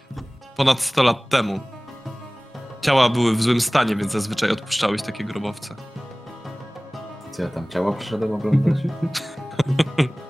ponad 100 lat temu. Ciała były w złym stanie, więc zazwyczaj odpuszczałeś takie grobowce. Co ja tam ciała przyszedłem oglądać?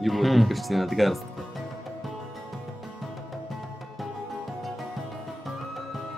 Nie było Hmm. wielkości nadgarstka.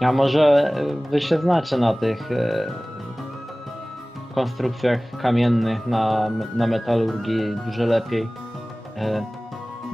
A może e, wy się znacie na tych e, konstrukcjach kamiennych, na, na metalurgii dużo lepiej. E,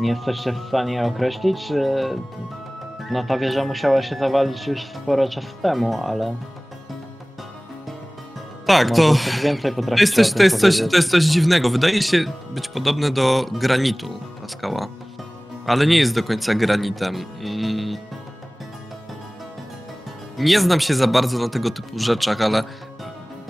nie jesteście w stanie określić? E, no ta wieża musiała się zawalić już sporo czasu temu, ale Tak, to. To jest, coś, to, jest coś, to jest coś dziwnego. Wydaje się być podobne do granitu, ta skała. Ale nie jest do końca granitem. Mm. Nie znam się za bardzo na tego typu rzeczach, ale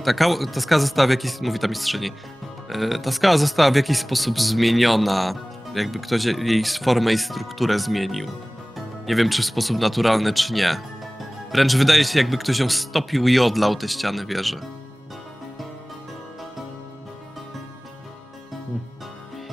ta, ta skała została w jakiś... Mówi ta mistrzyni. E, Ta skała została w jakiś sposób zmieniona. Jakby ktoś jej formę i strukturę zmienił. Nie wiem, czy w sposób naturalny, czy nie. Wręcz wydaje się, jakby ktoś ją stopił i odlał te ściany wieży.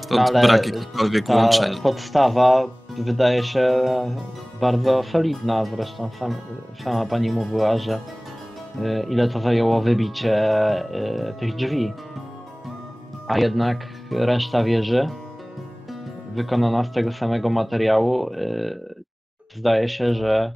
Stąd No, ale brak jakichkolwiek łączeń. podstawa wydaje się bardzo solidna, zresztą sam, sama pani mówiła, że y, ile to zajęło wybicie y, tych drzwi. A jednak reszta wieży, wykonana z tego samego materiału, y, zdaje się, że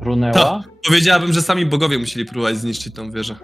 runęła. Powiedziałabym, że sami bogowie musieli próbować zniszczyć tą wieżę.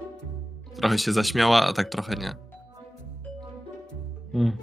Trochę się zaśmiała, a tak trochę nie. Hmm.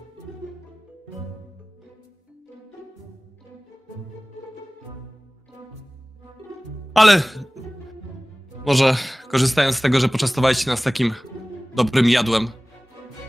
Ale może korzystając z tego, że poczęstowaliście nas takim dobrym jadłem,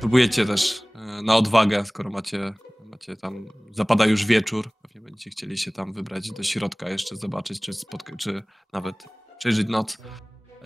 próbujecie też e, na odwagę, skoro macie, macie tam, zapada już wieczór, pewnie będziecie chcieli się tam wybrać do środka jeszcze, zobaczyć, czy, spotka- czy nawet przejrzeć noc.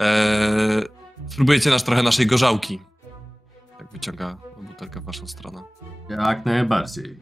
Eee, spróbujecie nasz trochę naszej gorzałki. Tak wyciąga butelkę w waszą stronę. Jak najbardziej.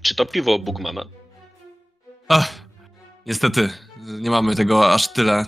Czy to piwo Bugmana? Ach, niestety, nie mamy tego aż tyle.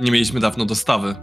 Nie mieliśmy dawno dostawy.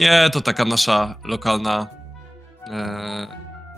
Nie, to taka nasza lokalna e,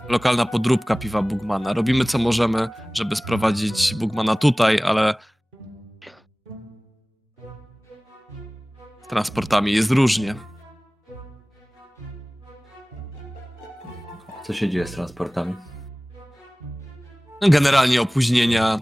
lokalna podróbka piwa Bugmana. Robimy co możemy, żeby sprowadzić Bugmana tutaj, ale z transportami jest różnie. Co się dzieje z transportami? No, Generalnie opóźnienia,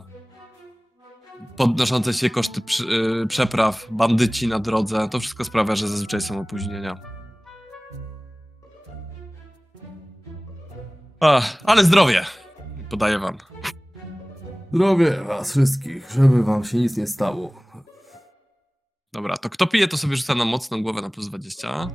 podnoszące się koszty przy, y, przepraw, bandyci na drodze, to wszystko sprawia, że zazwyczaj są opóźnienia. Ach, ale zdrowie, podaję wam. Zdrowie was wszystkich, żeby wam się nic nie stało. Dobra, to kto pije, to sobie rzuca na mocną głowę na plus 20.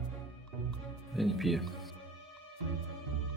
Ja nie piję.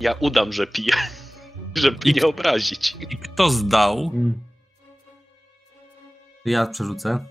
Ja udam, że piję, żeby I- nie obrazić. I kto zdał? Hmm. Ja przerzucę.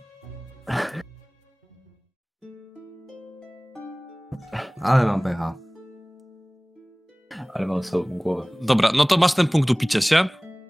Ale mam pecha. Ale mam słabą głowę. Dobra, no to masz ten punkt upicia się.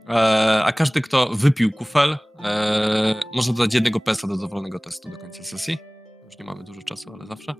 E, a każdy, kto wypił kufel, e, może dodać jednego PS do dowolnego testu do końca sesji. Już nie mamy dużo czasu, ale zawsze.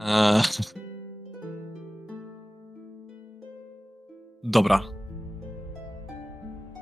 E, dobra.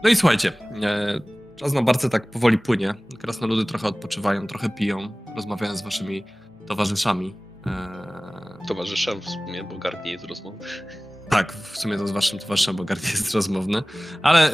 No i słuchajcie, e, czas na barce tak powoli płynie. Krasnoludy trochę odpoczywają, trochę piją, rozmawiają z waszymi towarzyszami. E, Towarzyszem w sumie, bo Gard nie jest rozmowy. Tak, w sumie to z waszym towarzyszem, bo Gark jest rozmowny. Ale yy,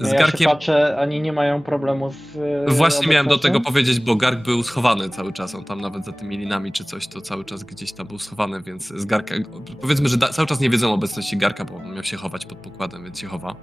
No z ja Garkiem. się patrzę, oni nie mają problemu z. e, Właśnie miałem do tego powiedzieć, bo Gark był schowany cały czas. On tam nawet za tymi linami czy coś, to cały czas gdzieś tam był schowany, więc z Garka. Powiedzmy, że da, cały czas nie wiedzą o obecności Garka, bo on miał się chować pod pokładem, więc się chowa.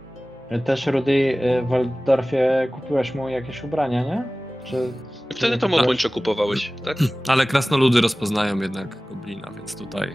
Też Rudy e, w Waldorfie kupiłeś mu jakieś ubrania, nie? Czy. Wtedy to czy- małpończe kupowałeś, tak? Ale krasnoludy rozpoznają jednak goblina, więc tutaj.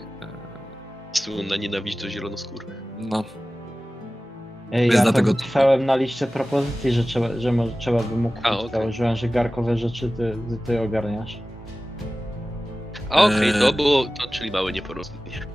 Słynna nienawiść do zielonoskórych. no, Ej, Więc ja dlatego- pisałem na liście propozycji, że trzeba, że może, trzeba by mu kupić. A, okej. Założyłem, że garkowe rzeczy ty, ty, ty ogarniasz. A okej, Eee. to było, to, czyli małe nieporozumienie.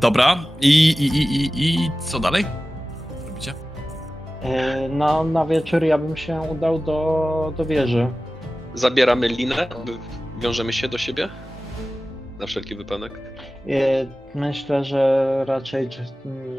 Dobra, i, i, i, i, i co dalej? Robicie? E, No, na wieczór ja bym się udał do, do wieży. Zabieramy linę, wiążemy się do siebie? Na wszelki wypadek. E, Myślę, że raczej czy-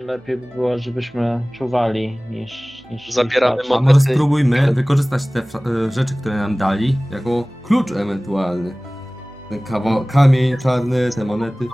lepiej by było, żebyśmy czuwali niż. niż Zabieramy niż A mo- może spróbujmy wykorzystać te y, rzeczy, które nam dali, jako klucz ewentualny. Ten kawa- kamień czarny, te monety.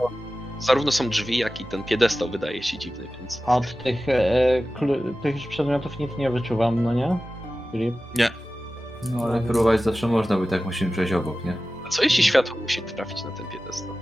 Zarówno są drzwi, jak i ten piedestał wydaje się dziwny, więc. A Od tych, e, klu- tych przedmiotów nic nie wyczuwam, no nie? Filip? No ale próbować zawsze można, bo tak musimy przejść obok, nie? A co jeśli światło musi trafić na ten piedestał?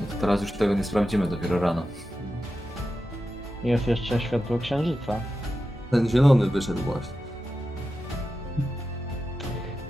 No to teraz już tego nie sprawdzimy, dopiero rano. Jest jeszcze światło księżyca. Ten zielony wyszedł właśnie.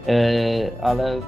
E, ale. mm,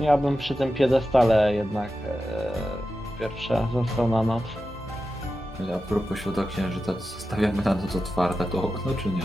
Ja bym przy tym piedestale jednak e, pierwsze został na noc. A propos światła księżyca, to zostawiamy na noc otwarte to okno, czy nie?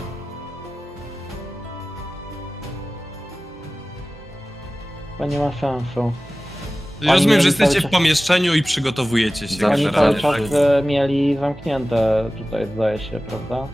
Chyba nie ma sensu. Ja rozumiem, mieli że jesteście cały w czas- pomieszczeniu i przygotowujecie się Zawsze Oni generalnie. cały tak. czas e, mieli zamknięte tutaj, zdaje się, prawda?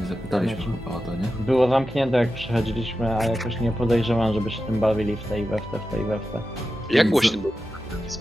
Nie zapytaliśmy Znaczy- chyba o to, nie? Było zamknięte jak przychodziliśmy, a jakoś nie podejrzewam, żeby się tym bawili w tej we w te, w tej we w te. Jak głośny był mechanizm?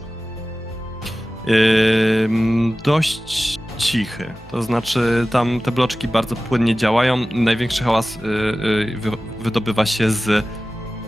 Dość cichy. To znaczy, tam te bloczki bardzo płynnie działają. Największy hałas y, y, wy, wydobywa się z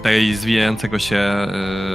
tej zwijającego się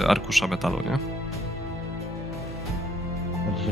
y, arkusza metalu, nie?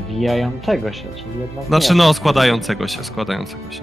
Zwijającego się, czyli jednak. Znaczy, no, składającego się, składającego się.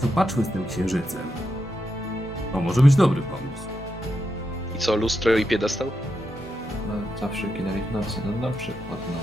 Zobaczmy z tym księżycem. To może być dobry pomysł. I co, lustro i piedestał? Zawsze ginęli w nocy, no na przykład, no.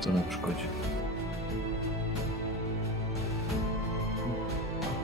Co nam szkodzi?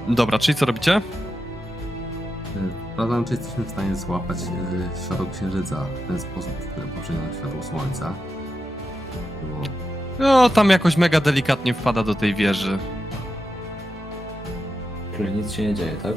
Dobra, czyli co robicie? Y, Sprawdzam, czy jesteśmy w stanie złapać y, światło księżyca w ten sposób, w którym poprzednio światło słońca. Było No, tam jakoś mega delikatnie wpada do tej wieży. Czyli nic się nie dzieje, tak?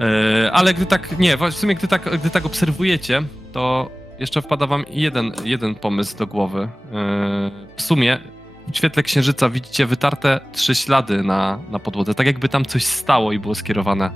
E, ale gdy tak, nie, w sumie gdy tak, gdy tak obserwujecie, to jeszcze wpada wam jeden, jeden pomysł do głowy. E, w sumie w świetle księżyca widzicie wytarte trzy ślady na, na podłodze, tak jakby tam coś stało i było skierowane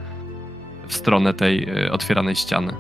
w stronę tej e, otwieranej ściany.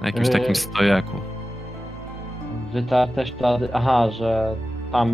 Na jakimś E, takim stojaku. Wytarte ślady. Aha, że tam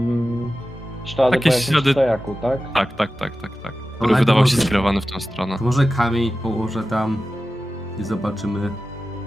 ślady Takie po jakimś ślady- stojaku, tak? Tak, tak, tak, tak, tak. Który wydawał się może- skierowany w tą stronę. To może kamień położę tam i zobaczymy.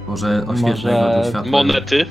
Może Może oświetlę go do światła. Monety?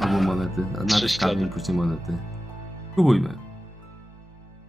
Albo monety. Ślady. kamień, później monety. Spróbujmy.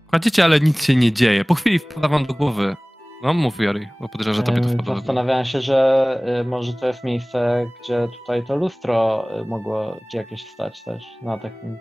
Kładziecie, ale nic się nie dzieje. Po chwili wpada wam do głowy. No, mów Jori, bo podejrzewam, że tobie to wpada. Zastanawiałem się, że y, może to jest miejsce, gdzie tutaj to lustro y, mogło gdzie jakieś stać też. Na takim,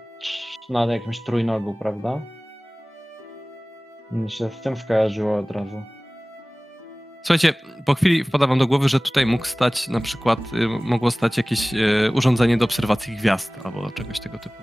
na jakimś trójnogu, prawda? Mi się z tym skojarzyło od razu. Słuchajcie, po chwili wpada wam do głowy, że tutaj mógł stać na przykład, y, mogło stać jakieś y, urządzenie do obserwacji gwiazd albo czegoś tego typu.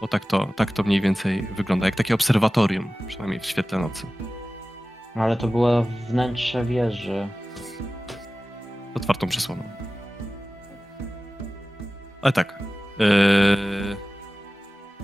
Bo tak to, tak to mniej więcej wygląda, jak takie obserwatorium, przynajmniej w świetle nocy. Ale to było wnętrze wieży. Z otwartą przesłoną. Ale tak. Yy...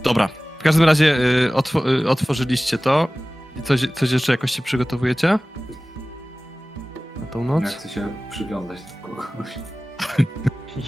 Dobra. W każdym razie yy, otw- yy, otworzyliście to. I coś, coś jeszcze jakoś się przygotowujecie? Tą noc? Ja chcę się przywiązać do kogoś.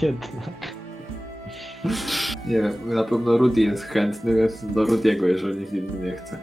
Jednak. Nie wiem, na pewno Rudy jest chętny, więc do Rudiego, jeżeli nikt inny nie chce.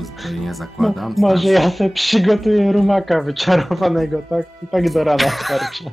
uzbrojenia zakładam. Mo- może Znaczy, ja sobie przygotuję rumaka wyczarowanego, tak? I tak do rana starczy.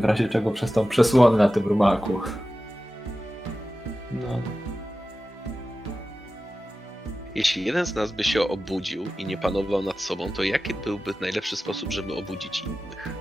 W razie czego przez tą przesłonę na tym rumaku. No. Jeśli jeden z nas by się obudził i nie panował nad sobą, to jaki byłby najlepszy sposób, żeby obudzić innych?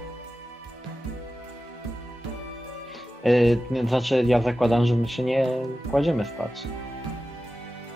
Yy, znaczy, ja zakładam, że my się nie kładziemy spać.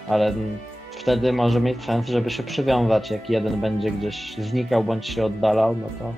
Ale wtedy może mieć sens, żeby się przywiązać. Jak jeden będzie gdzieś znikał bądź się oddalał, no to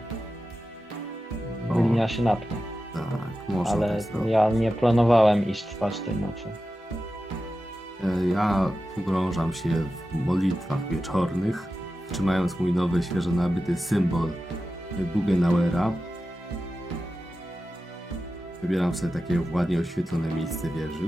O. linia się napnie. tak, można Ale zrobić. ja nie planowałem iść spać tej nocy. E, Ja pogrążam się w modlitwach wieczornych, trzymając mój nowy, świeżo nabyty symbol Bugenauera. Wybieram sobie takie ładnie oświetlone miejsce wieży.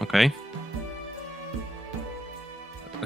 Okej.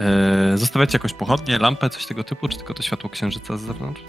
Eee, Zostawiacie jakąś pochodnię, lampę, coś tego typu, czy tylko to światło księżyca z zewnątrz?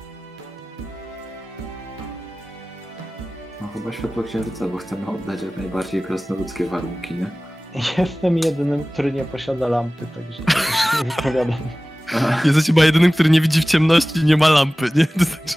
No chyba światło księżyca, bo chcemy oddać jak najbardziej krasnoludzkie warunki, nie? Jestem jedynym, który nie posiada lampy, także nie wypowiadam. Jesteś chyba jedynym, który nie widzi w ciemności i nie ma lampy, nie? To znaczy...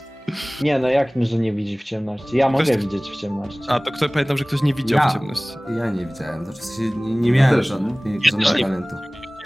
Nie, no jak że nie widzi w ciemności? Ja mogę Ktoś- widzieć w ciemności. A, to kto, pamiętam, że ktoś nie widział Ja. w ciemności. Ja nie widziałem, znaczy nie, nie miałem też, żadnych, Ja nie. talentu.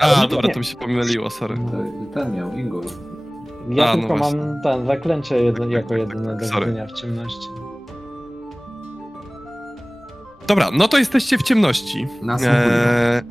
A, nie. dobra, to mi się pomyliło, sorry. To- Ten miał, Ingol. Ja A, no tylko właśnie. mam ten zaklęcie jedy, jako jedyne do Sorry. widzenia w ciemności. Dobra, no to jesteście w ciemności. Eee,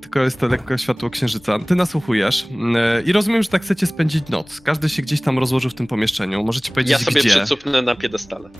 tylko jest to lekko światło księżyca. Ty nasłuchujesz eee, i rozumiem, że tak chcecie spędzić noc. Każdy się gdzieś tam rozłożył w tym pomieszczeniu. Możecie powiedzieć, Ja sobie gdzie. przycupnę na piedestale.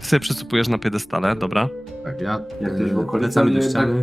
Ty sobie przycupujesz na piedestale, dobra. Tak, ja Jak ktoś w e, okolicy do ściany.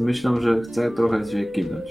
Myślę, że chcę trochę się kiwnąć.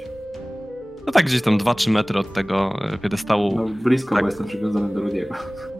No tak, gdzieś tam 2-3 metry od tego e, piedestału. No blisko, Tak. bo jestem przywiązany do Rudiego.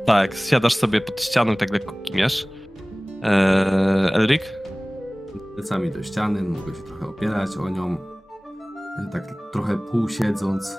Tak, siadasz sobie pod ścianą i tak lekko kimiesz. Eee, Elrik? plecami do ściany, mogę się trochę opierać o nią. E, Tak trochę pół siedząc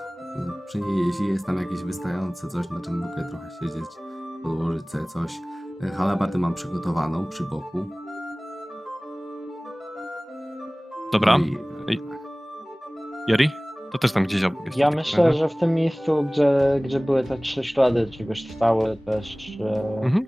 przy niej, jeśli jest tam jakieś wystające coś, na czym mogę trochę siedzieć, podłożyć sobie coś. E, Halabardę mam przygotowaną przy boku. Dobra. No i-? To też tam gdzieś obok jest. Ja tak myślę, że w tym miejscu, gdzie, gdzie były te trzy ślady czegoś stały też e, Mhm.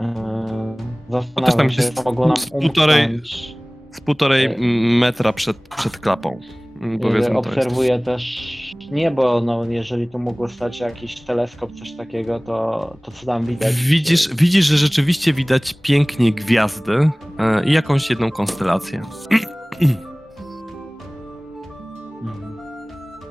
e, To też tam zastanawiam się, mogło nam z półtorej- umknąć. Z półtorej Ej. mm, metra przed, przed klapą. Mm, E, Powiedzmy to. Obserwuję też niebo, no jeżeli tu mógł stać jakiś teleskop, coś takiego, to, to co tam widać? Widzisz, widzisz, że rzeczywiście widać pięknie gwiazdy e, i jakąś jedną konstelację. Mhm.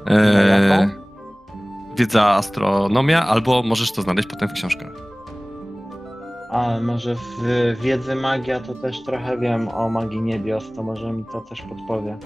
E, jaką? wiedza astronomia, albo możesz to znaleźć potem w książkach. A może w wiedzy magia to też trochę wiem o magii niebios, to może mi to coś podpowie.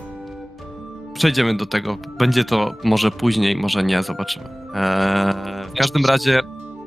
Przejdziemy do tego. Będzie to może później, może nie, zobaczymy. E, w każdym razie,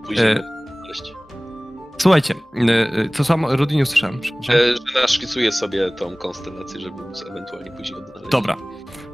Później E, słuchajcie, e, co samo, Rudy nie usłyszałem, przepraszam. E, Że naszkicuję sobie tą konstelację, żeby móc ewentualnie później odnaleźć. Dobra.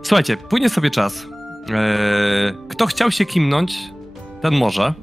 Słuchajcie, płynie sobie czas. Eee, kto chciał się kimnąć, ten może.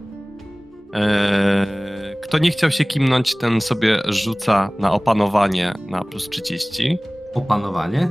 Eee, kto nie chciał się kimnąć, ten sobie rzuca na opanowanie na plus 30. Opanowanie?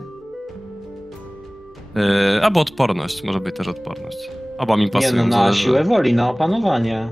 Eee, albo odporność, może być też odporność. Oba mi Nie pasują. no, na zależy- siłę woli, na opanowanie.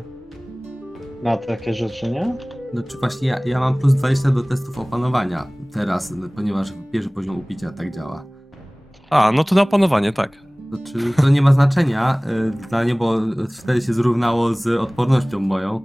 Na takie rzeczy, nie? No czy właśnie ja, ja mam plus 20 do testów opanowania teraz, ponieważ pierwszy poziom upicia tak działa. A, no to na opanowanie, tak. Znaczy, to nie ma znaczenia y, dla mnie, bo wtedy się zrównało z odpornością moją.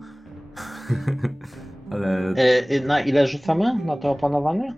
Ale e, na ile rzucamy na to opanowanie?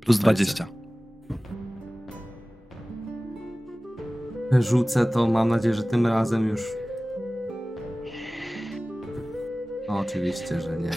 Plus 20. rzucę, to mam nadzieję, że tym razem już. No, oczywiście, że nie.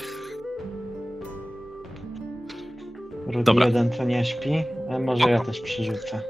Rudy Dobra. jeden to nie śpi. E, może ja też przerzucę.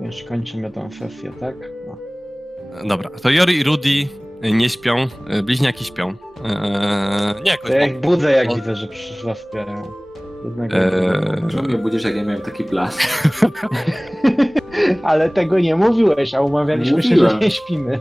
Już kończymy tą sesję, tak? No. Dobra, to Jori i Rudy nie śpią, e, bliźniaki śpią. Eee, nie jakoś, To jak budzę, jak o- widzę, że przy- zaspierają. Jednego Eee, Czemu mnie budzisz, jak ja miałem taki plan? Ale tego nie mówiłeś, a umawialiśmy się, że Mówiłem. nie śpimy.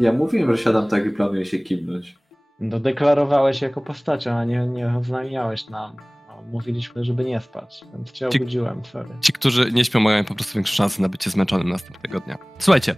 Ja mówiłem, że siadam tak i planuję się kibnąć. No deklarowałeś jako postacią, a nie, nie oznajmiałeś nam. No, mówiliśmy, żeby nie spać, więc cię Ci- obudziłem, sorry. Ci, którzy nie śpią, mają po prostu większą szansę na bycie zmęczonym następnego dnia. Słuchajcie,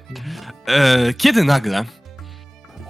e, kiedy nagle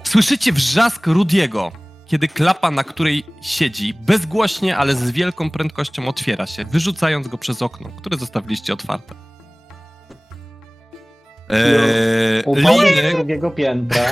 słyszycie wrzask Rudiego, kiedy klapa, na której siedzi, bezgłośnie, ale z wielką prędkością otwiera się, wyrzucając go przez okno, które zostawiliście otwarte. E, Upadł liny, z drugiego piętra.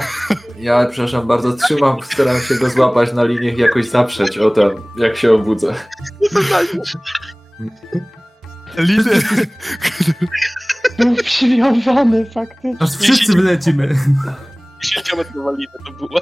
Ja, przepraszam bardzo, trzymam, staram się go złapać na linię i jakoś zaprzeć o tym, jak się obudzę. liny, Był przywiązany faktycznie. Aż wszyscy wylecimy. 10-metrowa lina to była.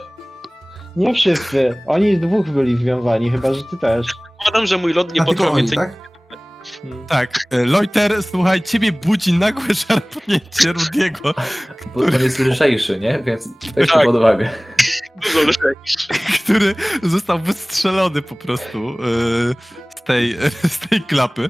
Nie wszyscy. Oni dwóch byli związani, chyba że ty też. Zakładam, że mój lot nie potrwa więcej tak? Hmm. tak, e, Loiter, słuchaj, ciebie budzi nagłe szarpnięcie Rudiego, Bo on jest lżejszy, nie? Więc weź to Tak. pod uwagę. dużo lżej. który został wystrzelony po prostu e, z tej, z tej klapy.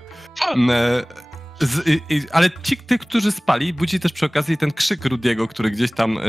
Z, i- i- ale ci, tych, którzy spali, budzi też przy okazji ten krzyk Rudiego, który gdzieś tam e, e,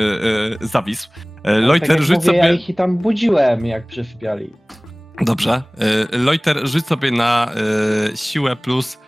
zawisł. E, tak Loiter, jak rzuć mówię, sobie... Ja ich i tam budziłem, jak przyspiali. Dobrze. E, Loiter, rzuć sobie na e, siłę plus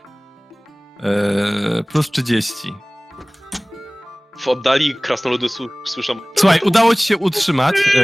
e, plus 30. W oddali krasnoludy słyszą. Słuchaj, udało ci się utrzymać. E,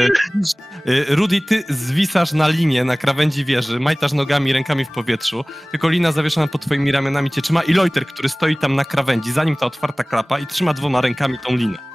e, Rudy, ty zwisasz na linię, na krawędzi wieży, majtasz nogami, rękami w powietrzu, tylko lina zawieszona pod twoimi ramionami cię trzyma i Loiter, który stoi tam na krawędzi, zanim ta otwarta klapa i trzyma dwoma rękami tą linę.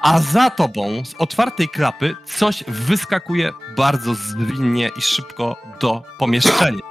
A za tobą, z otwartej klapy, coś wyskakuje bardzo zwinnie i szybko do pomieszczenia.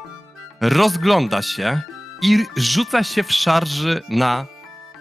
Rozgląda się i rzuca się w szarży na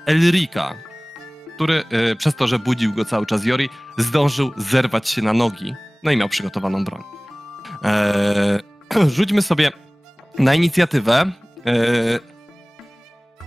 Elrika, który y, przez to, że budził go cały czas Jori, zdążył zerwać się na nogi, no i miał przygotowaną broń. Eee, rzućmy sobie na inicjatywę. Eee,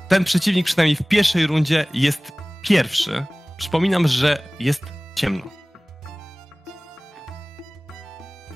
ten przeciwnik przynajmniej w pierwszej rundzie jest pierwszy. Przypominam, że jest ciemno.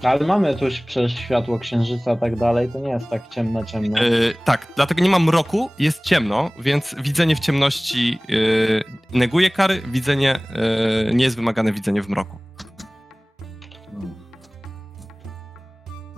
Ale mamy tu przez światło księżyca i tak dalej, to nie jest tak ciemno, ciemno. Eee, tak, dlatego nie ma mroku, jest ciemno, więc widzenie w ciemności yy, neguje kary, widzenie yy, nie jest wymagane widzenie w mroku.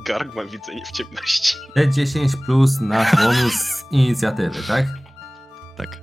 Garg ma widzenie w ciemności. D10 plus na bonus z inicjatywy, tak? Tak.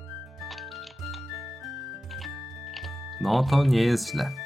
No to nie jest źle.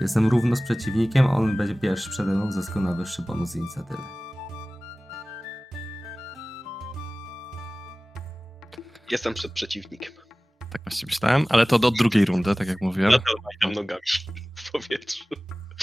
Jestem równo z przeciwnikiem, a on będzie pierwszy przede mną, ze względu na wyższy bonus z inicjatywy. Jestem przed przeciwnikiem. Tak właśnie myślałem, ale to do drugiej rundy, tak jak mówiłem. Dlatego nogami w powietrzu.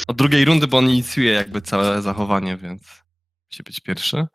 Od drugiej rundy, bo on inicjuje jakby całe zachowanie, więc musi być pierwszy.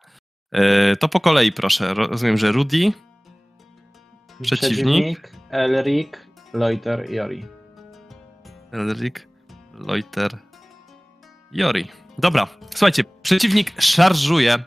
E, to po kolei proszę. Ro- Rozumiem, że Rudy, przeciwnik. Elric, Loiter, Jori. Elric, Loiter, Jori. Dobra, słuchajcie, przeciwnik szarżuje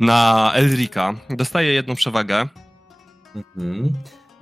na Elrika. Dostaje jedną przewagę. Mhm.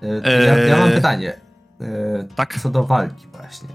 E, Ja, ja mam pytanie. E, tak. Co do walki właśnie.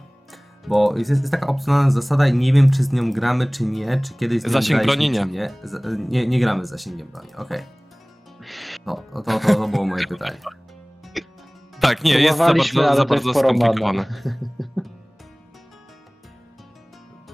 Bo jest, jest taka opcjonalna zasada i nie wiem, czy z nią gramy, czy nie, czy kiedyś z nią Zasięg broni nie. Z, nie. Nie gramy z zasięgiem broni, okej. To, to, to, to było moje pytanie. Tak, nie, jest za bardzo, za bardzo skomplikowane.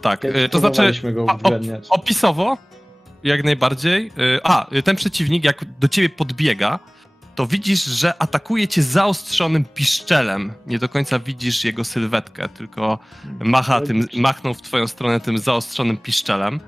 Tak, e, to znaczy op-. Opisowo, jak najbardziej. Y, A, y, ten przeciwnik, jak do ciebie podbiega, to widzisz, że atakuje cię zaostrzonym piszczelem. Nie do końca widzisz jego sylwetkę, tylko macha tym, machnął w twoją stronę tym zaostrzonym piszczelem.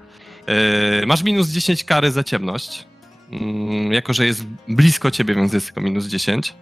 Y, Masz minus 10 kary za ciemność. Mm, Jako, że jest blisko ciebie, więc jest tylko minus 10.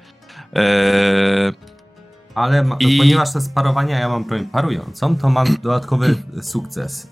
Ale ma, I- ponieważ to jest parowanie, a ja mam broń parującą, to mam dodatkowy sukces.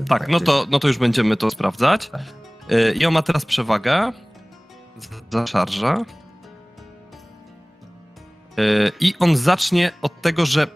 E, Tak, no to, no to już będziemy to sprawdzać. Tak. Y, I on ma teraz przewagę za- za szarżę. Y, I on zacznie od tego, że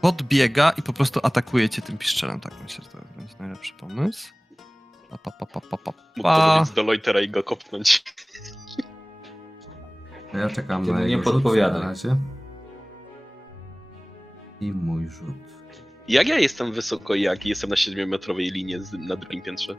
podbiega i po prostu atakuje cię tym piszczelem. Tak, myślę, że to będzie najlepszy pomysł. Pa, pa, pa, pa, pa, pa, Mógł do Loitera i go kopnąć. Ja czekam Nie, na no nie jego rzut podpowiadaj. na razie. I mój rzut. Jak ja jestem wysoko, jak jestem na 7-metrowej linie z, na drugim piętrze?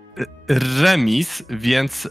Remis, więc y,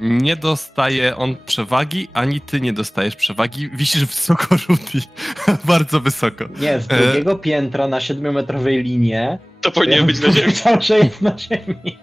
nie dostaje on przewagi, ani ty nie dostajesz przewagi. Wisisz wysoko, Rudy. Bardzo wysoko. Nie, z E. drugiego piętra na 7-metrowej linie. To powinien być na ziemi. Cały że jest na ziemi.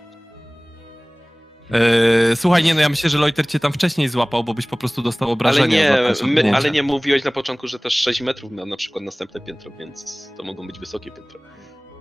E, słuchaj, nie no, ja myślę, że Loiter cię tam wcześniej złapał, bo byś po prostu dostał Ale obrażenia. za nie, my, ale nie mówiłeś na początku, że też 6 metrów miał na przykład następne piętro, więc to mogą być wysokie piętra.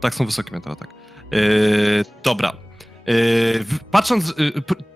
Tak, są wysokie metale, tak. E, dobra. E, w- patrząc,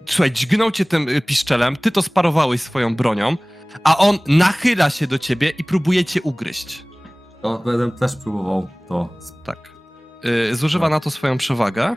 słuchaj, dźgnął cię tym piszczelem, ty to sparowałeś swoją bronią, a on nachyla się do ciebie i próbuje cię ugryźć. To będę też próbował to. Tak. Zużywa na to swoją przewagę.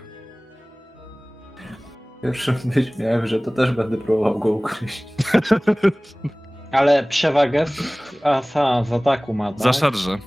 Pierwszą myśl miałem, że to też będę próbował go ukryć. Ale przewagę z, a, sa, z ataku ma, tak? Za szarże.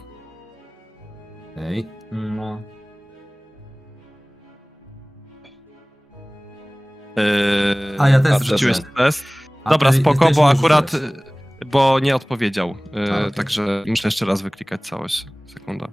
Okej. No. E, A ja też Rzuciłeś test. A Dobra, ty- spoko, bo akurat, bo nie odpowiedział, A, okej. także muszę jeszcze raz wyklikać całość. Sekunda.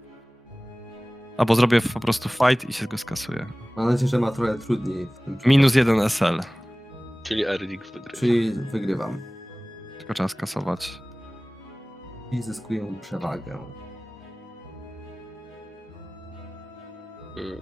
Albo zrobię po prostu fight i się go skasuje. Mam nadzieję, że ma trochę trudniej w tym. Minus jeden SL. Czyli Erlik wygrywa. Czyli wygrywam. Tylko trzeba skasować. I zyskuję przewagę. Mm.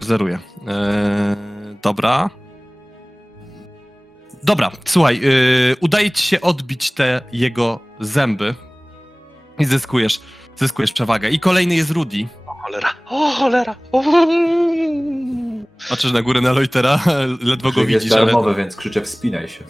Zeruję. Eee, dobra. Dobra, słuchaj, yy, udaje ci się odbić te jego zęby i zyskujesz, zyskujesz przewagę. I kolejny jest Rudy. O cholera, o cholera! O, Patrzysz na górę na Loitera, ledwo go Krzyk jest widzisz, ale... darmowy, więc krzyczę wspinaj się.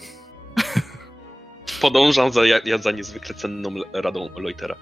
Podążam za, ja, za niezwykle cenną radą Loitera.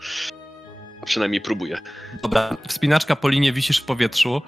A przynajmniej próbuję. Dobra, wspinaczka po linie wisisz w powietrzu,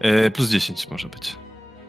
yy, plus 10 może być.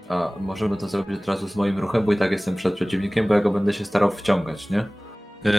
A możemy to zrobić od razu z moim ruchem, bo i tak jestem przed przeciwnikiem, bo ja go będę się starał wciągać, nie? Yy,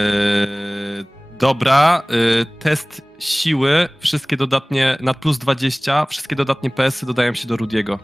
dobra, yy, test siły, wszystkie dodatnie, nad plus 20, wszystkie dodatnie PS-y dodają się do Rudiego.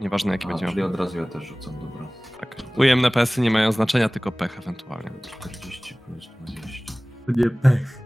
Nieważne jaki A, będzie czyli miał. od razu ja też rzucam, dobra. Tak. Ujemne PS-y nie mają znaczenia, tylko pech ewentualnie. 40 plus 20. To nie pech.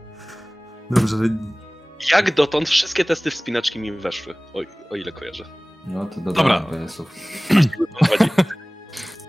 Dobrze, że Jak dotąd wszystkie testy wspinaczki mi weszły, o, o ile kojarzę. No to Dobra. PS-ów.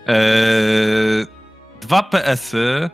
Eee, dwa PS-y.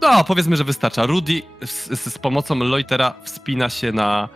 No, powiedzmy, że wystarcza. Rudy z, z, pomocą Loitera wspina się na,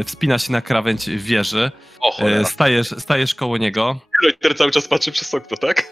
e, wspina się na krawędź wieży. O E, stajesz, stajesz koło niego. Loiter cały czas patrzy przez okno, tak?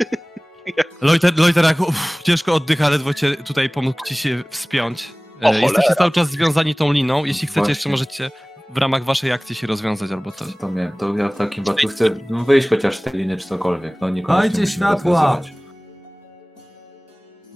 Loiter, Loiter jak, uff, ciężko oddycha, ledwo cię tutaj pomógł ci się wspiąć. O E, jesteście cholera. cały czas związani tą liną. Jeśli chcecie, Właśnie. jeszcze możecie w ramach waszej akcji się rozwiązać albo coś. To miałem, to ja w takim wypadku chcę wyjść chociaż z tej liny czy cokolwiek. No Dajcie światła!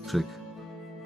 krzyk.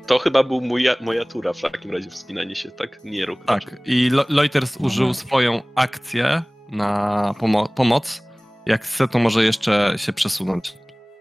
To chyba był moja, moja tura w takim razie wspinanie się, tak? Nie róg. Tak, i Lo- Loiters użył Mhm. swoją akcję na pomo- pomoc. Jak chce, to może jeszcze się przesunąć.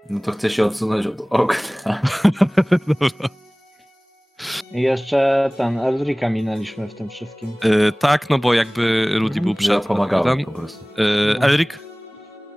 No to chcę się odsunąć od okna. Dobra. I jeszcze ten Eldrika minęliśmy w tym wszystkim. Y, tak, no bo jakby Rudy był Ja przed. pomagałem ten. po prostu. Y, Elric?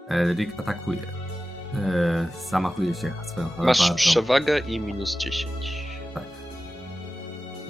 Elric atakuje. E, zamachuje się swoją Masz halabardą. przewagę i minus 10.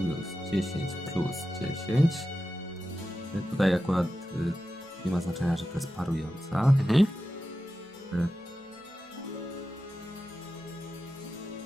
Minus 10 plus 10. E, Tutaj akurat y, nie ma znaczenia, że to jest parująca. Mhm.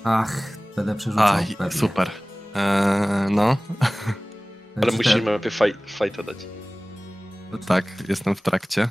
Ach, będę przerzucał pewnie. super. Eee, no, Ale te- najpierw faj, fajta dać. tak, jestem w trakcie.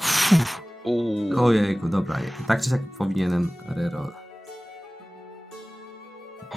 Fuh, Uuu. Ojejku, dobra. Tak czy siak powinienem reroll.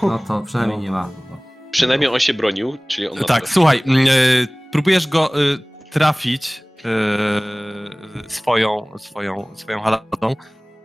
No to przynajmniej nie ma. Przynajmniej on się bronił, czyli on tak, teraz- słuchaj, mm, e, próbujesz go y, trafić y, swoją, swoją, swoją haladą.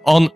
On y,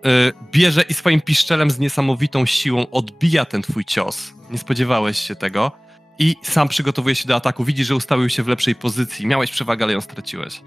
bierze i swoim piszczelem z niesamowitą siłą odbija ten twój cios. Nie spodziewałeś się tego. I sam przygotowuje się do ataku. Widzi, że ustawił się w lepszej pozycji. Miałeś przewagę, ale ją straciłeś.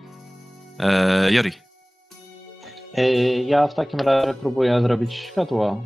E, Jori. Yy, Ja w takim razie próbuję zrobić światło.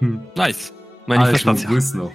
Nice. Ale się Manifestacja. błysnął.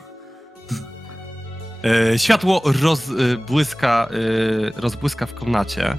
E, światło rozbłyska, e, rozbłyska w komnacie. E,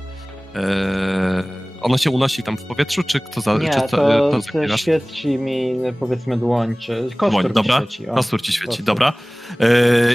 ono się unosi tam w powietrzu, czy kto za, Nie, czy to, to zaklinasz? świeci mi powiedzmy dłoń, czy kostur Dłoń, dobra. świeci. o. Kostur ci świeci, kostur. dobra.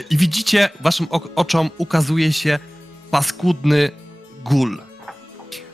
I widzicie, waszym oczom ukazuje się paskudny gul.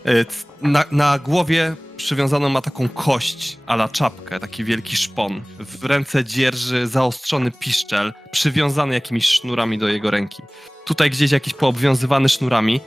E, na, na głowie przywiązaną ma taką kość, ala czapkę, taki wielki szpon. W ręce dzierży zaostrzony piszczel, przywiązany jakimiś sznurami do jego ręki. tutaj gdzieś jakiś poobwiązywany sznurami,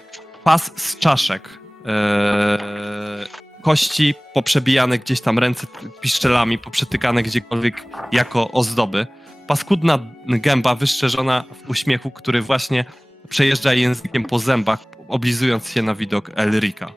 pas z czaszek, e, kości poprzebijane gdzieś tam ręce piszczelami, poprzetykane gdziekolwiek jako ozdoby, paskudna gęba wyszczerzona w uśmiechu, który właśnie przejeżdża językiem po zębach, oblizując się na widok Elrika.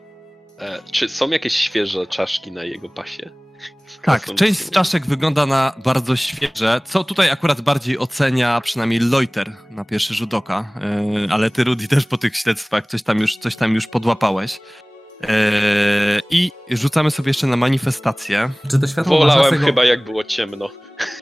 E, czy są jakieś świeże czaszki na jego pasie? Tak, część z czaszek wygląda na bardzo świeże, co tutaj akurat bardziej ocenia przynajmniej Loiter na pierwszy rzut oka, yy, ale ty Rudy też po tych śledztwach coś tam już, coś tam już podłapałeś. Yy, I rzucamy sobie jeszcze na manifestację. Czy to światło Wolałem chyba jak było ciemno.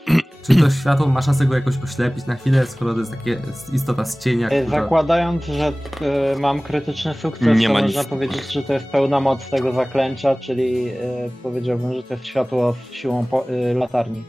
Czy to światło ma szansę go jakoś oślepić na chwilę, skoro to jest takie istota z cienia, E, która... Zakładając, że e, mam krytyczny sukces, Nie to ma można nic. powiedzieć, że to jest pełna moc tego zaklęcia, czyli e, powiedziałbym, że to jest światło z siłą po, e, latarni.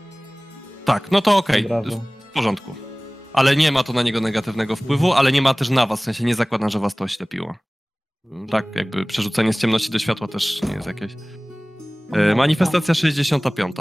Tak, no to okej, razu. w porządku. Ale nie ma to na niego negatywnego wpływu, ale nie ma też na was, w sensie nie zakładam, że was to oślepiło. Tak, jakby przerzucenie z ciemności do światła też nie jest jakieś. Manifestacja 65.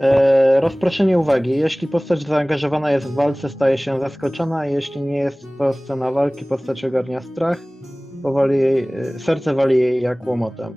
E, rozproszenie uwagi. Jeśli postać zaangażowana jest w walce, staje się zaskoczona, jeśli nie jest to scena walki, postać ogarnia strach, powoli jej, e, serce wali jej jak łomotem.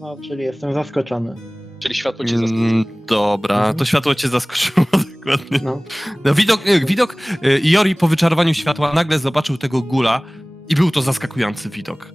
No, czyli jestem zaskoczony. Czyli światło cię zaskoczyło. Mm, dobra, Mhm. to światło cię zaskoczyło dokładnie. No. No, widok, widok Jori po wyczarowaniu światła nagle zobaczył tego gula i był to zaskakujący widok.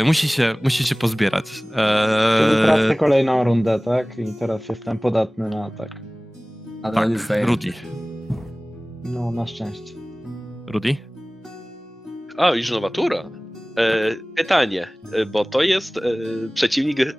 Y, musi, się, musi się pozbierać. Tracę Eee, kolejną rundę, tak? I teraz jestem podatny na atak. Ale tak. Rudy. No, na szczęście. Rudy? A, już nowa tura. E, pytanie, e, bo to jest e, przeciwnik e, e,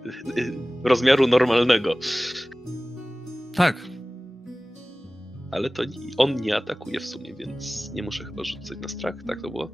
rozmiaru normalnego, Tak. ale to on nie atakuje w sumie, więc nie muszę chyba rzucać na strach, tak to było?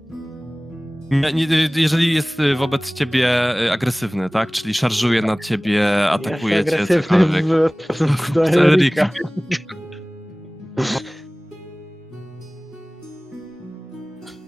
Jeżeli jest y, wobec ciebie y, agresywny, tak? Czyli szarżuje na ciebie, atakuje jest cię, cokolwiek. w Erika.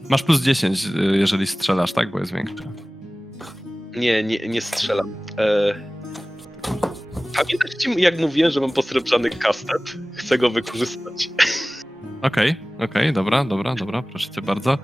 Masz plus 10, y, jeżeli strzelasz, tak? Bo jest większy. Nie, nie, nie strzelam. E, pamiętacie, jak mówiłem, że mam posrebrzany kastet? Chcę go wykorzystać. Okej, okej, dobra, dobra, dobra, proszę cię bardzo.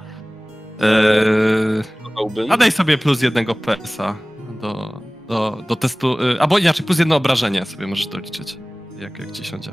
Eee, Dodałbym. A daj sobie plus jednego PS-a do, do, do testu. y, Albo inaczej, plus jedno obrażenie sobie możesz doliczyć. Jak, jak ci siądzie.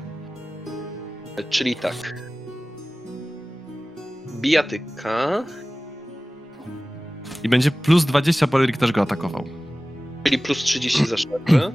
Czyli tak. Bijatyka, I będzie plus 20, bo Erik też go atakował. czyli plus 30 za szarpę.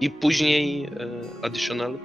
I później e, additional.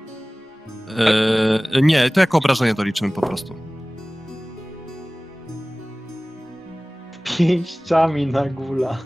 Eee, nie, to jako obrażenie doliczymy po prostu. Pięściami na gula.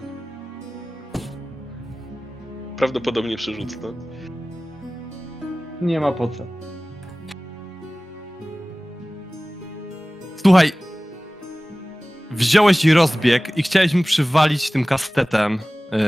Prawdopodobnie przerzucę. No? Nie ma po co. Słuchaj, wziąłeś i rozbieg i chciałeś mu przywalić tym kastetem, yy,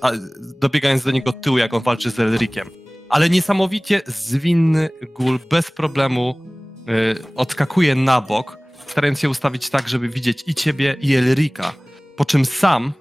a, dobiegając do niego tyłu, jak on walczy z Elrikiem. Ale niesamowicie zwinny gul bez problemu yy, odskakuje na bok, starając się ustawić tak, żeby widzieć i ciebie, i Elrika. Po czym sam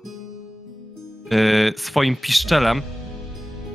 yy, swoim piszczelem,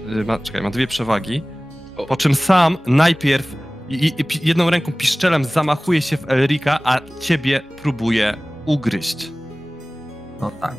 yy, ma, czekaj, ma dwie przewagi, po czym sam najpierw i, i, jedną ręką piszczelem zamachuje się w Elrika, a ciebie próbuje ugryźć. No tak.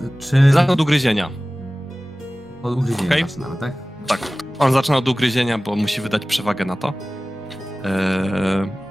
Yy, czy... Zacznę od ugryzienia. Od ugryzienia Okej. zaczynamy, tak? On zaczyna od ugryzienia, bo musi wydać przewagę na to. Eee...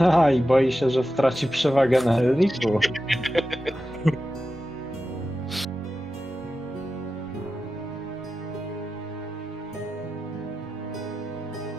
A, i boi się, że straci przewagę na Eliku.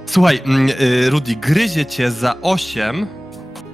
Słuchaj, mm, y, Rudy, gryzie cię za 8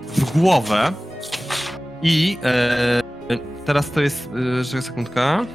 w głowę i e, teraz to jest, y, że sekundka.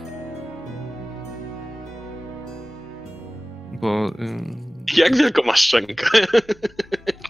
Bo... y, Jak wielką masz szczękę?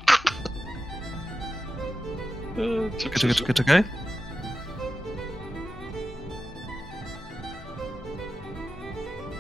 Czekaj, czekaj, czekaj, czekaj.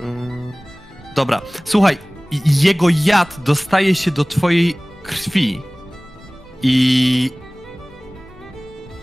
Mm, Dobra, słuchaj, jego jad dostaje się do twojej krwi i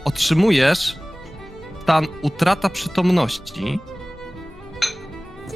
otrzymujesz stan utrata przytomności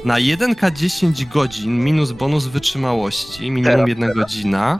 Na 1K10 godzin minus bonus wytrzymałości, minimum Teraz, jedna godzina,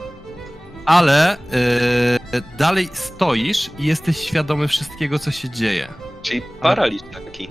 ale yy, dalej stoisz i jesteś świadomy wszystkiego, co się dzieje. Czyli paraliż taki.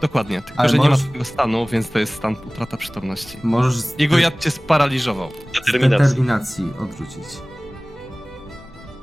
Dokładnie, tylko Ale że nie możesz- ma tego stanu, więc to jest stan utrata przytomności. Możesz z Jego jad cię sparaliżował. Determinacja. determinacji odrzucić.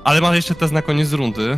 Ale ma jeszcze test na koniec rundy,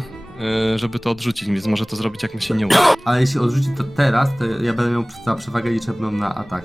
yy, żeby to odrzucić, więc może to zrobić jak mu się nie uda. Ale jeśli odrzuci to teraz, to ja będę miał przewagę liczebną na atak.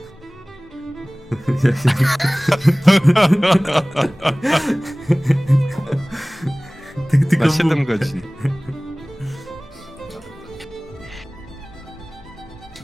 Ty- tylko Na mów. 7 godzin.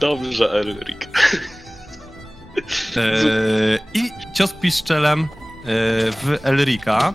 Dobrze, Elric. Yy, I cios piszczelem yy, w Elrika.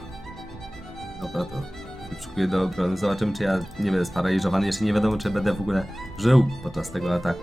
Dobra, to wyczekuję do obrony. Zobaczymy, czy ja nie będę sparaliżowany. Jeszcze nie wiadomo, czy będę w ogóle żył podczas tego ataku.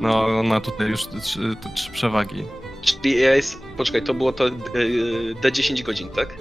No, on ma tutaj już trzy, trzy przewagi. Czyli ja jest. Poczekaj, to było to yy, D10 godzin, tak?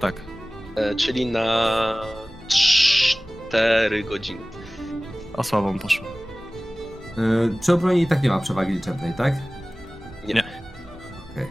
Tak. E, czyli na 4 godziny. A słabą poszło. Yy, przy obronie i tak nie ma przewagi liczebnej, tak? Nie. Nie. Okej.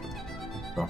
To.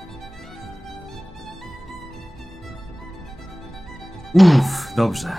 Uff, dobrze.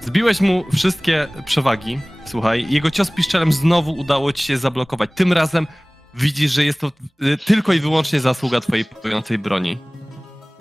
Zbiłeś mu wszystkie przewagi. Słuchaj, jego cios piszczelem znowu udało ci się zablokować. Tym razem widzisz, że jest to y, tylko i wyłącznie zasługa twojej płującej broni.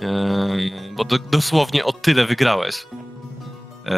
Yy, bo do, dosłownie o tyle wygrałeś. Yy,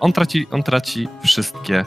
on, traci, on traci wszystkie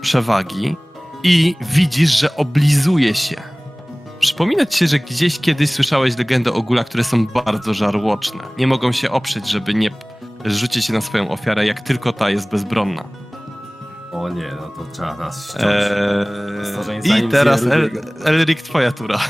przewagi i widzisz, że oblizuje się. Przypomina ci się, że gdzieś kiedyś słyszałeś legendę o gulach, które są bardzo żarłoczne. Nie mogą się oprzeć, żeby nie rzucić się na swoją ofiarę, jak tylko ta jest bezbronna. O nie, no to trzeba nas ściąć. Stworzenie Eee, I teraz zje El. Elric, twoja tura.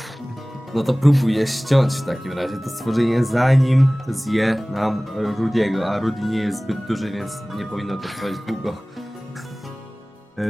No to próbuję ściąć w takim razie to stworzenie zanim zje nam Rudiego, a Rudy nie jest zbyt duży, więc nie powinno to trwać długo.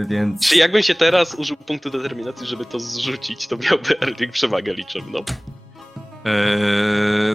Więc... Czy jakbym się teraz użył punktu determinacji, żeby to zrzucić, to miałby Elric przewagę liczebną. Eee,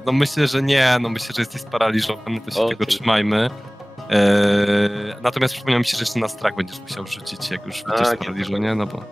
no myślę, że nie, no myślę, że jesteś sparaliżowany, to się Okej. tego trzymajmy. Eee, natomiast przypomniał mi się, że jeszcze na strach będziesz musiał rzucić, jak już wyjdziesz z Tak. paraliżu, nie? No bo...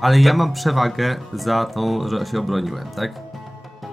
Ale ja mam przewagę za tą, że się obroniłem, tak?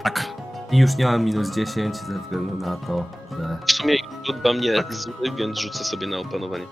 Tak. I już nie mam minus 10 ze względu na to, że... W sumie dla mnie zły, więc rzucę sobie na opanowanie.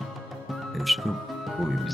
Spróbujmy.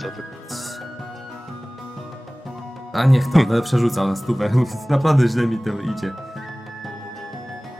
A niech to, będę przerzucał na stówę. Naprawdę źle mi to idzie.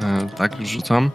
Eee, tak, już rzucam.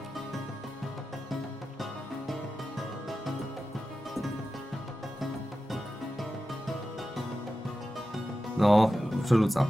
No, przerzucam.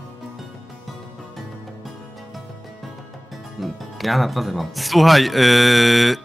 Hmm, Ja naprawdę mam. Słuchaj, yy,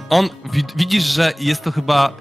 on wi- widzisz, że jest to chyba.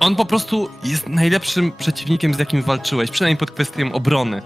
On po prostu jest najlepszym przeciwnikiem, z jakim walczyłeś, przynajmniej pod kwestią obrony.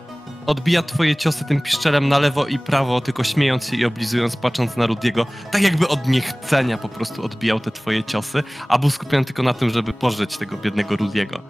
Odbija twoje ciosy tym piszczelem na lewo i prawo, tylko śmiejąc się i oblizując, patrząc na Rudiego. Tak jakby od niechcenia po prostu odbijał te twoje ciosy, a był skupiony tylko na tym, żeby pożyć tego biednego Rudiego.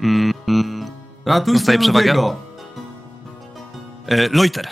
Mm, Ratujcie Dostaję przewagę? Rudiego! E, Loiter.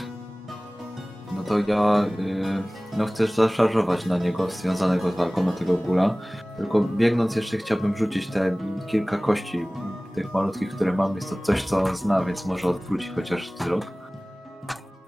No to ja y, no chcę zaszarżować na niego związanego z walką na tego gula. Tylko biegnąc jeszcze chciałbym rzucić te kilka kości tych malutkich, które mam. Jest to coś, co on zna, więc może odwróci chociaż wzrok.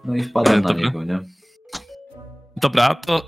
No i wpadam E, na dobra. niego, nie? Dobra, to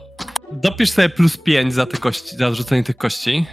dopisz sobie plus 5 za te kości, za rzucenie tych kości.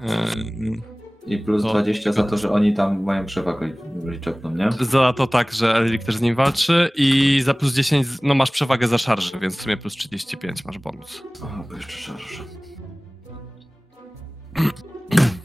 E, I plus O, 20 za to, że oni tam mają przewagę liczebną, nie? Za to tak, że Elric też z nim walczy i za plus 10, no masz przewagę za szarży, więc w sumie plus 35 masz bonus. O, bo jeszcze szarżę.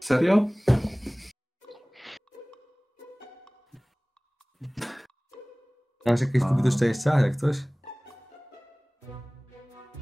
Serio? Masz jakieś punkty do szczęścia, jak coś?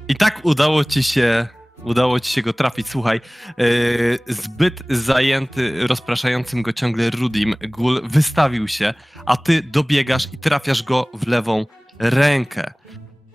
I tak udało ci się, udało ci się go trafić. Słuchaj, yy, zbyt zajęty rozpraszającym go ciągle Rudim, Gul wystawił się, a ty dobiegasz i trafiasz go w lewą rękę.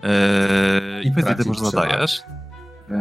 Yy, I I powiedz, ile traci można przewagę. dajesz? Eee,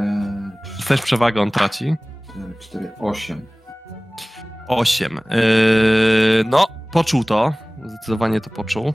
Dostajesz przewagę, on traci. 4, 8. 8. Yy, no, poczuł to. Zdecydowanie to poczuł.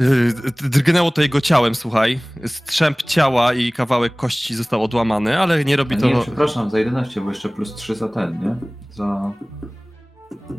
Yy, drgnęło to jego ciałem, słuchaj. Strzęp ciała i kawałek kości został odłamany, ale nie robi A to nie, przepraszam, za 11, bo jeszcze plus 3 za ten, nie? Za...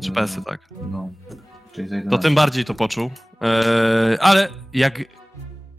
3 PS-y, tak. No, czyli za 11. To tym bardziej to poczuł. Eee, ale jak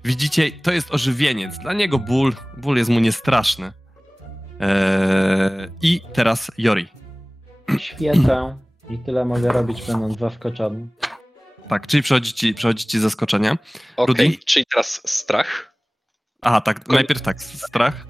widzicie, to jest ożywieniec. Dla niego ból, ból jest mu niestraszny. Eee, I teraz Jori. Świecę i tyle mogę robić, będąc zaskoczony. Tak, czyli przechodzi ci, przechodzi ci zaskoczenie. Okej, Rudy? czyli teraz strach. Aha, tak, Ko- najpierw tak, strach.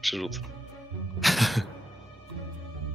Przerzucę.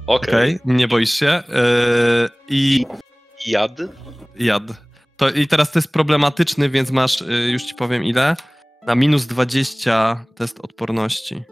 Okej. Okej, nie boisz się. Eee, I Jad. jad. To, I teraz to jest problematyczny, więc masz, y, już ci powiem ile. Na minus 20 test odporności.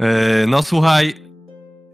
Yy, no słuchaj.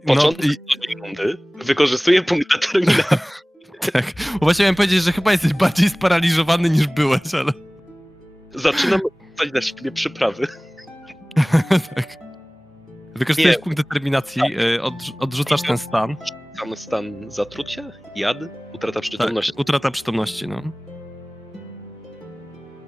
No, Początek i, nowej rundy. Wykorzystuję punkt determinacji. tak. Bo Właśnie miałem powiedzieć, że chyba jesteś bardziej sparaliżowany niż byłeś, ale. Zaczynam rzucać na siebie przyprawy. tak. Wykorzystujesz punkt determinacji, y, odrz- odrzucasz ten stan. Sam stan zatrucia, jad, utrata Tak, przytomności. utrata przytomności, no.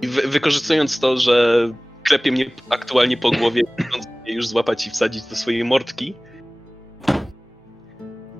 I wy, wykorzystując to, że klepie mnie aktualnie po głowie, chcąc mnie już złapać i wsadzić do swojej mordki,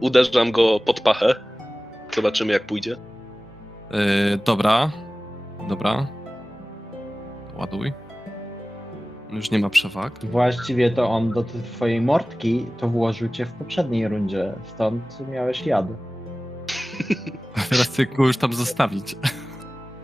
uderzam go pod pachę. Zobaczymy jak pójdzie. Yy, dobra. Dobra. Ładuj. Już nie ma przewag. Właściwie to on do twojej mordki to włożył cię w poprzedniej rundzie, stąd miałeś jad. A teraz go już tam zostawić.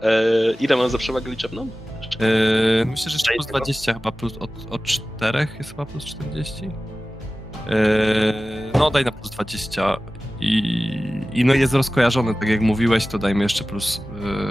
Eee, ile mam za przewagę liczebną? Yy, myślę, że jeszcze plus 20 chyba, plus od, od 4 jest chyba plus 40. Yy, no daj na plus 20 i, i no jest rozkojarzony, tak jak mówiłeś, to dajmy jeszcze plus,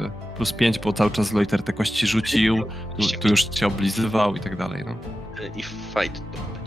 yy, plus 5, bo cały czas Loiter te kości rzucił, tu, tu już cię oblizywał i tak dalej, no. I fight to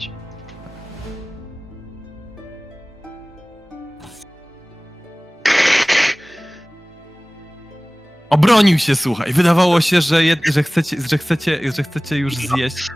Obronił się, słuchaj. Wydawało się, że, jed, że, chcecie, że, chcecie, że chcecie już zjeść.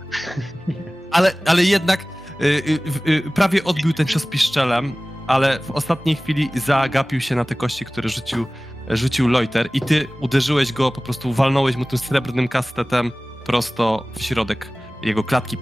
Ale, ale jednak y, y, y, prawie odbił ten cios piszczelem, ale w ostatniej chwili zagapił się na te kości, które rzucił, rzucił Loiter i ty uderzyłeś go, po prostu walnąłeś mu tym srebrnym kastetem prosto w środek jego klatki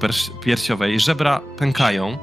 piersiowej. Żebra pękają.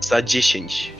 Za 10.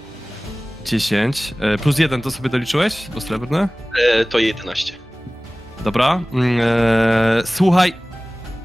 10. y, Plus 1 to sobie doliczyłeś? Bo srebrne? Eee, to 11. Dobra. Mm, e, słuchaj,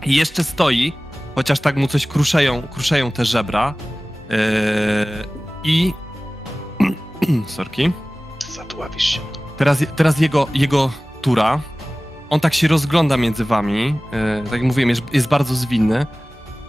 jeszcze stoi, chociaż tak mu coś kruszeją, kruszeją te żebra. E, I. Sorki. Zadławisz się. Teraz, teraz jego, jego tura. On tak się rozgląda między wami. E, tak jak mówiłem, jest, jest bardzo zwinny.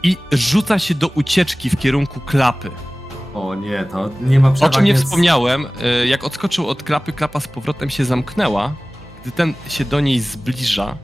I rzuca się do ucieczki w kierunku klapy. O nie, to nie ma O przewag, czym nie więc- wspomniałem, y, jak odskoczył od klapy, klapa z powrotem się zamknęła. Gdy ten się do niej zbliża,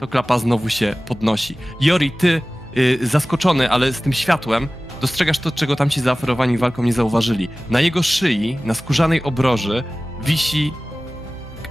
to klapa znowu się podnosi. Jori, ty y, zaskoczony, ale z tym światłem, dostrzegasz to, czego tam ci zaoferowani walką nie zauważyli. Na jego szyi, na skórzanej obroży, wisi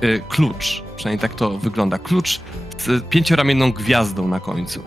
y, klucz. Przynajmniej tak to wygląda. Klucz z pięcioramienną gwiazdą na końcu.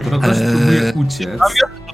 Eee, próbuje uciec,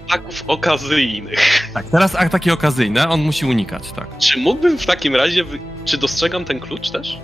Ataków okazyjnych. Tak, teraz ataki okazyjne, on musi unikać, tak. Czy mógłbym w takim razie. Wy... Czy dostrzegam ten klucz też?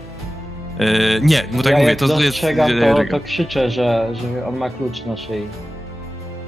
Y, nie, bo tak ja mówię, jak to jest... dostrzegam, y, to, to krzyczę, że, że on ma klucz na szyi.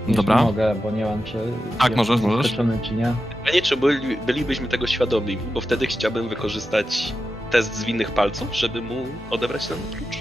Jeśli Dobra. mogę, bo nie wiem, czy Tak, możesz, możesz. zaskoczony, czy nie. Pytanie, czy byli, bylibyśmy tego świadomi, bo wtedy chciałbym wykorzystać test zwinnych palców, żeby mu odebrać ten klucz.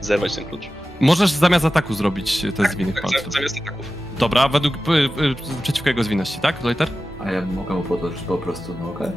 Zerwać ten klucz. Możesz zamiast ataku zrobić te zwinnych Tak, palców. zamiast ataków. Dobra, według y, y, przeciwko jego zwinności, tak, Loiter? A ja mogę mu podłożyć po prostu nogę?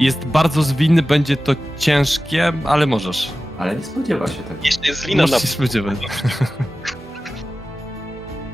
Jest bardzo zwinny, będzie to ciężkie, ale możesz. Ale nie spodziewa się tego. Jeszcze jest lina na... Możesz się spodziewać.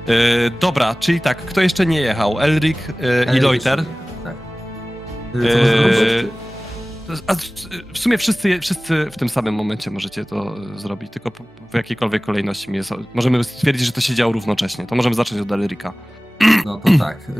Y, dobra, czyli tak, kto jeszcze nie jechał? Elric y, i Loiter. Tak. Co zrobić? A w sumie wszyscy, wszyscy w tym samym momencie możecie to y, zrobić, tylko w jakiejkolwiek kolejności jest. Możemy stwierdzić, że to się działo równocześnie. To możemy zacząć od Elrika. No to tak. y,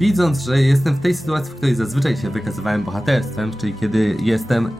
widząc, że jestem w tej sytuacji, w której zazwyczaj się wykazywałem bohaterstwem, czyli kiedy jestem y,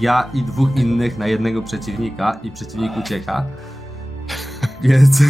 ja i dwóch innych na jednego przeciwnika i przeciwnik ucieka, Więc,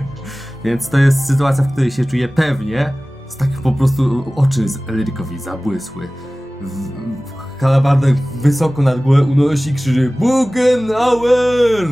więc to jest sytuacja, w której się czuję pewnie. Z tak po prostu oczy z Elrykowi zabłysły. W, w halabardach wysoko nad głowę unosi krzyży Bugenauer!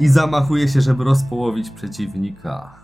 I zamachuje się, żeby rozpołowić przeciwnika.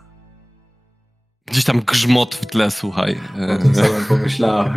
Gdzieś tam grzmot w tle, słuchaj. O tym samym pomyślałem.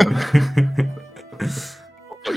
To.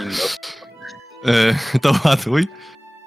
E, to ładuj.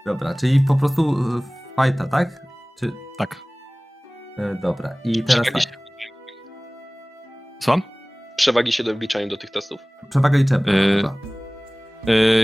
Dobra, czyli po prostu e, fajta, tak? Czy... Tak. E, dobra, i teraz Przewagi tak. się, Słucham? przewagi się wliczają do tych testów? Przewaga liczebna.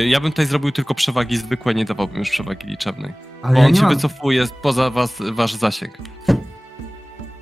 Ja bym tutaj zrobił tylko przewagi zwykłe, nie dawałbym już przewagi liczebnej. Ale Bo ja on się mam. wycofuje poza was, wasz zasięg.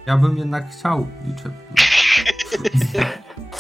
Ja bym jednak chciał liczebną.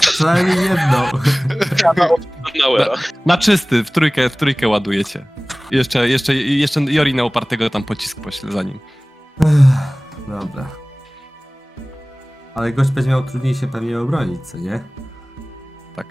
Przynajmniej jedną. Nauera. Na czysty, w trójkę, w trójkę ładujecie. Jeszcze, jeszcze, jeszcze Jorina opartego tam pocisk pośle za nim. Dobra. Ale gość będzie miał trudniej się pewnie obronić, co nie? Tak.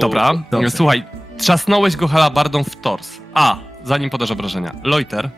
Dobra, dobrze. słuchaj, trzasnąłeś go halabardą w tors. A, zanim podasz obrażenia. Loiter,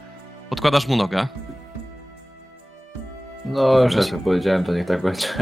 podkładasz mu nogę. No, już jak to powiedziałem, to niech tak będzie.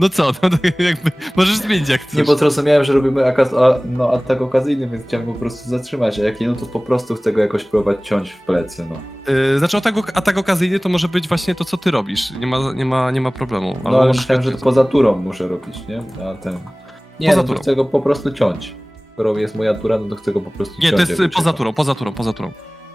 No co, no to jakby, możesz zmienić jak Nie, chcesz. bo zrozumiałem, że robimy akaz, a, no, atak okazyjny, więc chciałem go po prostu zatrzymać, a jak nie, no to po prostu chcę go jakoś próbować ciąć w plecy, no. Yy, znaczy atak, atak okazyjny to może być właśnie to, co ty robisz. Nie ma, nie ma, nie ma problemu. No ale myślałem, że to poza turą muszę robić, nie? A ten... Nie, Poza no to turą. chcę go po prostu ciąć. Skoro jest moja tura, no to chcę go po prostu Nie, ciąć. to jest y, poza turą, poza turą, poza turą.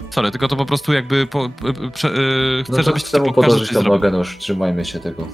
Sorry, tylko to po prostu jakby po, y, y, prze, y, chcę, No żebyś chcę mu pokazał, podłożyć tą zrobił. nogę, no już trzymajmy się tego.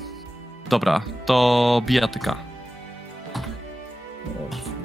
Dobra, to bijatyka.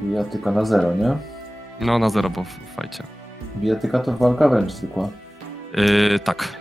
Bijatyka na zero, nie? No na zero, bo w fajcie. Bijatyka to walka wręcz zwykła. Yy, tak.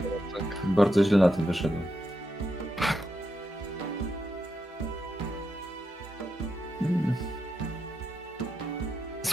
Bardzo źle na tym wyszedłem.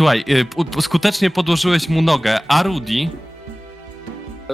Słuchaj, y, skutecznie podłożyłeś mu nogę, a Rudy...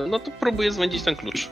No to próbuję zwędzić ten klucz.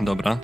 Dobra.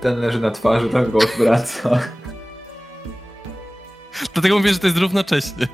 Ten leży na twarzy, ten go odwraca. Dlatego mówię, że to jest równocześnie.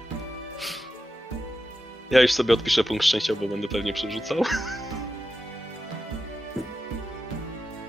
Ja już sobie odpiszę punkt szczęścia, bo będę pewnie przerzucał.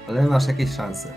Ale masz jakieś szanse.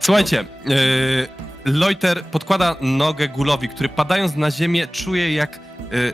Słuchajcie, yy, Loiter podkłada nogę Gulowi, który padając na ziemię czuje jak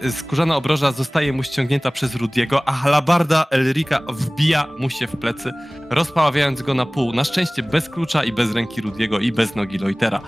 yy, skórzana obroża zostaje mu ściągnięta przez Rudiego, a halabarda Elrika wbija mu się w plecy, rozpaławiając go na pół. Na szczęście bez klucza i bez ręki Rudiego i bez nogi Loitera.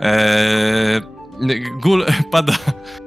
Eee, Gul pada,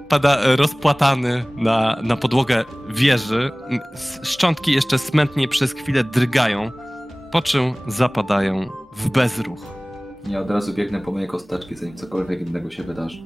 pada rozpłatany na, na podłogę wieży. Szczątki jeszcze smętnie przez chwilę drgają, po czym zapadają w bezruch. Ja od razu biegnę po moje kosteczki, zanim cokolwiek innego się wydarzy.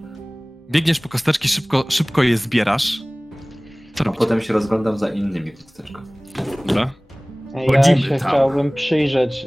Biegniesz po kosteczki, szybko, szybko je zbierasz. Co A robisz? potem się rozglądam za innymi kosteczkami. Dobra. Ja Chodzimy się tam. chciałbym przyjrzeć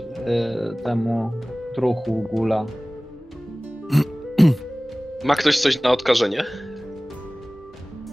y, temu druchu gula. Ma ktoś coś na odkażenie?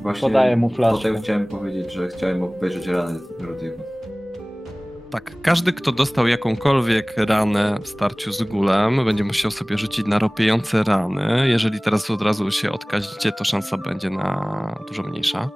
Właśnie Podaję mu flaszkę. Potem chciałem powiedzieć, że chciałem obejrzeć rany Rudiego. Tak, każdy, kto dostał jakąkolwiek ranę w starciu z gulem, będzie musiał sobie rzucić na ropiejące rany. Jeżeli teraz od razu się odkazicie, to szansa będzie na dużo mniejsza.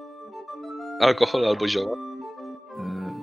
Alkohol albo zioła?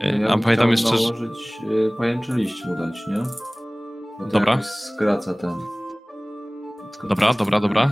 Yy, Yy, ja a pamiętam jeszcze, nałożyć yy, pajęczy liść mu dać, nie? Dobra. skraca ten... Tylko Dobra, dobra, dobra.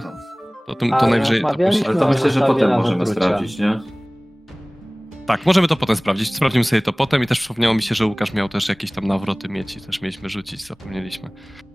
To, to, to najwyżej... To, rozmawialiśmy- Ale to myślę, że potem możemy zatrucia. sprawdzić, nie? Tak, możemy to potem sprawdzić. Sprawdzimy sobie to potem i też przypomniało mi się, że Łukasz miał też jakieś tam nawroty mieć i też mieliśmy rzucić, zapomnieliśmy.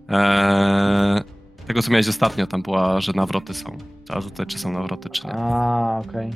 Eee, tego, co miałeś ostatnio, tam była, że nawroty są. Trzeba rzucać, czy są nawroty, czy nie. A, okej.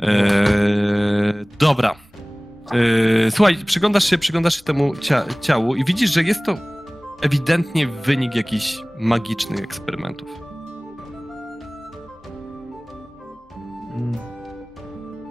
Eee, dobra. Eee, słuchaj, przyglądasz się, przyglądasz się temu cia ciału i widzisz, że jest to ewidentnie wynik jakichś magicznych eksperymentów. Mm.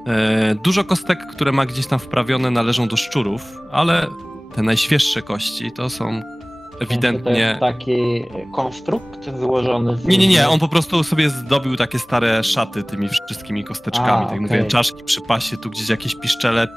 Eee, dużo kostek, które ma gdzieś tam wprawione, należą do szczurów, ale te najświeższe kości to są To ewidentnie. jest taki konstrukt złożony z... Nie, nie, nie, on po prostu sobie zdobił takie stare szaty tymi wszystkimi kosteczkami. A, tak okej. mówię, czaszki przy pasie, tu gdzieś jakieś piszczele,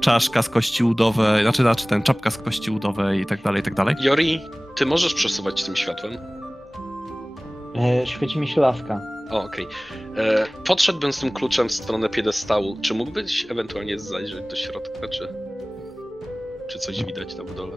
czaszka z kości udowej, znaczy, znaczy ten, czapka z kości udowej i tak dalej, i tak dalej. Jori, ty możesz przesuwać tym światłem? E, świeci mi się laska. O, okej. E, Podszedłbym z tym kluczem w stronę piedestału. Czy mógłbyś ewentualnie zajrzeć do środka, czy... czy coś widać tam w dole.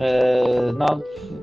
E, no,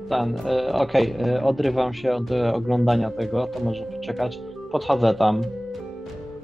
ten, e, okej, e, odrywam się od oglądania tego, to może poczekać. Podchodzę tam,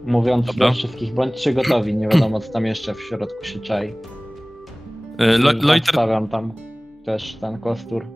mówiąc Dobra. do wszystkich, bądźcie gotowi, nie wiadomo co tam jeszcze w środku się czai. E, Lo- Loiter, tam też ten kostur.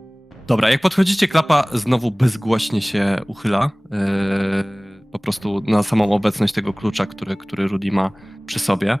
Dobra, jak podchodzicie, klapa znowu bezgłośnie się uchyla. e, po prostu na samą obecność tego klucza, który, który Rudy ma przy sobie.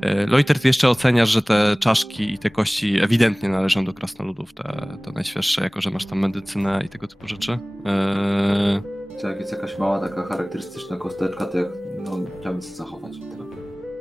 E, Loiter, ty jeszcze oceniasz, że te czaszki i te kości ewidentnie należą do krasnoludów, te, te najświeższe, jako że masz tam medycynę i tego typu rzeczy. To jak jest jakaś mała taka charakterystyczna kosteczka, to jak, no, chciałbym sobie zachować.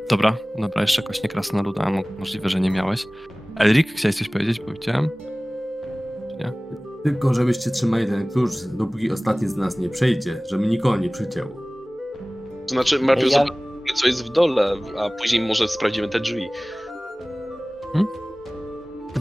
Dobra, dobra, jeszcze kośnie krasnoluda, możliwe, że nie miałeś. Elrik, chciałeś coś powiedzieć, bo widziałem? Tylko żebyście trzymali ten klucz, dopóki ostatni z nas nie przejdzie, żeby nikogo nie przyciął. To znaczy, najpierw Ja- zobaczymy, co jest w dole, a później może sprawdzimy te drzwi.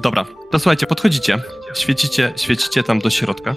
Dobra, to słuchajcie, podchodzicie, świecicie, świecicie tam do środka.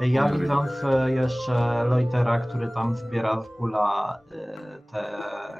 Ja widząc e, jeszcze Loitera, który tam zbiera z gula e, te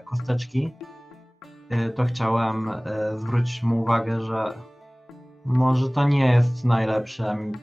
kosteczki, e, to chciałem zwrócić mu uwagę, że może to nie jest najlepszy mm,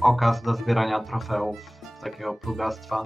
okaz do zbierania trofeów z takiego plugastwa.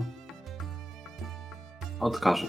Odkażę.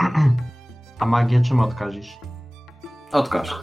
A magię czym odkazisz? Odkażę.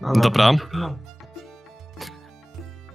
No Dobra.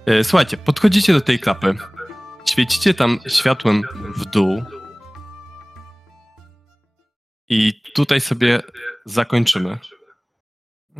E, Słuchajcie, podchodzicie do tej klapy, świecicie tam światłem w dół i tutaj sobie zakończymy.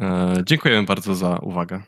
E, Dziękujemy bardzo za uwagę.